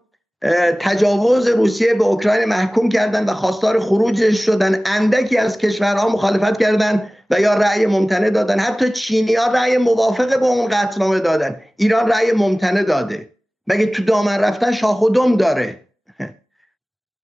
تجاوز روسیه به اوکراین محکوم کردن و خواستار خروجش شدن. اندکی از کشورها مخالفت کردن و یا رأی ممتنع دادن. حتی چینی ها رأی موافق به اون قطعنامه دادن. ایران رأی ممتنع داده. مگه تو دامن رفتن شاخ و دم داره؟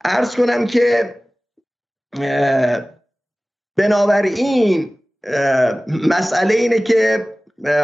ارز کنم که بنابراین مسئله اینه که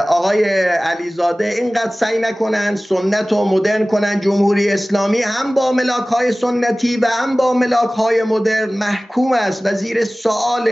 آقای علیزاده اینقدر سعی نکنن سنت و مدرن کنن جمهوری اسلامی هم با ملاک های سنتی و هم با ملاک های مدرن محکوم است و زیر سوال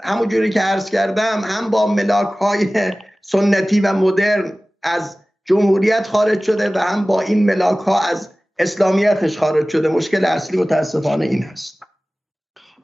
همونجوری که عرض کردم هم با ملاک های سنتی و مدرن از جمهوریت خارج شده و هم با این ملاک ها از اسلامیتش خارج شده. مشکل اصلی متاسفانه این هست.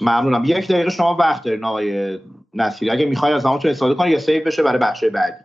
ممنونم. یک دقیقه شما وقت دارین آقای نصیری. اگه می‌خوای از زمانتون استفاده کنی یا سیو بشه برای بخش بعدی.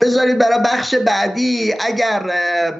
بذارید برای بخش بعدی اگر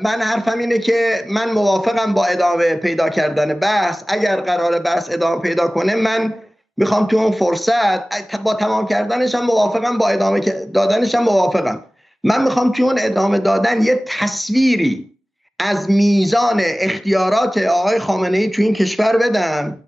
من حرفم اینه که من موافقم با ادامه پیدا کردن بحث. اگر قرار بحث ادامه پیدا کنه من می‌خوام تو اون فرصت با تمام کردنش هم موافقم با ادامه دادنش موافقم. من می‌خوام تو اون ادامه دادن یه تصویری از میزان اختیارات آقای خامنه ای تو این کشور بدم.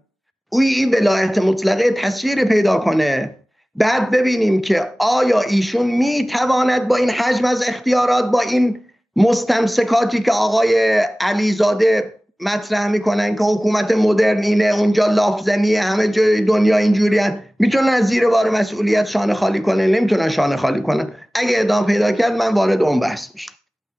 او این ولایت مطلقه تصویر پیدا کنه. بعد ببینیم که آیا ایشون می‌تواند با این حجم از اختیارات با این مستمسکاتی که آقای علیزاده مطرح می‌کنن که حکومت مدرن اینه اونجا لافزنیه همه جای دنیا اینجوری می‌تونن از زیر بار مسئولیت شانه خالی کنن؟ نمی‌تونن شانه خالی کنن. اگه ادامه پیدا کرد من وارد اون بحث میشم.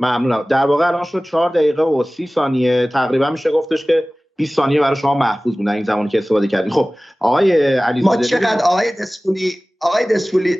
ممنونم در واقع الان شد چهار دقیقه و سی ثانیه. تقریبا میشه گفتش که 20 ثانیه برای شما محفوظ بودن این زمانی که استفاده کردین. خب آقای علی ما چقدر آقای دسفولی آقای دسفولی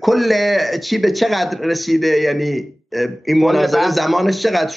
کل چی به چقدر رسیده؟ یعنی این مناظره زمانش چقدر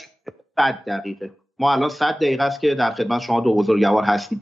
100 دقیقه. ما الان 100 دقیقه است که در خدمت شما دو بزرگوار هستیم.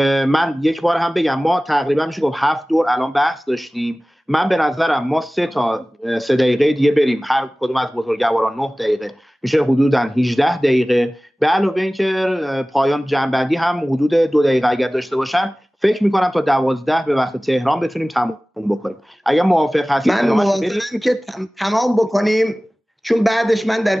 من یک بار هم بگم ما تقریبا میشه گفت هفت دور الان بحث داشتیم. من به نظرم ما سه تا سه دقیقه دیگه بریم. هر کدوم از بزرگواران 9 دقیقه. میشه حدودا 18 دقیقه. به علاوه اینکه پایان جنبندی هم حدود دو دقیقه اگر داشته باشن فکر می‌کنم تا دوازده به وقت تهران بتونیم تمام بکنیم. اگر موافق هستید من موافقم که تمام بکنیم. چون بعدش من در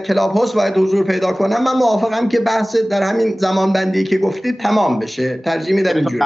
کلاب هاوس باید حضور پیدا کنم. من موافقم که بحث در همین زمان بندی که گفتید تمام بشه. ترجیح میدم اینجوری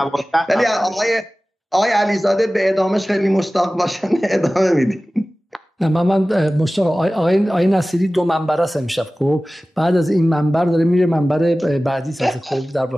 ولی آقای آقای علیزاده به ادامش خیلی مشتاق باشن ادامه میدیم. نه من من مشتاق آقای, آقای نصیری دو منبر است امشب خب؟ بعد از این منبر داره میره منبر بعدی سازه خب؟ در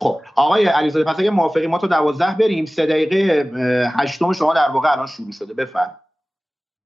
خب آقای علیزاده پس اگه موافقی ما تو دوازده بریم سه دقیقه هشتم شما در واقع الان شروع شده. بفرم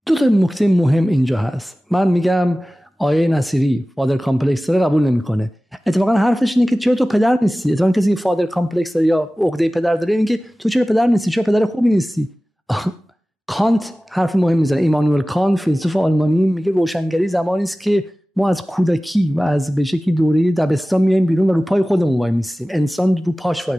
دو تا نکته مهم اینجا هست. من میگم آقای نصیری father complex داره قبول نمی‌کنه. اتفاقا حرفش اینه که چرا تو پدر نیستی؟ اتفاقا کسی father complex یا عقده پدر داره میگه تو چرا پدر نیستی؟ چرا پدر خوبی نیستی؟ کانت حرف مهم می‌زنه. ایمانوئل کانت فیلسوف آلمانی میگه روشنگری زمانی است که ما از کودکی و از به دوره دبستان میایم بیرون و رو پای خودمون وای میستیم انسان رو پاش وای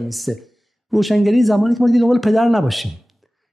میسته روشنگری زمانی که ما دیگه دنبال پدر نباشیم.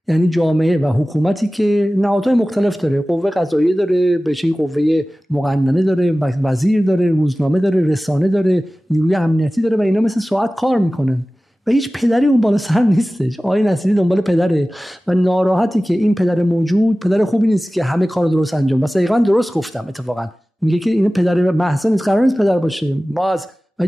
یعنی جامعه و حکومتی که نهادهای مختلف داره قوه قضاییه داره به قوه مقننه داره وزیر داره روزنامه داره رسانه داره نیروی امنیتی داره و اینا مثل ساعت کار می‌کنن. و هیچ پدری اون بالا سر نیستش. آقای نصیری دنبال پدره. و ناراحتی که این پدر موجود پدر خوبی نیست که همه کار درست انجام. و دقیقا درست گفتم اتفاقا. میگه که این پدر محسن نیست. قرار نیست پدر باشه. ما از و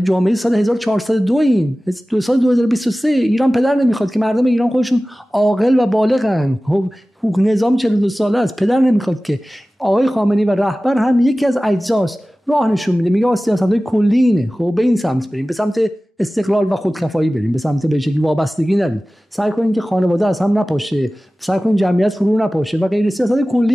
جامعه سال 1402 ایم دو سال 2023 ایران پدر نمی‌خواد که مردم ایران خودشون عاقل و بالغن. خب نظام 42 ساله است. پدر نمی‌خواد که آقای خامنه‌ای و رهبر هم یکی از اجزاست. راه نشون میده. میگه سیاست های کلی اینه. خب به این سمت بریم. به سمت استقلال و خودکفایی بریم. به سمت به شکلی وابستگی نریم سعی کنیم که خانواده از هم نپاشه. سعی کنیم جمعیت فرو نپاشه و غیر سیاست کلی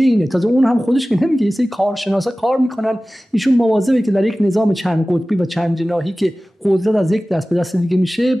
اینه. تازه اون هم خودش که نمیگه. یه کارشناسا کار می‌کنن. ایشون مواظبه که در یک نظام چند قطبی و چند جناحی که قدرت از یک دست به دست دیگه میشه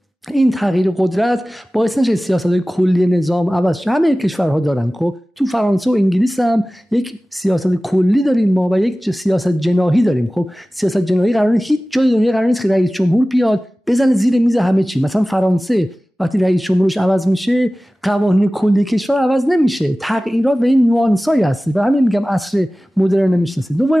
این تغییر قدرت باعث نشه سیاست کلی نظام عوض همه کشورها دارن خب؟ تو فرانسه و انگلیس هم یک سیاست کلی داریم ما و یک سیاست جناهی داریم خب؟ سیاست جناهی قرار هیچ جای دنیا قرار نیست که رئیس جمهور بیاد بزنه زیر میز همه چی. مثلا فرانسه وقتی رئیس جمهورش عوض میشه قوانین کلی کشور عوض نمیشه. تغییرات و این نوانسای هست و همین میگم عصر مدرن نمی‌شناسه. دوم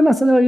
مثلا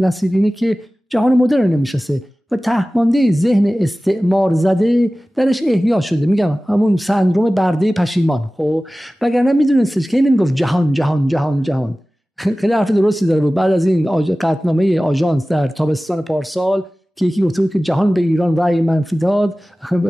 نصیری که جهان مدرن نمی‌شناسه. و تهمانده ذهن استعمار زده درش احیا شده. میگم همون سندروم برده پشیمان. خب؟ وگرنه میدونستش که نمی‌گفت جهان جهان جهان جهان. خیلی حرف درستی داره. بود بعد از این قطنامه آژانس در تابستان پارسال که یکی گفته بود که جهان به ایران رأی منفی داد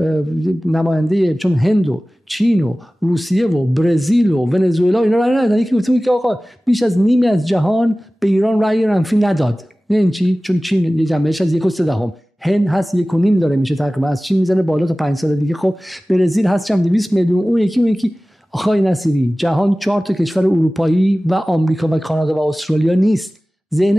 نماینده چون هند و چین و روسیه و برزیل و ونزوئلا اینا رأی ندادن. یکی گفته بود که آقا بیش از نیمی از جهان به ایران رأی منفی نداد. نه چی؟ چون چین یه جنبهش از یک و دهم. هند هست یک و نیم داره میشه تقریبا. از چین می‌زنه بالا تا پنج سال دیگه. خب برزیل هست چند 200 میلیون. اون یکی اون یکی. آقای نصیری جهان چهار تا کشور اروپایی و آمریکا و کانادا و استرالیا نیست. ذهن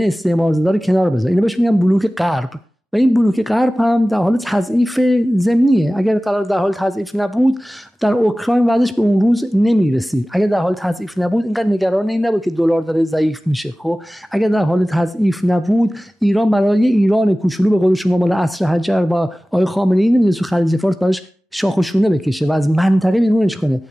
استعمار زده رو کنار بذار. اینو بهش میگن بلوک غرب. و این بلوک غرب هم در حال تضعیف زمینیه اگر قرار در حال تضعیف نبود در اوکراین وضعش به اون روز نمی‌رسید. اگر در حال تضعیف نبود اینقدر نگران این نبود که دلار داره ضعیف میشه خب؟ اگر در حال تضعیف نبود ایران برای ایران کوچولو به قول شما مال عصر حجر و آقای خامنه ای نمیده تو خلیج فارس براش شاخ شونه بکشه و از منطقه بیرونش کنه.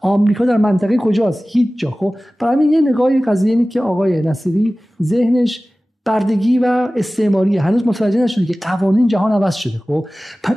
آمریکا در منطقه کجاست؟ هیچ جا خب؟ برای یه نگاهی قضیه اینه که آقای نصیری ذهنش بردگی و استعماری. هنوز متوجه نشده که قوانین جهان عوض شده خب؟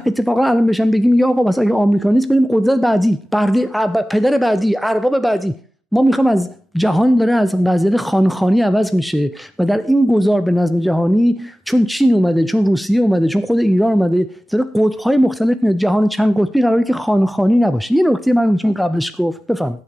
اتفاقا الان بشم بگیم یا آقا بس اگه آمریکا نیست بریم قدرت بعدی برده پدر بعدی ارباب بعدی. ما می‌خوام از جهان داره از وضعیت خانخانی عوض میشه و در این گذار به نظم جهانی چون چین اومده چون روسیه اومده چون خود ایران اومده داره قطب‌های مختلف میاد. جهان چند قطبی قراره که خانخانی نباشه. یه نکته من چون قبلش گفت بفهم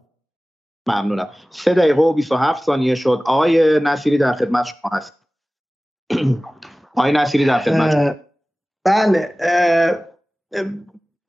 ممنونم. سه دقیقه و 27 ثانیه شد. آقای نصیری در خدمت شما هست آقای نصیری در خدمت. بله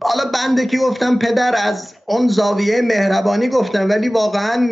حالا بنده که گفتم پدر از اون زاویه مهربانی گفتم ولی واقعا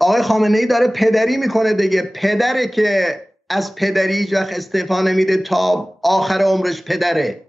آقای خامنه ای داره پدری می‌کنه دیگه. پدره که از پدری هیچ وقت استعفا نمیده تا آخر عمرش پدره.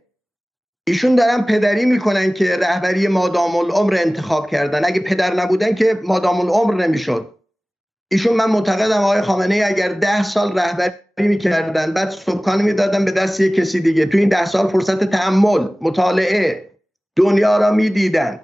ایشون دارن پدری می‌کنن که رهبری مادام العمر انتخاب کردن. اگه پدر نبودن که مادام العمر نمی‌شد. ایشون من معتقدم آقای خامنه ای اگر ده سال رهبری می‌کردن بعد سکان می‌دادن به دست یک کسی دیگه. تو این ده سال فرصت تحمل مطالعه دنیا را می‌دیدن.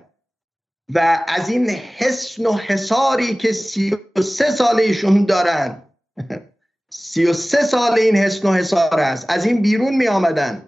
و از این حسن و حساری که سی و سه سال ایشون دارن سی و سه سال این حسن و حسار است. از این بیرون می آمدن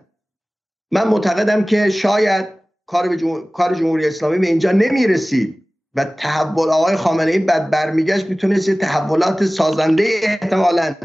من معتقدم که شاید کار, کار جمهوری اسلامی به اینجا نمی رسید و تحول آقای خامنه ای بعد برمیگشت می‌تونست یه تحولات سازنده احتمالا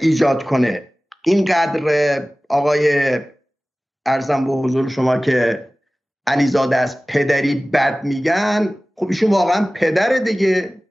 ایجاد کنه. اینقدر آقای ارزم به حضور شما که علیزاده از پدری بد میگن خب ایشون واقعا پدر دیگه.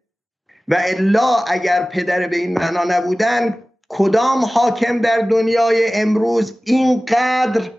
و الا اگر پدر به این معنا نبودن کدام حاکم در دنیای امروز اینقدر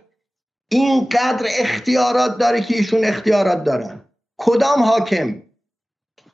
اینقدر اختیارات داره که ایشون اختیارات دارن؟ کدام حاکم؟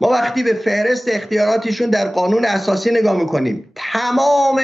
ما وقتی به فهرست اختیاراتیشون در قانون اساسی نگاه می‌کنیم تمام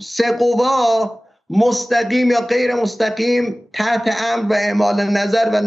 سه قوا مستقیم یا غیر مستقیم تحت امر و اعمال نظر و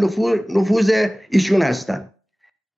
نفوذ ایشون هستند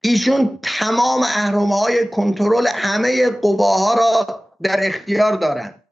ایشون تمام اهرمه های کنترل همه قواها را در اختیار دارند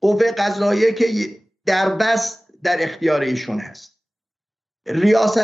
قوه قضاییه که در بست در اختیار ایشون هست. ریاست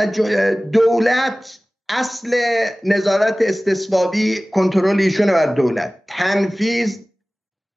دولت اصل نظارت استصوابی کنترل ایشونه بر دولت. تنفیذ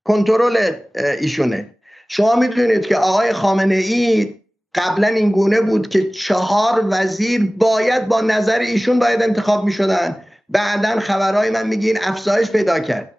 کنترل ایشونه. شما می‌دونید که آقای خامنه ای قبلا این گونه بود که چهار وزیر باید با نظر ایشون باید انتخاب می‌شدن. بعدا خبرهای من میگین افزایش پیدا کرد.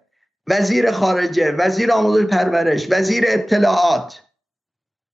وزیر خارجه وزیر آموزش پرورش وزیر اطلاعات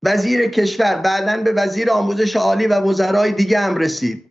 وزیر کشور بعدا به وزیر آموزش عالی و وزرای دیگه هم رسید.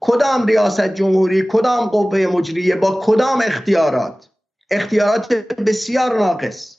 کدام ریاست جمهوری کدام قوه مجریه با کدام اختیارات؟ اختیارات بسیار ناقص.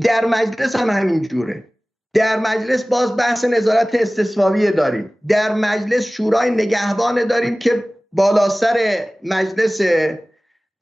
در مجلس هم همین جوره. در مجلس باز بحث نظارت استثوابی داریم. در مجلس شورای نگهبان داریم که بالا سر مجلس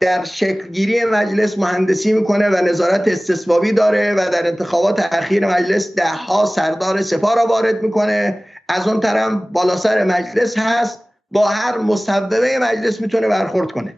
در شکلگیری مجلس مهندسی می‌کنه و نظارت استثبابی داره و در انتخابات اخیر مجلس ده ها سردار سپاه را وارد می‌کنه. از اون طرف بالا سر مجلس هست با هر مصوبه مجلس می‌تونه برخورد کنه.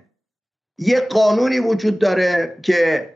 یه قانونی وجود داره که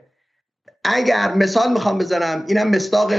اگر مثال می‌خوام بزنم اینم مصداق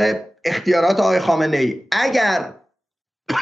اختیارات آقای خامنه ای اگر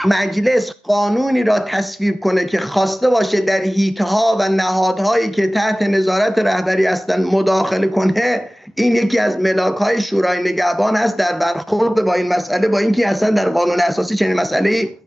مجلس قانونی را تصویب کنه که خواسته باشه در هیتها و نهادهایی که تحت نظارت رهبری هستند مداخله کنه این یکی از ملاک های شورای نگهبان هست در برخورد با این مسئله با اینکه اصلا در قانون اساسی چنین مسئله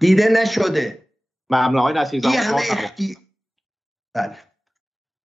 دیده نشده. ممنون. آقای نصیر بله.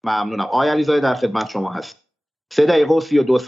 ممنونم. آقای علیزاده در خدمت شما هست. سه دقیقه و سی و دو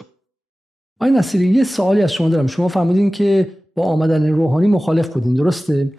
آقای نصیری یه سوالی از شما دارم. شما فهمیدین که با آمدن روحانی مخالف بودین درسته؟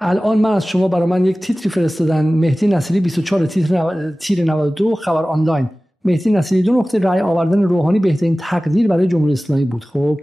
الان من از شما برای من یک تیتری فرستادن. مهدی نصیری 24 تیتر تیر 92 خبر آنلاین. مهدی نصیری دو نقطه رأی آوردن روحانی بهترین تقدیر برای جمهوری اسلامی بود خب؟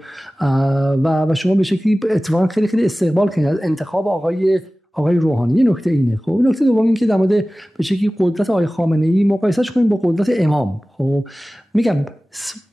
و و شما به شکلی اتفاقا خیلی خیلی استقبال کنید. از انتخاب آقای آقای روحانی یه نکته اینه خب؟ نکته دوم این که در مورد به شکلی قدرت آقای خامنه ای مقایسهش کنیم با قدرت امام خب؟ میگم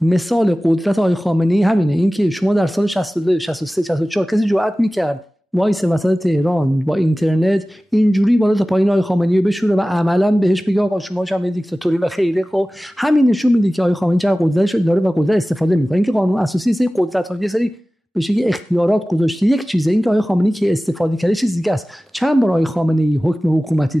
مثال قدرت آقای خامنه ای همینه اینکه شما در سال 62 63 64 کسی جرأت می‌کرد وایسه وسط تهران با اینترنت اینجوری بالا تا پایین آقای خامنه‌ای رو بشوره و عملا بهش بگه آقا شما هم دیکتاتوری و غیره خب همین نشون میده که آقای خامنه‌ای چقدر قدرتش داره و قدرت استفاده می‌کنه. اینکه قانون اساسی سری قدرت ها یه سری به شکلی اختیارات گذاشته. یک چیزه این که آقای خامنه‌ای که استفاده کرده چیز دیگه است. چند بار آقای خامنه ای حکم حکومتی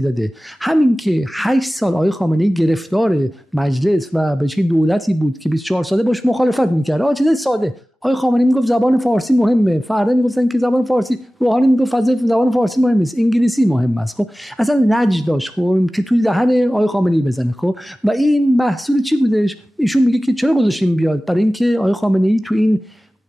داده؟ همین که 8 سال آقای خامنه ای گرفتار مجلس و به شکلی دولتی بود که 24 ساله باش مخالفت می‌کرد. آ چیز ساده. آقای خامنه‌ای می‌گفت زبان فارسی مهمه. فردا می‌گفتن که زبان فارسی روحانی می‌گفت فضای زبان فارسی مهم نیست. انگلیسی مهم است. خب اصلا لج داشت. خب که توی دهن آقای خامنه‌ای بزنه. خب و این محصول چی بودش؟ ایشون میگه که چرا گذاشتیم بیاد؟ برای اینکه آقای خامنه‌ای تو این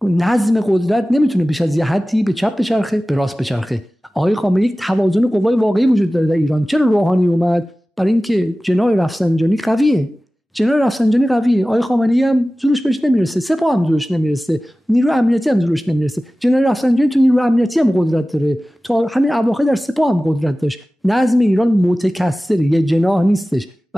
نظم قدرت نمی‌تونه بیش از یه حدی به چپ بچرخه به راست بچرخه. آقای خامنه‌ای یک توازن قوای واقعی وجود داره در ایران. چرا روحانی اومد؟ برای اینکه جنای رفسنجانی قویه. جنای رفسنجانی قویه. آقای خامنه‌ای هم زورش بهش نمی‌رسه. سپاه هم زورش نمی‌رسه. نیرو امنیتی هم زورش نمی‌رسه. جنای رفسنجانی تو نیرو امنیتی هم قدرت داره. تا همین اواخر در سپاه هم قدرت داشت. نظم ایران متکثر یه جناح نیستش. و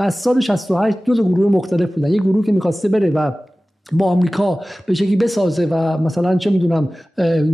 از سال 68 دو تا گروه مختلف بودن. یه گروه که می‌خواسته بره و با آمریکا به شکلی بسازه و مثلا چه می‌دونم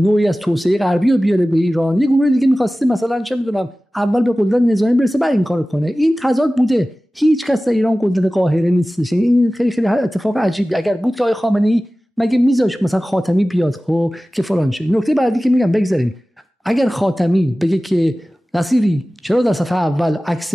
نوعی از توسعه غربی رو بیاره به ایران. یه گروه دیگه می‌خواسته مثلا چه می‌دونم اول به قدرت نظامی برسه بعد این کارو کنه. این تضاد بوده. هیچ کس در ایران قدرت قاهره نیستش. این خیلی خیلی اتفاق عجیبی. اگر بود که آقای خامنه ای مگه میذاش مثلا خاتمی بیاد خب که فلان شه؟ نکته بعدی که میگم بگذاریم. اگر خاتمی بگه که نصیری چرا در صفحه اول عکس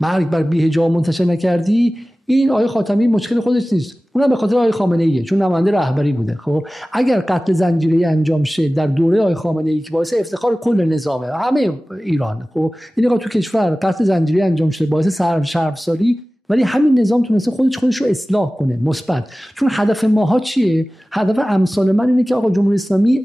مرگ بر بیهجا منتشر نکردی؟ این آقای خاتمی مشکل خودش نیست. اونم به خاطر آقای خامنه ایه چون نماینده رهبری بوده. خب اگر قتل زنجیره انجام شه در دوره آقای خامنه ای که باعث افتخار کل نظامه همه ایران. خب این تو کشور قتل زنجیره انجام شده باعث شرمساری ولی همین نظام تونسته خودش خودش رو اصلاح کنه مثبت. چون هدف ماها چیه؟ هدف امثال من اینه که آقا جمهوری اسلامی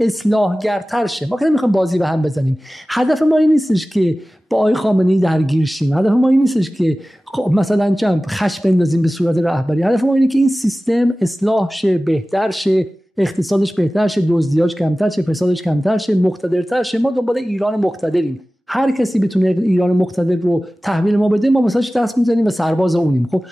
اصلاحگرتر شه. ما که نمی‌خوایم بازی به هم بزنیم. هدف ما این نیستش که با آقای خامنه ای درگیر شیم. هدف ما این نیستش که خب مثلا چم خش بندازیم به صورت رهبری. هدف ما اینه که این سیستم اصلاح شه بهتر شه اقتصادش بهتر شه دزدیاش کمتر شه فسادش کمتر شه مقتدرتر شه. ما دنبال ایران مقتدریم. هر کسی بتونه ایران مقتدر رو تحویل ما بده ما واسه دست می‌زنیم و سرباز اونیم. خب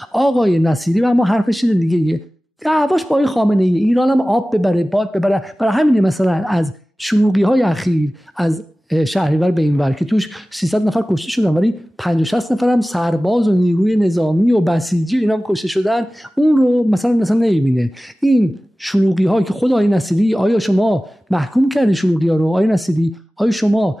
آقای نصیری و اما حرفش دیگه. دعواش با خامنه ای ایران آب ببره باد ببره. برای همین مثلا از شروقی های اخیر از شهریور به این ور که توش 300 نفر کشته شدن ولی 50 60 نفر هم سرباز و نیروی نظامی و بسیجی اینا هم کشته شدن. اون رو مثلا مثلا نمی‌بینه. این شلوغی ها که خود آقای نصیری آیا شما محکوم کردی شلوغی ها رو؟ آقای نصیری آیا شما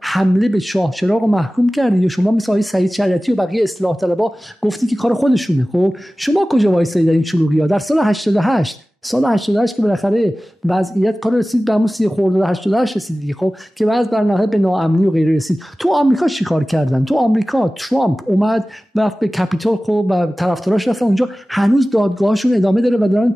حمله به شاه چراغ محکوم کردی؟ یا شما مثل آقای سعید شریعتی و بقیه اصلاح طلبا گفتی که کار خودشونه؟ خب شما کجا وایسادید در این شلوغی ها در سال 88 سال 88 که بالاخره وضعیت کار رسید به همون سی خورده 88 رسید دیگه خب؟ که بعض در به ناامنی و غیره رسید. تو آمریکا چیکار کردن؟ تو آمریکا ترامپ اومد رفت به کپیتول خب؟ و طرفداراش رفتن اونجا. هنوز دادگاهشون ادامه داره و دارن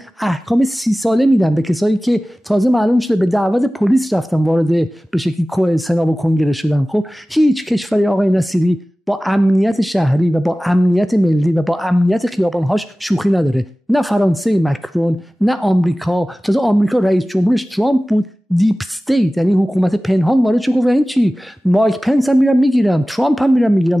احکام سی ساله میدن به کسایی که تازه معلوم شده به دعوت پلیس رفتن وارد به شکلی سنا و کنگره شدن خب؟ هیچ کشوری آقای نصیری با امنیت شهری و با امنیت ملی و با امنیت خیابانهاش شوخی نداره. نه فرانسه مکرون نه آمریکا. تازه آمریکا رئیس جمهورش ترامپ بود. deep state یعنی حکومت پنهان وارد شو گفت این چی؟ مایک پنس هم میرم می‌گیرم ترامپ هم میرم می‌گیرم.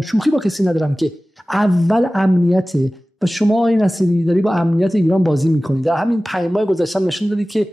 شوخی با کسی ندارم که. اول امنیت. و شما آقای نصیری داری با امنیت ایران بازی می‌کنی. در همین پنج ماه گذشته نشون دادی که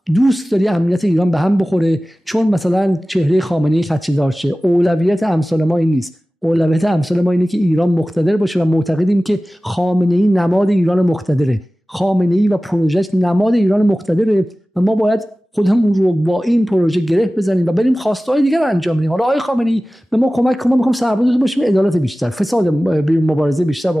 دوست داری امنیت ایران به هم بخوره. چون مثلا چهره خامنه ای خدشه شه. اولویت امثال ما این نیست. اولویت امثال ما اینه که ایران مقتدر باشه و معتقدیم که خامنه ای نماد ایران مقتدره. خامنه ای و پروژهش نماد ایران مقتدره و ما باید خودمون رو با این پروژه گره بزنیم و بریم خواستهای دیگر انجام بدیم. حالا آقای خامنه ای به ما کمک کنه ما می‌خوام سرباز باشیم عدالت بیشتر فساد مبارزه بیشتر با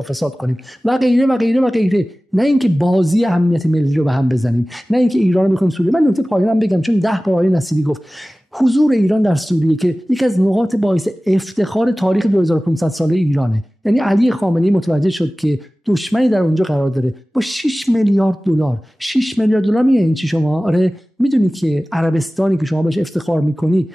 فساد کنیم. و غیره و غیره و غیره. نه اینکه بازی امنیت ملی رو به هم بزنیم نه اینکه ایران رو می‌خوایم سوریه من نکته پایانم بگم چون ده بار آقای نصیری گفت. حضور ایران در سوریه که یکی از نقاط باعث افتخار تاریخ 2500 ساله ایرانه. یعنی علی خامنه‌ای متوجه شد که دشمنی در اونجا قرار داره. با 6 میلیارد دلار. 6 میلیارد دلار میگه این چی شما؟ آره می‌دونی که عربستانی که شما بهش افتخار می‌کنی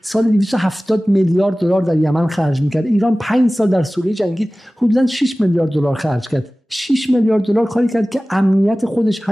سال 270 میلیارد دلار در یمن خرج می‌کرد. ایران 5 سال در سوریه جنگید حدودا 6 میلیارد دلار خرج کرد. 6 میلیارد دلار کاری کرد که امنیت خودش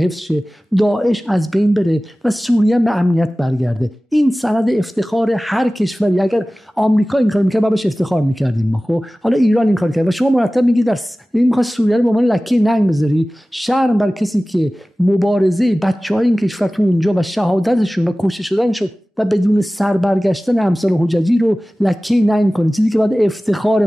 حفظ شه. داعش از بین بره و سوریه به امنیت برگرده. این سند افتخار هر کشوری. اگر آمریکا این کار می‌کرد بابش افتخار می‌کردیم ما خب؟ حالا ایران این کار کرد و شما مرتب میگی در این می‌خواد سوریه رو به عنوان لکه ننگ بذاری شرم بر کسی که مبارزه بچه های این کشور تو اونجا و شهادتشون و کشته شدن شد و بدون سر برگشتن امثال حججی رو لکه ننگ کنه چیزی که باید افتخار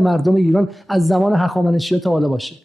مردم ایران از زمان هخامنشیان تا حالا باشه.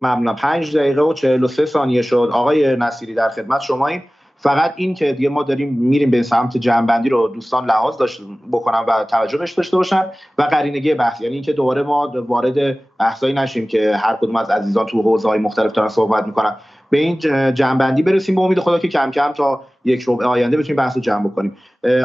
ممنونم پنج دقیقه و 43 ثانیه شد. آقای نصیری در خدمت شما این فقط این که دیگه ما داریم میریم به سمت جنبندی رو دوستان لحاظ داشت بکنم و توجه بهش داشته باشن و قرینگی بحث. یعنی اینکه دوباره ما وارد بحثایی نشیم که هر کدوم از عزیزان تو حوزه های مختلف دارن صحبت می‌کنن. به این جنبندی برسیم. به امید خدا که کم کم تا یک ربع آینده بتونیم بحث رو جمع بکنیم.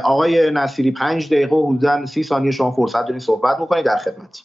آقای نصیری پنج دقیقه و حدودا سی ثانیه شما فرصت دارین صحبت بکنید. در خدمتی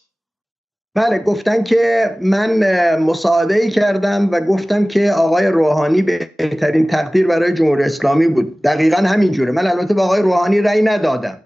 بله گفتن که من مصاحبه ای کردم و گفتم که آقای روحانی بهترین تقدیر برای جمهوری اسلامی بود. دقیقا همینجوره. من البته به آقای روحانی رأی ندادم.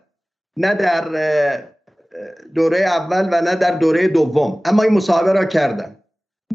نه در دوره اول و نه در دوره دوم. اما این مصاحبه را کردم.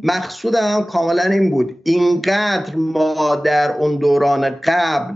مقصودم کاملا این بود. اینقدر ما در اون دوران قبل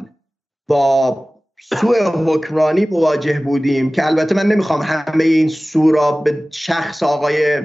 با سوء حکمرانی مواجه بودیم که البته من نمی‌خوام همه این سو را به شخص آقای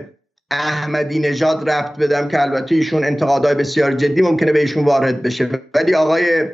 احمدی نژاد رفت بدم که البته ایشون انتقادهای بسیار جدی ممکنه به ایشون وارد بشه. ولی آقای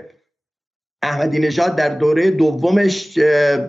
احمدی نژاد در دوره دومش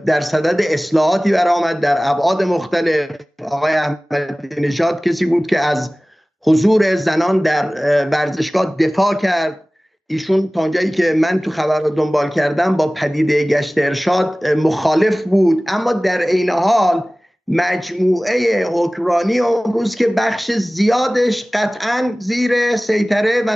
در صدد اصلاحاتی برآمد در ابعاد مختلف. آقای احمدی نژاد کسی بود که از حضور زنان در ورزشگاه دفاع کرد. ایشون تا اونجایی که من تو خبر رو دنبال کردم با پدیده گشت ارشاد مخالف بود. اما در عین حال مجموعه حکمرانی اون که بخش زیادش قطعا زیر سیطره و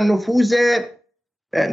نفوذ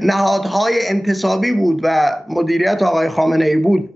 نهادهای انتصابی بود و مدیریت آقای خامنه ای بود.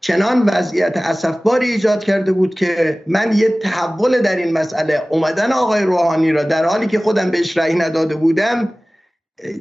چنان وضعیت اسفباری ایجاد کرده بود که من یه تحول در این مسئله اومدن آقای روحانی را در حالی که خودم بهش رأی نداده بودم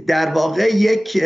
در واقع یک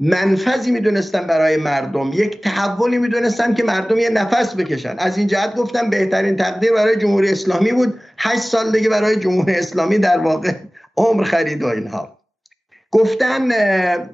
منفذی می‌دونستم برای مردم یک تحولی می‌دونستم که مردم یه نفس بکشن. از این جهت گفتم بهترین تقدیر برای جمهوری اسلامی بود. هشت سال دیگه برای جمهوری اسلامی در واقع عمر خرید و اینها. گفتن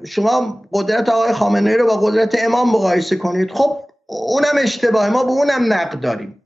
شما قدرت آقای خامنه ای رو با قدرت امام مقایسه کنید. خب اونم اشتباه. ما به اونم نقد داریم.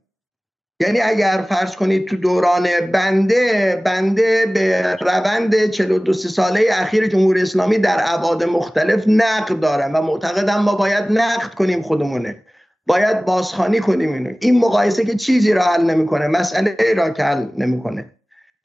یعنی اگر فرض کنید تو دوران بنده بنده به روند 42 ساله اخیر جمهوری اسلامی در ابعاد مختلف نقد دارم و معتقدم ما باید نقد کنیم خودمونه. باید بازخانی کنیم اینو. این مقایسه که چیزی را حل نمی‌کنه مسئله را که حل نمی‌کنه.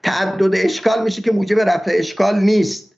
تعدد اشکال میشه که موجب رفع اشکال نیست.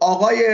آقای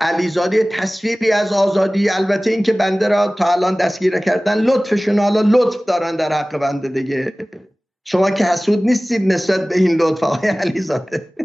علیزاده تصویری از آزادی. البته اینکه بنده را تا الان دستگیر کردن لطفشون حالا لطف دارن در حق بنده دیگه. شما که حسود نیستید نسبت به این لطف آقای علیزاده.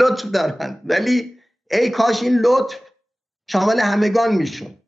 لطف دارن. ولی ای کاش این لطف شامل همگان میشون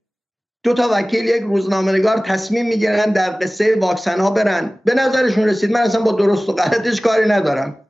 دو تا وکیل یک روزنامه نگار تصمیم می‌گیرن در قصه واکسن ها برن. به نظرشون رسید من اصلا با درست و غلطش کاری ندارم.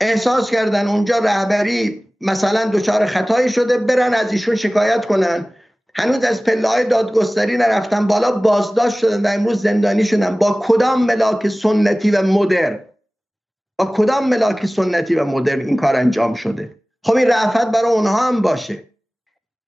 احساس کردن اونجا رهبری مثلا دچار خطایی شده برن از ایشون شکایت کنن. هنوز از پله های دادگستری نرفتن بالا بازداشت شدن و امروز زندانی شدن. با کدام ملاک سنتی و مدر با کدام ملاک سنتی و مدرن این کار انجام شده؟ خب این رعفت برای اونها هم باشه.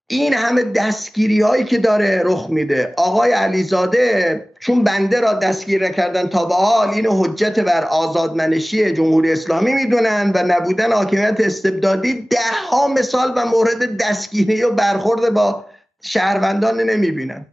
این همه دستگیری هایی که داره رخ میده. آقای علیزاده چون بنده را دستگیر کردن تا به حال این حجت بر آزادمنشی جمهوری اسلامی می‌دونن و نبودن حاکمیت استبدادی ده ها مثال و مورد دستگیری و برخورد با شهروندان نمی‌بینن.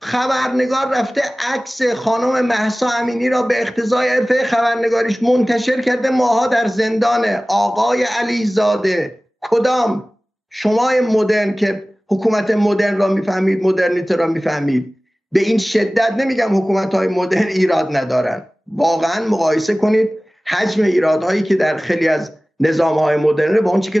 خبرنگار رفته عکس خانم محسا امینی را به اقتضای عرفه خبرنگاریش منتشر کرده. ماها در زندان آقای علیزاده. کدام؟ شما مدرن که حکومت مدرن را می‌فهمید مدرنیته را می‌فهمید. به این شدت نمیگم حکومت های مدرن ایراد ندارن. واقعا مقایسه کنید حجم ایرادهایی که در خیلی از نظام های مدرن با اونچه که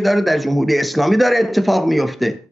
داره در جمهوری اسلامی داره اتفاق میفته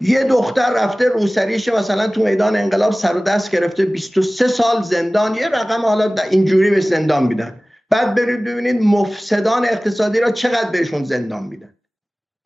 یه دختر رفته روسریش مثلا تو میدان انقلاب سر و دست گرفته 23 سال زندان یه رقم حالا اینجوری به زندان میدن. بعد برید ببینید مفسدان اقتصادی را چقدر بهشون زندان میدن.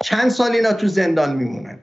چند سال اینا تو زندان میمونن.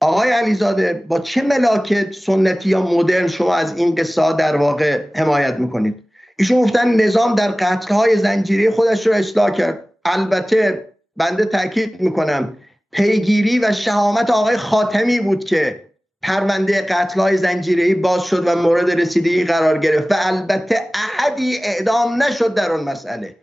آقای علیزاده با چه ملاکت سنتی یا مدرن شما از این قصه در واقع حمایت می‌کنید؟ ایشون گفتن نظام در قتلهای زنجیری خودش رو اصلاح کرد. البته بنده تاکید می‌کنم پیگیری و شهامت آقای خاتمی بود که پرونده قتلهای زنجیری باز شد و مورد رسیدگی قرار گرفت و البته احدی اعدام نشد در اون مسئله.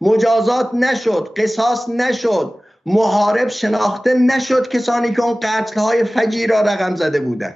مجازات نشد قصاص نشد. محارب شناخته نشد کسانی که اون قتل های فجی را رقم زده بودن.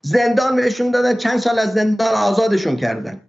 زندان بهشون دادن چند سال از زندان آزادشون کردن.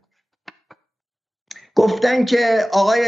گفتن که آقای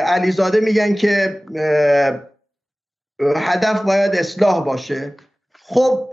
علیزاده میگن که هدف باید اصلاح باشه. خب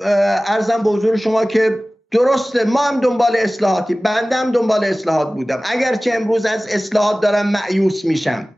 ارزم به حضور شما که درسته ما هم دنبال اصلاحاتی بنده هم دنبال اصلاحات بودم. اگرچه امروز از اصلاحات دارم معیوس میشم.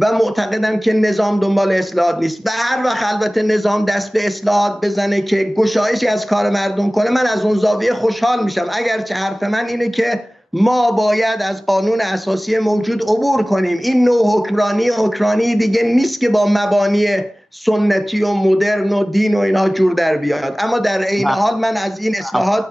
و معتقدم که نظام دنبال اصلاحات نیست. و هر وقت البته نظام دست به اصلاحات بزنه که گشایشی از کار مردم کنه من از اون زاویه خوشحال میشم. اگرچه حرف من اینه که ما باید از قانون اساسی موجود عبور کنیم. این نوع حکمرانی حکمرانی دیگه نیست که با مبانی سنتی و مدرن و دین و اینها جور در بیاد. اما در این حال من از این اصلاحات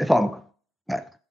افهام کنم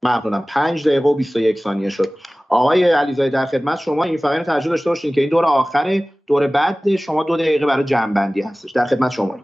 ممنونم. پنج دقیقه و 21 ثانیه شد. آقای علیزاده در خدمت شما این فقط ترجمه داشته باشین که این دور آخر دور بعد شما دو دقیقه برای جنبندی هستش. در خدمت شما.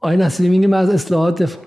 آقای نصیری من از اصلاحات دفاع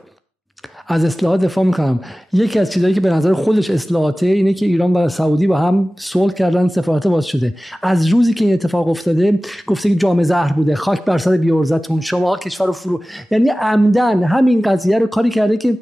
از اصلاحات دفاع می‌کنم یکی از چیزهایی که به نظر خودش اصلاحاته اینه که ایران و سعودی با هم صلح کردن سفارت باز شده. از روزی که این اتفاق افتاده گفته که جام زهر بوده. خاک بر سر بیورزتون. شما کشور رو فرو یعنی عمدن همین قضیه رو کاری کرده که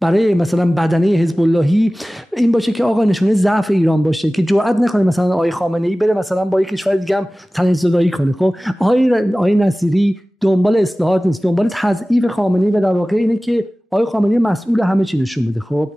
برای مثلا بدنه حزب اللهی این باشه که آقا نشونه ضعف ایران باشه که جرئت نکنه مثلا آقای خامنه ای بره مثلا با یک کشور دیگه هم تنش کنه. خب آقای آقای نصیری دنبال اصلاحات نیست. دنبال تضعیف خامنه ای و در واقع اینه که آقای خامنه‌ای مسئول همه چی نشون بده. خب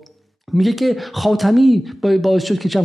میگه که خاتمی باعث شد که چم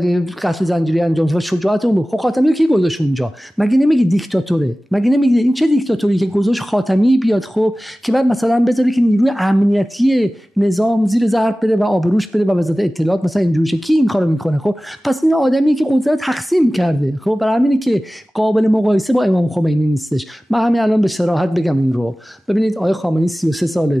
قتل زنجیری انجام شد و شجاعت اون خب خاتمی رو کی گذاشت اونجا؟ مگه نمیگی دیکتاتوره؟ مگه نمیگی این چه دیکتاتوری که گذاشت خاتمی بیاد خب که بعد مثلا بذاره که نیروی امنیتی نظام زیر ضرب بره و آبروش بره و وزارت اطلاعات مثلا اینجوریه کی این کارو می‌کنه خب؟ پس این آدمی که قدرت تقسیم کرده. خب برای همینه که قابل مقایسه با امام خمینی نیستش. من همین الان به صراحت بگم این رو. ببینید آقای خامنه‌ای 33 ساله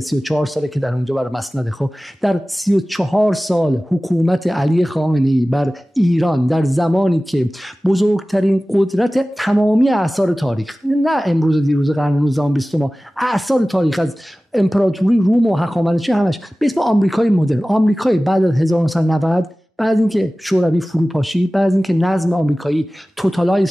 34 ساله که در اونجا برای مسند خب در 34 سال حکومت علی خامنه‌ای بر ایران در زمانی که بزرگترین قدرت تمامی اعثار تاریخ نه امروز و دیروز قرن 19 20 ما اعثار تاریخ از امپراتوری روم و هخامنشی همش به اسم آمریکای مدرن آمریکای بعد از 1990 بعد اینکه شوروی فروپاشی بعد اینکه نظم آمریکایی توتالایز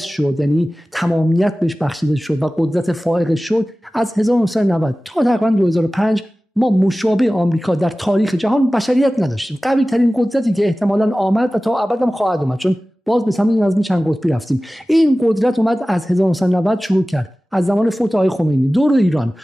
شد یعنی تمامیت بهش بخشیده شد و قدرت فائق شد از 1990 تا تقریبا 2005 ما مشابه آمریکا در تاریخ جهان بشریت نداشتیم. قوی ترین قدرتی که احتمالا آمد و تا ابد هم خواهد اومد چون باز به سمت نظم چند قطبی رفتیم. این قدرت اومد از 1990 شروع کرد. از زمان فوت آقای خمینی. دور ایران.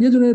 یه دونه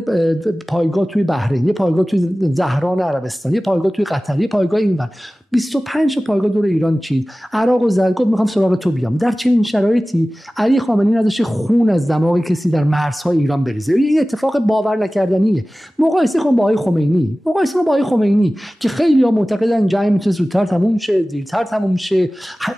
پایگاه توی بحرین یه پایگاه توی زهران عربستان یه پایگاه توی قطر یه پایگاه اینور 25 پایگاه دور ایران چید عراق و زد گفت می‌خوام سراغ تو بیام. در چنین شرایطی علی خامنه‌ای نداشته خون از دماغ کسی در مرزهای ایران بریزه. این اتفاق باور نکردنیه. مقایسه کن با آقای خمینی. مقایسه با آقای خمینی که خیلی ها معتقدن جنگ می‌تونه زودتر تموم شه دیرتر تموم شه.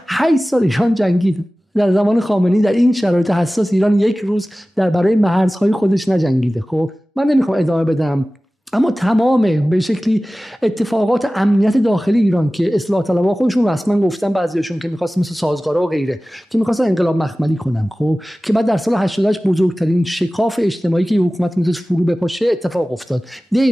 8 سال ایران جنگید. در زمان خامنه‌ای در این شرایط حساس ایران یک روز در برای مرزهای خودش نجنگیده. خب من نمی‌خوام ادامه بدم اما تمام به شکلی اتفاقات امنیت داخلی ایران که اصلاح طلبها خودشون رسما گفتن بعضیاشون که می‌خواستن مثل سازگارا و غیره که می‌خواستن انقلاب مخملی کنن. خب که بعد در سال 88 بزرگترین شکاف اجتماعی که حکومت می‌تونست فرو بپاشه اتفاق افتاد. دی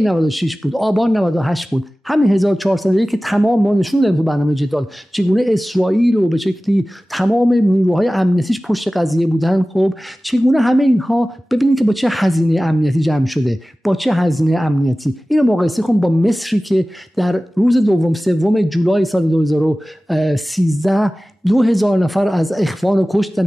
96 بود آبان 98 بود. همین 1400 که تمام ما نشون دادیم تو برنامه جدال. چگونه اسرائیل و به شکلی تمام نیروهای امنیتیش پشت قضیه بودن؟ خب چگونه همه اینها؟ ببینید که با چه هزینه امنیتی جمع شده. با چه هزینه امنیتی؟ اینو مقایسه کن با مصری که در روز دوم سوم جولای سال 2013 دو هزار نفر از اخوان رو کشتن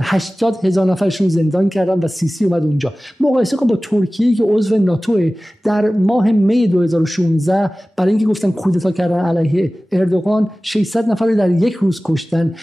هشتاد هزار نفرشون زندان کردن و سیسی اومد اونجا. مقایسه کن با ترکیه که عضو ناتو در ماه می 2016 برای اینکه گفتن کودتا کردن علیه اردوغان 600 نفر در یک روز کشتن.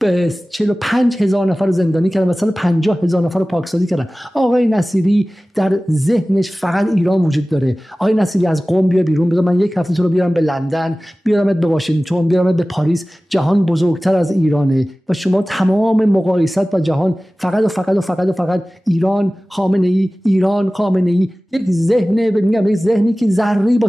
45 هزار نفر رو زندانی کردن و سال 50 هزار نفر رو پاکسازی کردن. آقای نصیری در ذهنش فقط ایران وجود داره. آقای نصیری از قوم بیا بیرون بذار من یک هفته تو رو بیارم به لندن بیارمت به واشنگتن بیارمت به پاریس. جهان بزرگتر از ایرانه و شما تمام مقایسات با جهان فقط و فقط و فقط و فقط ایران خامنه ای ایران خامنه ای یک ذهن میگم یک ذهنی که ذره با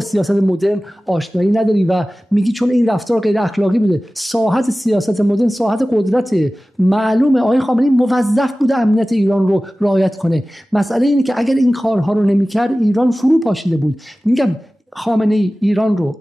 سیاست مدرن آشنایی نداری و میگی چون این رفتار غیر اخلاقی بوده. ساحت سیاست مدرن ساحت قدرت معلومه آقای خامنه‌ای موظف بوده امنیت ایران رو رعایت کنه. مسئله اینه که اگر این کارها رو نمی‌کرد ایران فرو پاشیده بود. میگم خامنه ای ایران رو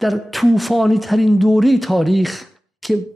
در طوفانی ترین دوره تاریخ که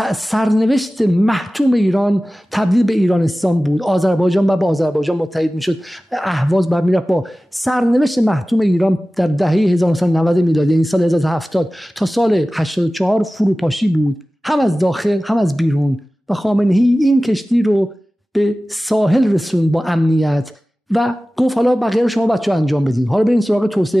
سرنوشت محتوم ایران تبدیل به ایرانستان بود. آذربایجان و با آذربایجان متحد می‌شد. اهواز بعد می‌رفت با سرنوشت محتوم ایران در دهه 1990 میلادی این سال 1970 تا سال 84 فروپاشی بود. هم از داخل هم از بیرون. و خامنه ای این کشتی رو به ساحل رسون با امنیت. و گفت حالا بقیه رو شما بچه انجام بدین. حالا برین سراغ توسعه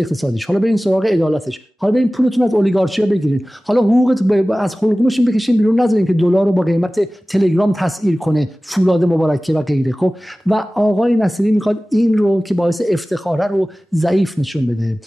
اقتصادیش. حالا برین سراغ عدالتش. حالا برین پولتون از اولیگارشیا بگیرید حالا حقوقت از حقوقشون بکشین بیرون. نذارین که دلار رو با قیمت تلگرام تسعیر کنه. فولاد مبارکه و غیره. خب؟ و آقای نصیری می‌خواد این رو که باعث افتخاره رو ضعیف نشون بده.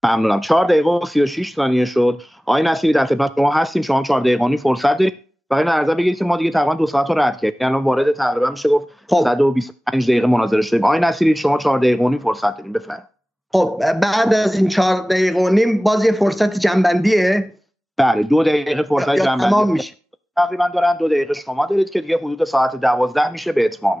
ممنونم. 4 دقیقه و 36 ثانیه شد. آقای نصیری در خدمت شما هستیم. شما 4 دقیقه فرصت دارید. فقط نظر بگید که ما دیگه تقریبا دو ساعت رو رد کردیم. یعنی وارد تقریبا میشه گفت 125 خب. دقیقه مناظره شدیم. آقای نصیری شما 4 دقیقه و نیم فرصت داریم. بفرمایید. خب بعد از این 4 دقیقه و نیم باز یه فرصت جنبندیه. بله دو دقیقه فرصت جنبندی. تمام میشه. تقریبا دارن دو دقیقه شما دارید که دیگه حدود ساعت 12 میشه به اتمام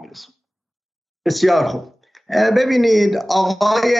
می‌رسه. بسیار خوب. ببینید آقای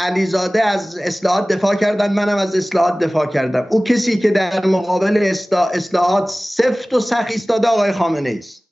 علیزاده از اصلاحات دفاع کردن منم از اصلاحات دفاع کردم. او کسی که در مقابل اصلاحات سفت و سخت ایستاده آقای خامنه است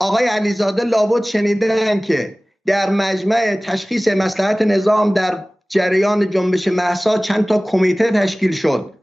آقای علیزاده لابد شنیدن که در مجمع تشخیص مسلحت نظام در جریان جنبش محسا چند تا کمیته تشکیل شد.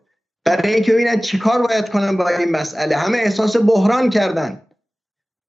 برای اینکه ببینن چیکار باید کنن با این مسئله. همه احساس بحران کردن.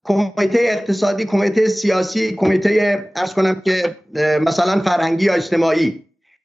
کمیته اقتصادی کمیته سیاسی کمیته ارز کنم که مثلا فرهنگی یا اجتماعی.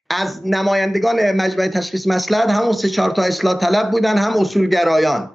از نمایندگان مجمع تشخیص مسئلت هم سه چهار تا اصلاح طلب بودن هم اصولگرایان.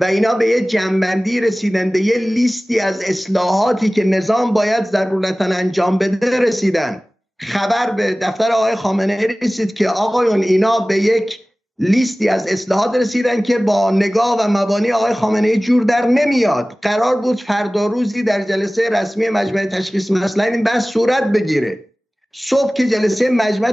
و اینا به یه جنبندی رسیدن به یه لیستی از اصلاحاتی که نظام باید ضرورتا انجام بده رسیدن. خبر به دفتر آقای خامنه رسید که آقایون اینا به یک لیستی از اصلاحات رسیدن که با نگاه و مبانی آقای خامنه جور در نمیاد. قرار بود فردا روزی در جلسه رسمی مجمع تشخیص مسئله این بحث صورت بگیره. صبح که جلسه مجمع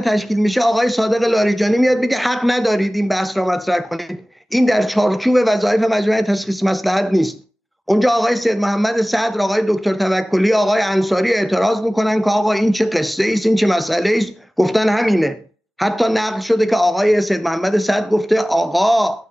تشکیل میشه آقای صادق لاریجانی میاد بگه حق ندارید این بحث را مطرح کنید. این در چارچوب وظایف مجمع تشخیص مسلحت نیست. اونجا آقای سید محمد صدر آقای دکتر توکلی آقای انصاری اعتراض می‌کنن که آقا این چه قصه است این چه مسئله است. گفتن همینه. حتی نقل شده که آقای سید محمد صدر گفته آقا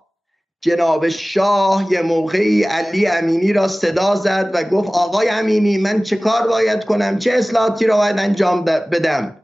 جناب شاه یه موقعی علی امینی را صدا زد و گفت آقای امینی من چه کار باید کنم؟ چه اصلاحاتی را باید انجام بدم؟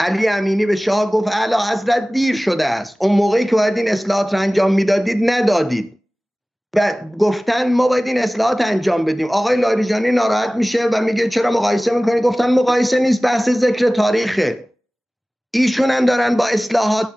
علی امینی به شاه گفت اعلی حضرت دیر شده است. اون موقعی که باید این اصلاحات را انجام می‌دادید ندادید. و گفتن ما باید این اصلاحات انجام بدیم. آقای لاریجانی ناراحت میشه و میگه چرا مقایسه می‌کنی؟ گفتن مقایسه نیست بحث ذکر تاریخه. ایشون هم دارن با اصلاحات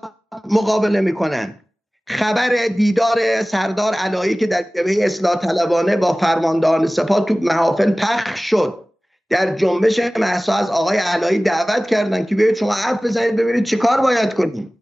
مقابله می‌کنن. خبر دیدار سردار علایی که در جبهه اصلاح طلبانه با فرماندهان سپاه تو محافل پخش شد. در جنبش محسا از آقای علایی دعوت کردن که بیاید شما حرف بزنید ببینید چه کار باید کنیم.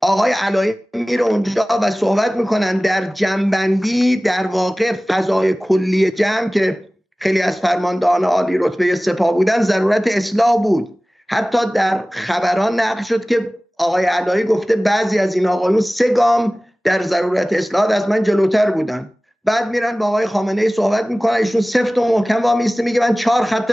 آقای علایی میره اونجا و صحبت می‌کنن در جنبندی در واقع فضای کلی جمع که خیلی از فرماندهان عالی رتبه سپاه بودن ضرورت اصلاح بود. حتی در خبران نقل شد که آقای علایی گفته بعضی از این آقایون سه گام در ضرورت اصلاحات از من جلوتر بودن. بعد میرن با آقای خامنه ای صحبت می‌کنن ایشون سفت و محکم وامیسته میگه من چهار خط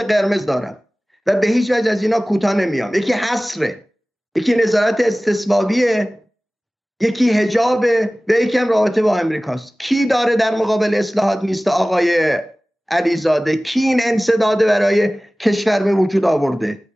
قرمز دارم و به هیچ وجه از اینا کوتاه نمیام. یکی حسره یکی نظارت استثبابیه یکی هجاب و یکی هم رابطه با امریکاست. کی داره در مقابل اصلاحات نیست آقای علیزاده؟ کی این انصداده برای کشور به وجود آورده؟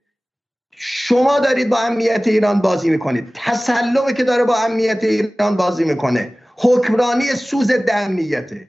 شما دارید با امنیت ایران بازی می‌کنید. تسلبه که داره با امنیت ایران بازی می‌کنه. حکمرانی سوز امنیته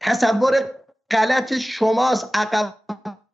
تصور غلط شماست عقب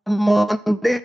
مانده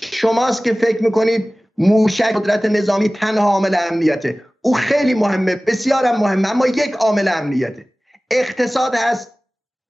شماست که فکر می‌کنید موشک قدرت نظامی تنها عامل امنیته. او خیلی مهمه بسیارم مهمه اما یک عامل امنیته. اقتصاد هست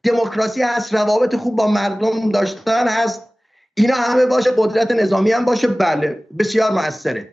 دموکراسی هست روابط خوب با مردم داشتن هست. اینا همه باشه قدرت نظامی هم باشه. بله بسیار موثره.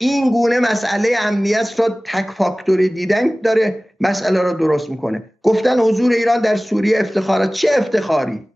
این گونه مسئله امنیت را تک فاکتوری دیدن داره مسئله را درست می‌کنه. گفتن حضور ایران در سوریه افتخارات چه افتخاری؟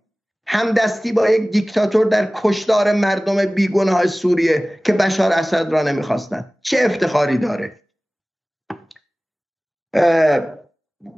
همدستی با یک دیکتاتور در کشتار مردم بیگناه سوریه که بشار اسد را نمی‌خواستن چه افتخاری داره؟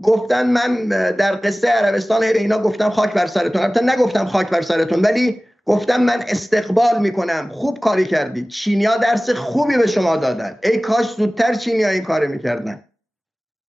گفتن من در قصه عربستان اینا گفتم خاک بر سرتون. البته نگفتم خاک بر سرتون ولی گفتم من استقبال می‌کنم. خوب کاری کردید چینیا درس خوبی به شما دادن. ای کاش زودتر چینیا این کار می‌کردن.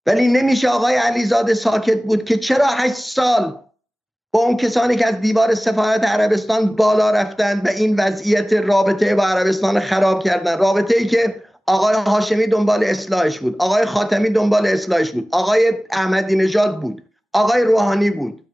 ولی نمیشه آقای علیزاده ساکت بود که چرا هشت سال با اون کسانی که از دیوار سفارت عربستان بالا رفتن و این وضعیت رابطه با عربستان خراب کردن؟ رابطه ای که آقای هاشمی دنبال اصلاحش بود. آقای خاتمی دنبال اصلاحش بود. آقای احمدی نژاد بود. آقای روحانی بود.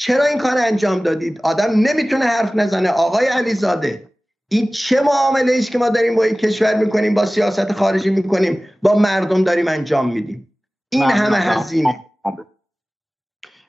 چرا این کار انجام دادید؟ آدم نمی‌تونه حرف نزنه. آقای علیزاده این چه معامله است که ما داریم با این کشور می‌کنیم با سیاست خارجی می‌کنیم با مردم داریم انجام میدیم؟ این همه هزینه.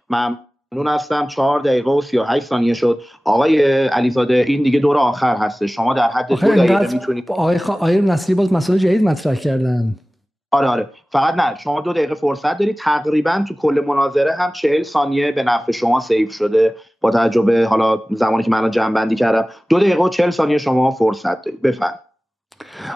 ممنون. هستم. چهار دقیقه و 38 ثانیه شد. آقای علیزاده این دیگه دور آخر هسته. شما در حد دو دقیقه می‌تونید آقای, خ... آقای نصری باز مسئله جدید مطرح کردن. آره آره. فقط نه شما دو دقیقه فرصت دارید. تقریبا تو کل مناظره هم چهل ثانیه به نفع شما سیف شده با توجه به حالا زمانی که من جمع بندی کردم. دو دقیقه و چهل ثانیه شما فرصت دارید. بفرم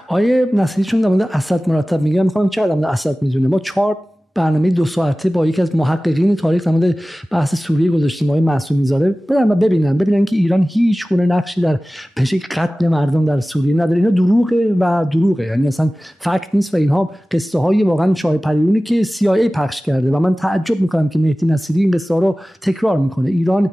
آیه نصیری چون در مورد اسد مرتب میگم می‌خوام چه در اسد می‌دونه؟ ما چهار برنامه دو ساعته با یکی از محققین تاریخ در بحث سوریه گذاشتیم آقای معصومی زاده. برن و ببینن. ببینن که ایران هیچ گونه نقشی در پیش قتل مردم در سوریه نداره. اینا دروغه و دروغه. یعنی اصلا فکت نیست و اینها قصه های واقعا شاه پریونی که CIA پخش کرده و من تعجب می‌کنم که مهدی نصیری این قصه رو تکرار می‌کنه. ایران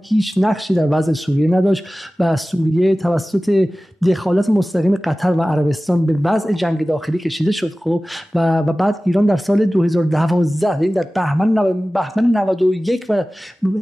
هیچ نقشی در وضع سوریه نداشت و سوریه توسط دخالت مستقیم قطر و عربستان به وضع جنگ داخلی کشیده شد خب؟ و, و بعد ایران در سال 2012 12 این در بهمن بهمن 91 و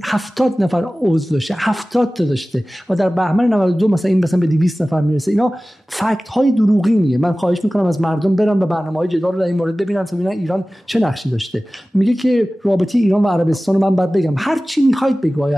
70 نفر عضو داشته 70 تا داشته و در بهمن 92 مثلا این مثلا به 200 نفر می‌رسه. اینا فکت های دروغینیه. من خواهش می‌کنم از مردم برن به برنامه های جدال رو در این مورد ببینن تا ببینن ایران چه نقشی داشته. میگه که رابطه ایران و عربستان رو من بعد بگم. هر چی می‌خواید بگو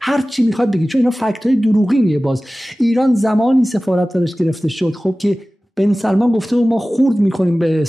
هر چی می‌خواد بگید چون اینا فکت های دروغینیه باز. ایران زمانی سفارت درش گرفته شد خب که بن سلمان گفته و ما خورد می‌کنیم به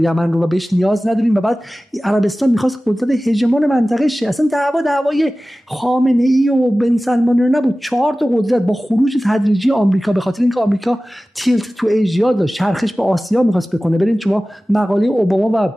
یمن رو و بهش نیاز نداریم و بعد عربستان می‌خواست قدرت هژمون منطقه شه. اصلا دعوا دعوای خامنه ای و بن سلمان رو نبود. چهار تا قدرت با خروج تدریجی آمریکا به خاطر اینکه آمریکا تیلت تو ایژیا داشت. چرخش به آسیا می‌خواست بکنه. برین شما مقاله اوباما و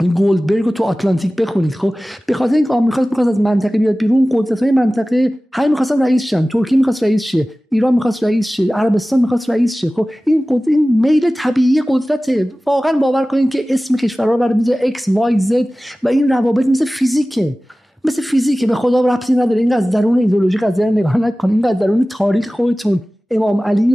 این گولدبرگ رو تو آتلانتیک بخونید خب؟ به خاطر اینکه آمریکا می‌خواست از منطقه بیاد بیرون قدرت های منطقه همین می‌خواستن رئیس شن ترکیه می‌خواست رئیس شه ایران می‌خواست رئیس شه عربستان می‌خواست رئیس شه خب؟ این قدرت این میل طبیعی قدرته. واقعا باور کنید که اسم کشورها رو می‌ذاره x y z و این روابط مثل فیزیکه. مثل فیزیکه. به خدا ربطی نداره. این از درون ایدئولوژی قضیه نگاه نکنید این از درون تاریخ خودتون. امام علی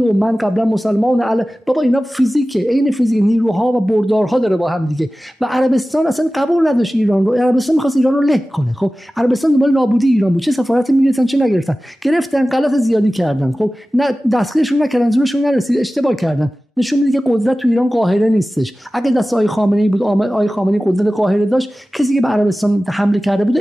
و من قبلا مسلمان علی بابا اینا فیزیکه عین فیزیک نیروها و بردارها داره با هم دیگه. و عربستان اصلا قبول نداشت ایران رو. عربستان می‌خواست ایران رو له کنه خب. عربستان دنبال نابودی ایران بود. چه سفارت می‌گرفتن چه نگرفتن. گرفتن غلط زیادی کردن خب. نه دستگیرشون نکردن زورشون نرسید اشتباه کردن. نشون میده که قدرت تو ایران قاهره نیستش. اگه دست آقای خامنه ای بود آقای خامنه قدرت قاهره داشت کسی که به عربستان حمله کرده بود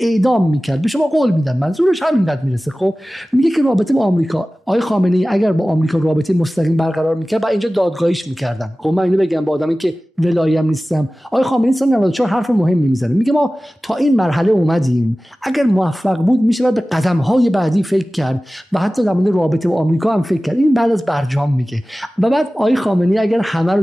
اعدام می‌کرد. به شما قول میدم. منظورش همینقدر می‌رسه. خب میگه که رابطه با آمریکا آقای خامنه ای اگر با آمریکا رابطه مستقیم برقرار می‌کرد با اینجا دادگاهیش می‌کردن. خب من اینو بگم با آدمی که ولایم نیستم. آقای خامنه‌ای سال 94 حرف مهمی می‌زنه. میگه ما تا این مرحله اومدیم. اگر موفق بود میشه به قدم های بعدی فکر کرد و حتی در مورد رابطه با آمریکا هم فکر کرد. این بعد از برجام میگه. و بعد آقای خامنه‌ای اگر همه رو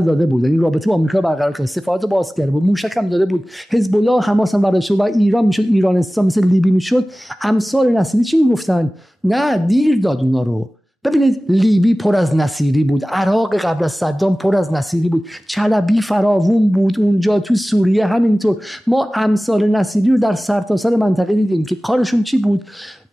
داده بود این یعنی رابطه با آمریکا برقرار کرد سفارت باز کرده بود موشک هم داده بود حزب الله حماس هم برداشته و ایران می‌شد ایرانستان مثل لیبی می‌شد. امثال نصیری چی می‌گفتن؟ نه دیر داد اونا رو. ببینید لیبی پر از نصیری بود عراق قبل از صدام پر از نصیری بود چلبی فراوون بود اونجا تو سوریه همینطور. ما امثال نصیری رو در سرتاسر سر منطقه دیدیم که کارشون چی بود؟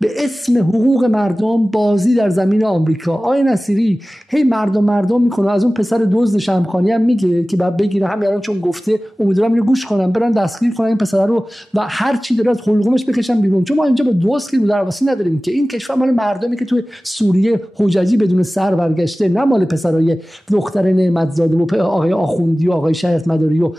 به اسم حقوق مردم بازی در زمین آمریکا. آی نصیری هی مردم مردم می‌کنه. از اون پسر دزد شمخانی هم میگه که بعد بگیره. همین الان چون گفته امیدوارم اینو گوش کنم. برن دستگیر کنن این پسر رو و هر چی داره از حلقومش بکشن بیرون. چون ما اینجا با دوست که درواسی نداریم که. این کشور مال مردمی که توی سوریه حججی بدون سر برگشته نه مال پسرای دختر نعمتزاده و آقای آخوندی و آقای شهید مداری و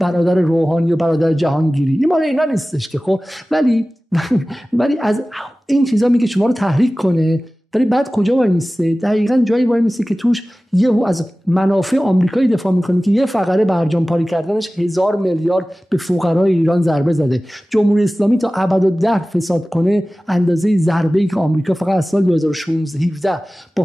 برادر روحانی و برادر جهانگیری. این مال اینا نیستش که خب. ولی ولی از این چیزا میگه شما رو تحریک کنه. ولی بعد کجا وای میسته دقیقا جایی وای میسته که توش یه از منافع آمریکایی دفاع می‌کنه که یه فقره برجام پاری کردنش هزار میلیارد به فقرای ایران ضربه زده. جمهوری اسلامی تا ابد و ده فساد کنه اندازه ضربه ای که آمریکا فقط از سال 2016 17 با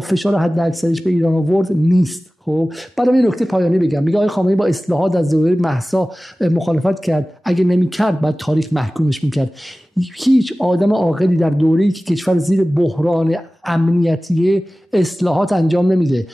فشار حد اکثرش به ایران آورد نیست. خب بعدم یه نکته پایانی بگم. میگه آقای خامنه‌ای با اصلاحات از دوره محسا مخالفت کرد. اگه نمی‌کرد بعد تاریخ محکومش می‌کرد. هیچ آدم عاقلی در دوره‌ای که کشور زیر بحران امنیتی اصلاحات انجام نمیده.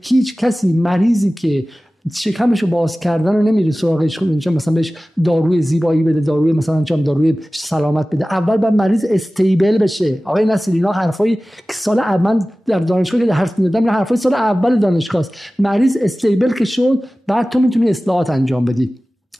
هیچ کسی مریضی که شکمشو باز کردن رو نمیره سراغش مثلا بهش داروی زیبایی بده داروی مثلا چم داروی سلامت بده. اول باید مریض استیبل بشه. آقای نصیر اینا حرفای سال اول در دانشگاه که حرف می‌دادم حرفای سال اول دانشگاه است. مریض استیبل که شد بعد تو می‌تونی اصلاحات انجام بدی.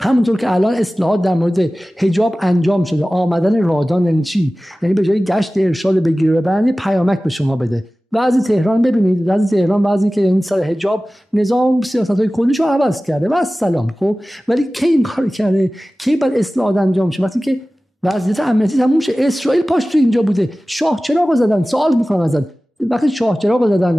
همونطور که الان اصلاحات در مورد حجاب انجام شده آمدن رادان یعنی چی؟ یعنی به جای گشت ارشاد بگیره ببرن پیامک به شما بده. بعضی تهران ببینید بعضی تهران بعضی که این سال حجاب نظام سیاست های کلیش رو عوض کرده و سلام خب؟ ولی کی این کار کرده؟ کی بعد اصلاحات انجام شه وقتی که وضعیت امنیتی تموم شه اسرائیل پاش تو اینجا بوده. شاه چراغ زدن سوال می‌کنم ازت. وقتی شاه چراغ زدن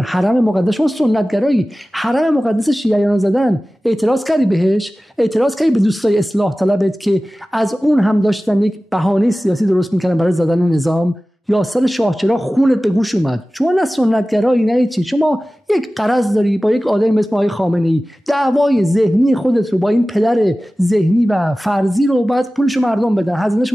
حرم مقدس شما سنتگرایی حرم مقدس شیعیان زدن اعتراض کردی بهش؟ اعتراض کردی به دوستای اصلاح طلبت که از اون هم داشتن یک بهانه سیاسی درست می‌کردن برای زدن نظام؟ یا سال شاهچرا خونت به گوش اومد؟ شما نه سنتگرایی نه چی شما یک قرض داری با یک آدم مثل آقای خامنه ای دعوای ذهنی خودت رو با این پدر ذهنی و فرضی رو باید پولش مردم بدن هزینهش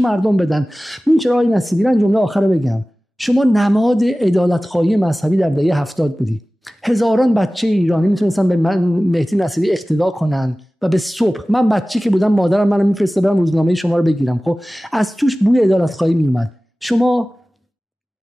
مردم بدن. این چرا نصیری؟ من جمله آخر بگم. شما نماد عدالتخواهی مذهبی در دهه هفتاد بودی. هزاران بچه ایرانی می‌تونستن به من مهدی نصیری اقتدا کنن و به صبح من بچه که بودم مادرم منو میفرسته برم روزنامه شما رو بگیرم. خب از توش بوی عدالت خواهی میومد شما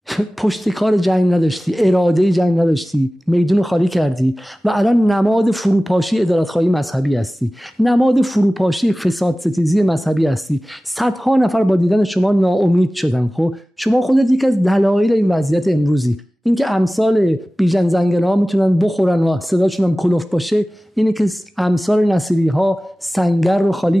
پشت کار جنگ نداشتی اراده جنگ نداشتی میدون خالی کردی و الان نماد فروپاشی ادالتخواهی مذهبی هستی. نماد فروپاشی فساد ستیزی مذهبی هستی. صدها نفر با دیدن شما ناامید شدن خب؟ شما خودت یکی از دلایل این وضعیت امروزی. اینکه امثال بیژن زنگل ها می‌تونن بخورن و صداشون هم کلوف باشه اینه که امثال نصیری ها سنگر رو خالی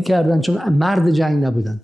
کردن چون مرد جنگ نبودن.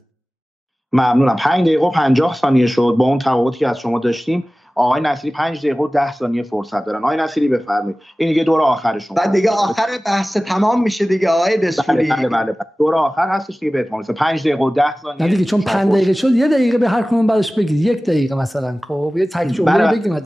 ممنونم. 5 دقیقه و 50 ثانیه شد. با اون تفاوتی که از شما داشتیم آقای نصیری 5 دقیقه و 10 ثانیه فرصت دارن. آقای نصیری بفرمایید. این دیگه دور آخر شما. بعد دیگه آخر بحث تمام میشه دیگه آقای دستوری. بله بله, بله. دور آخر هستش دیگه به اتمام 5 دقیقه و 10 ثانیه. نه دیگه چون 5 دقیقه شد یه دقیقه به هر کدوم بعدش بگید. یک دقیقه مثلا. خب یه تک جمله بله بگیم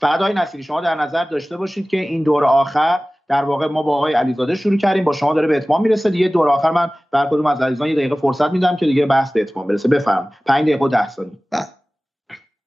فقط آقای نصیری شما در نظر داشته باشید که این دور آخر در واقع ما با آقای علیزاده شروع کردیم با شما داره به اتمام می‌رسه. دیگه دور آخر من بر کدوم از عزیزان یه دقیقه فرصت میدم که دیگه بحث به اتمام برسه. بفرم 5 دقیقه و 10 ثانیه. بله.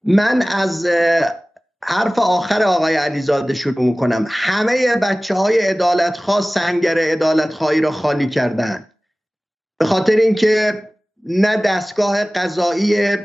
من از حرف آخر آقای علیزاده شروع می‌کنم. همه بچه های ادالت خواست سنگر ادالت خواهی را خالی کردن به خاطر اینکه نه دستگاه قضایی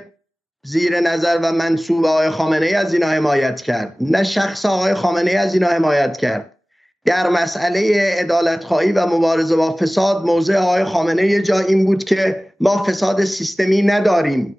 زیر نظر و منصوب آقای خامنه ای از اینا حمایت کرد نه شخص آقای خامنه ای از اینا حمایت کرد. در مسئله ادالت خواهی و مبارزه با فساد موضع آقای خامنه یه جا این بود که ما فساد سیستمی نداریم.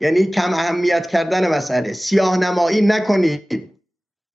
یعنی کم اهمیت کردن مسئله. سیاه نمایی نکنید.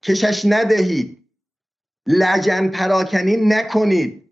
کشش ندهید. لجن پراکنی نکنید.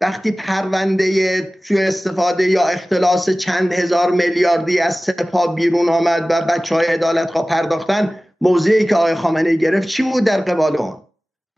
وقتی پرونده سوء استفاده یا اختلاس چند هزار میلیاردی از سپاه بیرون آمد و بچه های عدالت پرداختن موضعی که آقای خامنه گرفت چی بود در قبال اون؟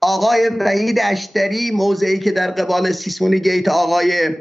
آقای وحید اشتری موضعی که در قبال سیسمونی گیت آقای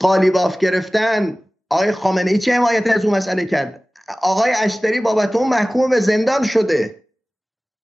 قالیباف گرفتن آقای خامنه ای چه حمایت از اون مسئله کرد؟ آقای اشتری بابت اون محکوم به زندان شده.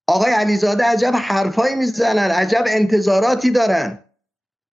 آقای علیزاده عجب حرفایی می‌زنن عجب انتظاراتی دارن.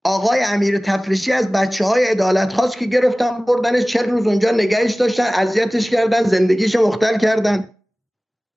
آقای امیر تفرشی از بچه های ادالت هاست که گرفتن بردنش چه روز اونجا نگهش داشتن اذیتش کردن زندگیش مختل کردن.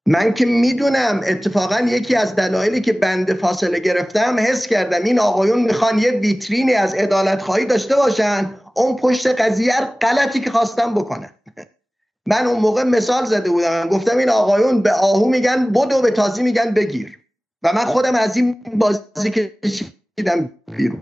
من که می‌دونم اتفاقا یکی از دلایلی که بند فاصله گرفتم حس کردم این آقایون می‌خوان یه ویترینی از ادالت خواهی داشته باشن. اون پشت قضیه غلطی که خواستم بکنن. من اون موقع مثال زده بودم. گفتم این آقایون به آهو میگن بدو به تازی میگن بگیر. و من خودم از این بازی کشیدم بیرون.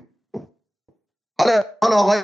حالا آن آقای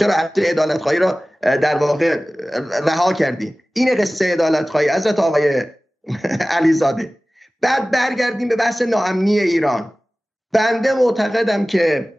چرا عدالت خواهی را در واقع رها کردیم. این قصه عدالت خواهی حضرت آقای علیزاده. بعد برگردیم به بحث ناامنی ایران. بنده معتقدم که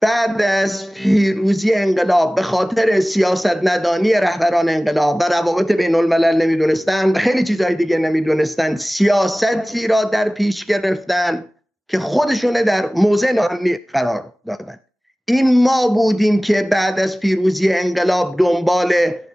بعد از پیروزی انقلاب به خاطر سیاست ندانی رهبران انقلاب و روابط بین الملل نمی‌دونستن و خیلی چیزهای دیگه نمی‌دونستن سیاستی را در پیش گرفتن که خودشونه در موضع ناامنی قرار دادن. این ما بودیم که بعد از پیروزی انقلاب دنبال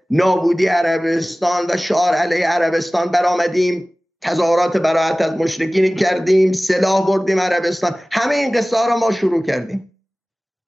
نابودی عربستان و شعار علیه عربستان برآمدیم. تظاهرات براعت از مشرکین کردیم سلاح بردیم عربستان. همه این قصه ما شروع کردیم.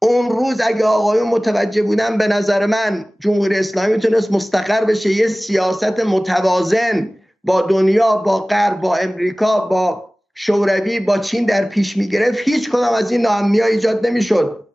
اون روز اگه آقایون متوجه بودن به نظر من جمهوری اسلامی می‌تونست مستقر بشه. یه سیاست متوازن با دنیا با غرب با امریکا با شوروی با چین در پیش می‌گرفت. هیچ کدام از این ناامنی ایجاد نمی‌شد.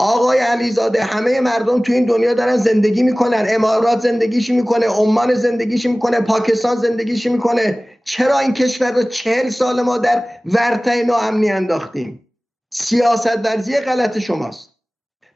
آقای علیزاده همه مردم تو این دنیا دارن زندگی می‌کنن. امارات زندگیش می‌کنه عمان زندگیش می‌کنه پاکستان زندگیش می‌کنه. چرا این کشور رو چهل سال ما در ورطه ناامنی انداختیم؟ سیاست ورزی غلط شماست.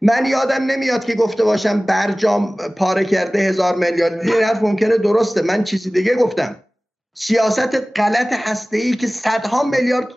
من یادم نمیاد که گفته باشم برجام پاره کرده هزار میلیارد. این حرف ممکنه درسته. من چیزی دیگه گفتم. سیاست غلط هسته ای که صدها میلیارد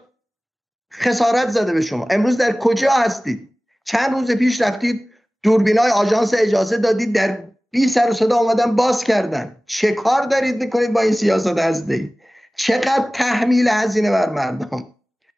خسارت زده به شما. امروز در کجا هستید؟ چند روز پیش رفتید دوربینای آژانس اجازه دادید در بی سر و صدا آمدن باز کردن. چه کار دارید می‌کنید با این سیاست هسته ای چقدر تحمیل هزینه بر مردم؟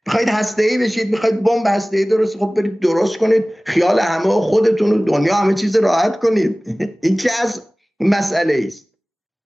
می‌خواید هسته ای بشید می‌خواید بمب هسته ای درست خب برید درست کنید. خیال همه خودتون و دنیا همه چیز راحت کنید. این که از مسئله است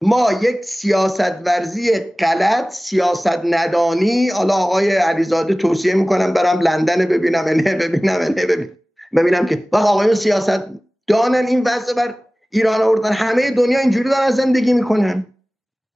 ما یک سیاست ورزی غلط سیاست ندانی. حالا آقای علیزاده توصیه می‌کنم برم لندن ببینم نه ببینم نه ببینم. ببینم که وقت آقایون سیاست دانن این وضع بر ایران آوردن. همه دنیا اینجوری دارن زندگی می‌کنن.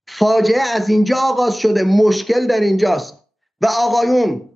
فاجعه از اینجا آغاز شده مشکل در اینجاست. و آقایون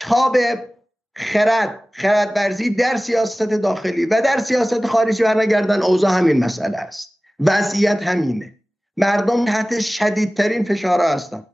تا به خرد خرد ورزی در سیاست داخلی و در سیاست خارجی برنگردن اوضاع همین مسئله است. وضعیت همینه. مردم تحت شدیدترین فشارها هستن.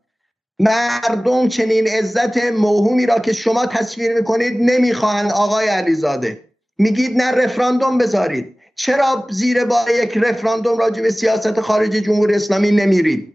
مردم چنین عزت موهومی را که شما تصویر می‌کنید نمی‌خواهند آقای علیزاده میگید نه رفراندوم بذارید. چرا زیر بار یک رفراندوم راجع به سیاست خارج جمهوری اسلامی نمیرید؟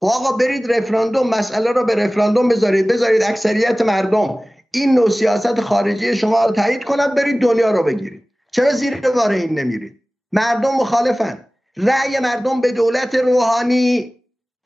خب آقا برید رفراندوم مسئله را به رفراندوم بذارید. بذارید اکثریت مردم این نوع سیاست خارجی شما رو تایید کنند برید دنیا رو بگیرید. چرا زیر بار این نمیرید؟ مردم مخالفن. رأی مردم به دولت روحانی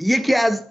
یکی از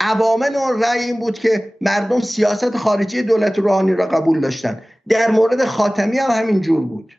عوامل اون رأی این بود که مردم سیاست خارجی دولت روحانی را قبول داشتن. در مورد خاتمی هم همین جور بود.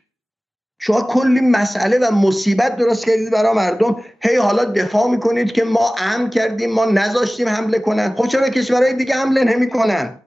شما کلی مسئله و مصیبت درست کردید برای مردم. هی حالا دفاع می‌کنید که ما امن کردیم ما نذاشتیم حمله کنن. خب چرا کشورهای دیگه حمله نمی‌کنن؟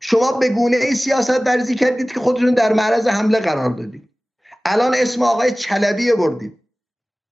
شما به گونه ای سیاست ورزی کردید که خودتون در معرض حمله قرار دادید. الان اسم آقای چلبی بردید.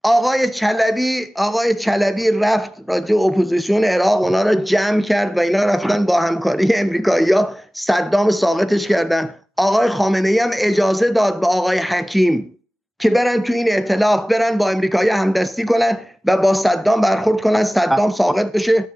آقای چلبی آقای چلبی رفت راجع اپوزیسیون عراق اونا رو جمع کرد و اینا رفتن با همکاری امریکایی ها صدام ساقطش کردن. آقای خامنه ای هم اجازه داد به آقای حکیم که برن تو این ائتلاف برن با امریکایی همدستی کنن و با صدام برخورد کنن صدام ساقط بشه.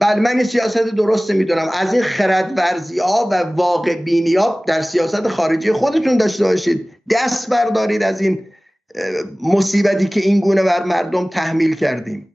بله من این سیاست درست می‌دونم. از این خرد ورزی ها و واقع بینی ها در سیاست خارجی خودتون داشته باشید. دست بردارید از این مصیبتی که این گونه بر مردم تحمیل کردیم.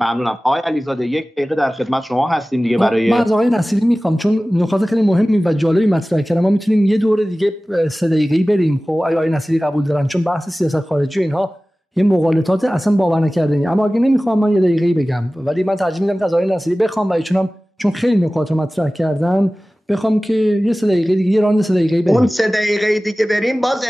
ممنونم. آقای علیزاده یک دقیقه در خدمت شما هستیم دیگه برای من از آقای نصیری می‌خوام چون نکات خیلی مهمی و جالبی مطرح کردم ما می‌تونیم یه دور دیگه سه دقیقه‌ای بریم. خب آقای نصیری قبول دارن چون بحث سیاست خارجی و اینها یه مغالطات اصلا باور نکردنی. اما اگه نمی‌خوام من یه دقیقه‌ای بگم. ولی من ترجیح میدم که از آقای نصیری بخوام و ایشون چون خیلی نکات رو مطرح کردن بخوام که یه سه دقیقه دیگه یه راند سه دقیقه بریم. اون سه دقیقه دیگه بریم باز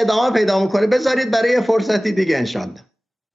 ادامه پیدا می‌کنه. بذارید برای فرصتی دیگه انشالله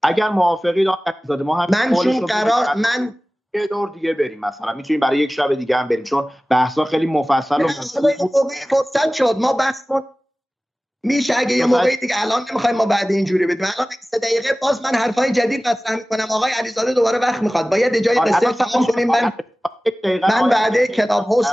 اگر موافقی آقای ما هم من چون قرار من یه دور دیگه بریم مثلا. می‌تونیم برای یک شب دیگه هم بریم چون بحثا خیلی مفصل و فرصت شد. ما بحث میشه اگه یه موقعی دیگه الان نمی‌خوایم ما بعد اینجوری بدیم. الان سه دقیقه باز من حرفای جدید مطرح می‌کنم. آقای علیزاده دوباره وقت می‌خواد. باید جای آره، قصه تمام کنیم. من من بعد کلاب هاوس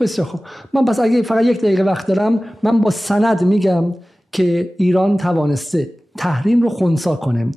بسیار خوب. من بس اگه فقط یک دقیقه وقت دارم من با سند میگم که ایران توانسته تحریم رو خونسا کنه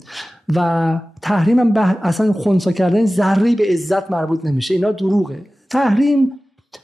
و تحریم هم اصلا خونسا کردن ذره به عزت مربوط نمیشه. اینا دروغه. تحریم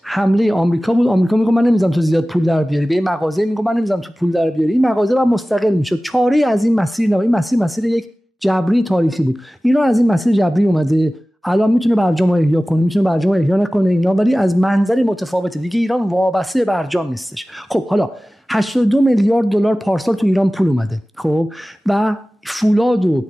حمله آمریکا بود. آمریکا میگه من نمی‌ذارم تو زیاد پول در بیاری. به این مغازه میگه من نمی‌ذارم تو پول در بیاری. این مغازه بعد مستقل می‌شد. چاره از این مسیر نه. این مسیر مسیر یک جبری تاریخی بود. ایران از این مسیر جبری اومده. الان می‌تونه برجام احیا کنه می‌تونه برجام احیا نکنه اینا ولی از منظری متفاوته. دیگه ایران وابسته برجام نیستش. خب حالا 82 میلیارد دلار پارسال تو ایران پول اومده خب؟ و فولاد و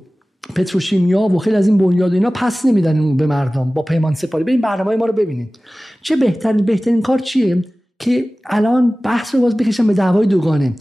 پتروشیمیا و خیلی از این بنیاد اینا پس نمیدن به مردم با پیمان سپاری. این برنامه ما رو ببینید. چه بهترین بهترین کار چیه؟ که الان بحث رو باز بکشن به دعوای دوگانه.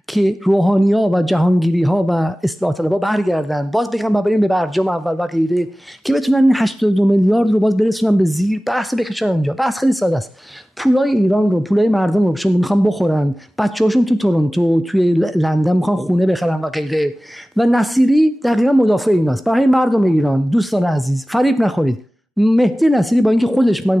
که روحانی ها و جهانگیری ها و اصلاح طلبها برگردن. باز بگم بریم به برجام اول و غیره که بتونن این 82 میلیارد رو باز برسونن به زیر. بحث بکشن اونجا. بحث خیلی ساده است. پولای ایران رو پولای مردم رو شما می‌خوان بخورن. بچه‌هاشون تو تورنتو توی لندن می‌خوان خونه بخرن و غیره. و نصیری دقیقا مدافع ایناست. برای مردم ایران دوستان عزیز فریب نخورید. مهدی نصیری با اینکه خودش من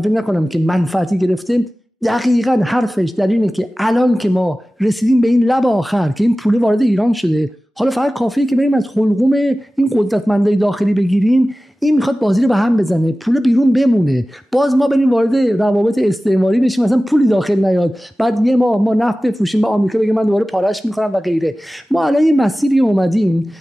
فکر نکنم که منفعتی گرفته دقیقا حرفش در اینه که الان که ما رسیدیم به این لب آخر که این پول وارد ایران شده حالا فقط کافیه که بریم از حلقوم این قدرتمندای داخلی بگیریم این می‌خواد بازی رو به هم بزنه پول بیرون بمونه. باز ما بریم وارد روابط استعماری بشیم مثلا پولی داخل نیاد. بعد یه ماه ما نفت بفروشیم به آمریکا بگه من دوباره پارش می‌خورم و غیره. ما الان یه مسیری اومدیم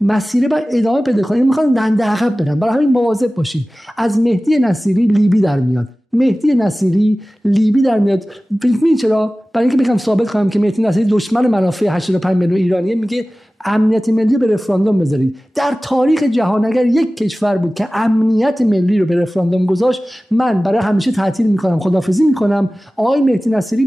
مسیر بعد ادامه پیدا کنیم. می‌خوان دنده عقب برن. برای همین مواظب باشید از مهدی نصیری لیبی در میاد. مهدی نصیری لیبی در میاد. فکر چرا؟ برای اینکه بخوام ثابت کنم که مهدی نصیری دشمن منافع 85 میلیون ایرانیه میگه امنیت ملی به رفراندوم بذارید. در تاریخ جهان اگر یک کشور بود که امنیت ملی رو به رفراندوم گذاشت من برای همیشه تعطیل می‌کنم خدافزی می‌کنم آقای مهدی نصیری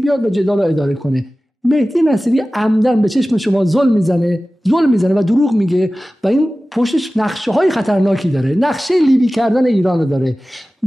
بیاد و جدال اداره کنه. مهدی نصیری عمدن به چشم شما ظلم می‌زنه. ظلم می‌زنه و دروغ میگه و این پشتش نقشه های خطرناکی داره. نقشه لیبی کردن ایران داره.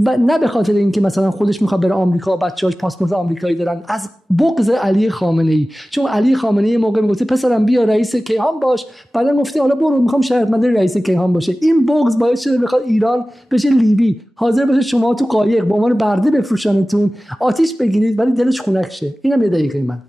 و نه به خاطر اینکه مثلا خودش می‌خواد بره آمریکا بچه‌هاش پاسپورت آمریکایی دارن. از بغض علی خامنه ای چون علی خامنه ای موقع می‌گفته پسرم بیا رئیس کیهان باش. بعدا گفته حالا برو می‌خوام شهرمند رئیس کیهان باشه. این بغض باعث شده بخواد ایران بشه لیبی. حاضر باشه شما تو قایق با عنوان برده بفروشنتون آتیش بگیرید ولی دلش خنک شه. اینم یه دقیقه من.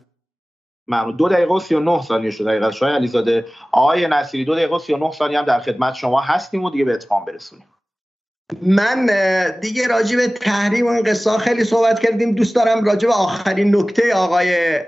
ممنون. دو دقیقه و 39 ثانیه شد دقیقه شای علیزاده آقای نصیری دو دقیقه و 39 ثانیه هم در خدمت شما هستیم و دیگه به اتمام برسونیم. من دیگه راجع به تحریم و این خیلی صحبت کردیم. دوست دارم راجع به آخرین نکته آقای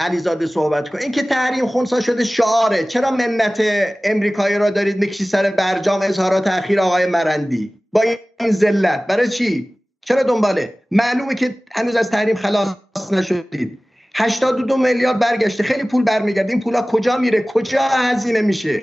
علیزاده صحبت کن اینکه تحریم خونسا شده شعاره. چرا منت امریکایی را دارید می‌کشی سر برجام اظهارات تاخیر آقای مرندی؟ با این ذلت. برای چی؟ چرا دنباله؟ معلومه که هنوز از تحریم خلاص نشدید. 82 میلیارد برگشته. خیلی پول برمیگرده. این پولا کجا میره؟ کجا هزینه میشه؟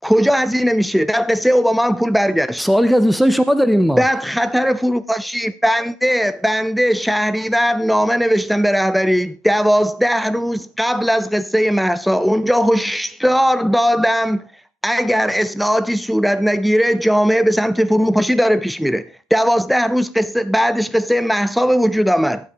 کجا هزینه میشه؟ در قصه اوباما هم پول برگشت. سوالی که از دوستای شما داریم ما. بعد خطر فروپاشی بنده بنده شهریور نامه نوشتم به رهبری. دوازده روز قبل از قصه محسا. اونجا هشدار دادم. اگر اصلاحاتی صورت نگیره جامعه به سمت فروپاشی داره پیش میره. دوازده روز قصه بعدش قصه محسا به وجود آمد.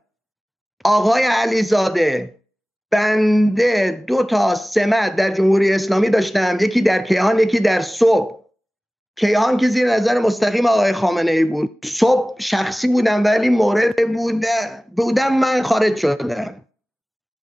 آقای علیزاده بنده دو تا سمت در جمهوری اسلامی داشتم یکی در کیهان یکی در صبح. کیهان که زیر نظر مستقیم آقای خامنه ای بود. صبح شخصی بودم ولی مورد بوده بودم من خارج شدم.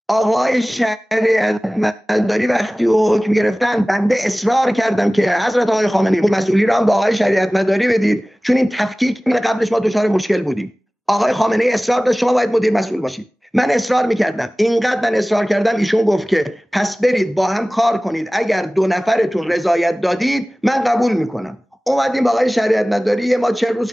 آقای شریعت مداری وقتی حکم گرفتن بنده اصرار کردم که حضرت آقای خامنه ای مسئولی را هم با آقای شریعت مداری بدید. چون این تفکیک قبلش ما دچار مشکل بودیم. آقای خامنه ای اصرار داشت شما باید مدیر مسئول باشید. من اصرار می‌کردم. اینقدر من اصرار کردم ایشون گفت که پس برید با هم کار کنید. اگر دو نفرتون رضایت دادید من قبول می‌کنم. اومدیم با آقای شریعت مداری ما چه روز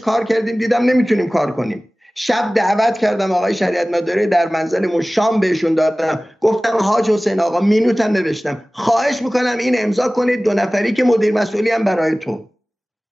کار کردیم دیدم نمی‌تونیم کار کنیم. شب دعوت کردم آقای شریعت مداری در منزل شام بهشون دادم. گفتم حاج حسین آقا مینوتم نوشتم. خواهش می‌کنم این امضا کنید دو نفری که مدیر مسئولی هم برای تو.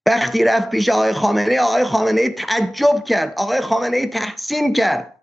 وقتی رفت پیش آقای خامنه آقای خامنه تعجب کرد آقای خامنه تحسین کرد.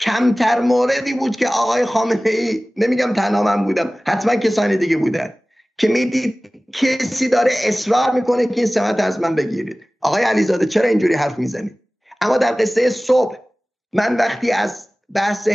کمتر موردی بود که آقای خامنه ای نمیگم تنها من بودم حتما کسانی دیگه بودن. که می‌دید کسی داره اصرار می‌کنه که این سمت از من بگیرید. آقای علیزاده چرا اینجوری حرف می‌زنید اما در قصه صبح من وقتی از بحث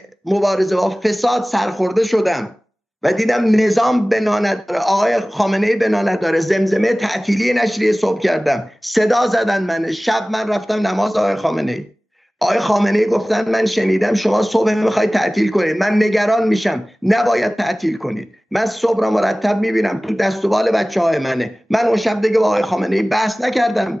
مبارزه با فساد سرخورده شدم و دیدم نظام بنا نداره آقای خامنه بنا نداره زمزمه تعطیلی نشریه صبح کردم. صدا زدن من شب من رفتم نماز آقای خامنه آقای خامنه ای گفتن من شنیدم شما صبح می‌خواید تعطیل کنید. من نگران میشم. نباید تعطیل کنید. من صبح را مرتب می‌بینم. تو دست و بال بچه های منه. من اون شب دیگه با آقای خامنه ای بحث نکردم.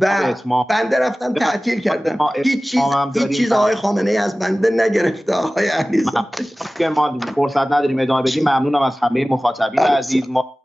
و بنده رفتم تعطیل کردم. هیچ چیز هیچ چیز آقای خامنه ای از بنده نگرفته آقای علیزاده که ما فرصت نداریم ادامه بدیم. ممنونم از همه مخاطبین عزیز. ما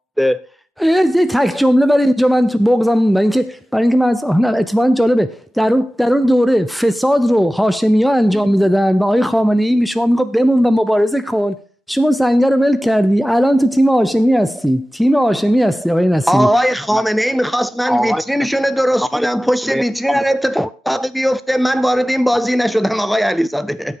یه تک جمله برای اینجا من تو بغزم برای اینکه برای اینکه من از اتفاقا جالبه. در اون در اون دوره فساد رو هاشمی ها انجام می‌دادن و آقای خامنه ای شما میگه بمون و مبارزه کن. شما سنگر رو ول کردی. الان تو تیم هاشمی هستی. تیم هاشمی هستی آقای نصیری. آقای خامنه ای می‌خواست من ویترینشون درست کنم. پشت ویترین اتفاقی بیفته. من وارد این بازی نشدم آقای علیزاده.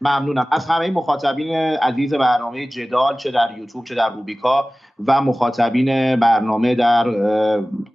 ممنونم. از همه مخاطبین عزیز برنامه جدال چه در یوتیوب چه در روبیکا و مخاطبین برنامه در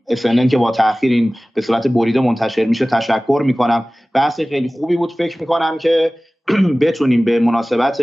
FNN که با تاخیر این به صورت بریده منتشر میشه تشکر می‌کنم. بحث خیلی خوبی بود. فکر می‌کنم که بتونیم به مناسبت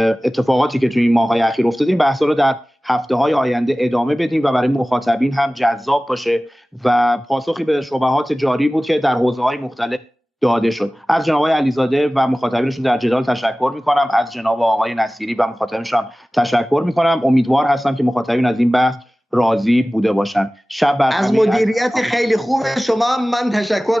اتفاقاتی که توی این ماهای اخیر افتاده این بحثا رو در هفته های آینده ادامه بدیم و برای مخاطبین هم جذاب باشه. و پاسخی به شبهات جاری بود که در حوزه های مختلف داده شد. از جناب آقای علیزاده و مخاطبینشون در جدال تشکر می‌کنم. از جناب آقای نصیری و مخاطبینشون تشکر می‌کنم. امیدوار هستم که مخاطبین از این بحث راضی بوده باشن. شب از مدیریت خیلی خوب شما من تشکر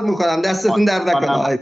می‌کنم. دستتون در نکنه. آقای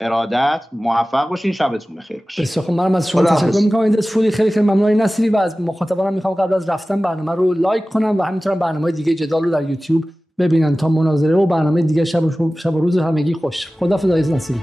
ارادت موفق باشین. شبتون بخیر. باشه بسیار خب منم از شما تشکر می‌کنم. این فولی خیلی خیلی ممنون. نصیری و از مخاطبانم می‌خوام قبل از رفتن برنامه رو لایک کنم و همینطور برنامه دیگه جدال رو در یوتیوب ببینن تا مناظره و برنامه دیگه شب و, شب و روز همگی خوش. خدافظ عزیز نصیری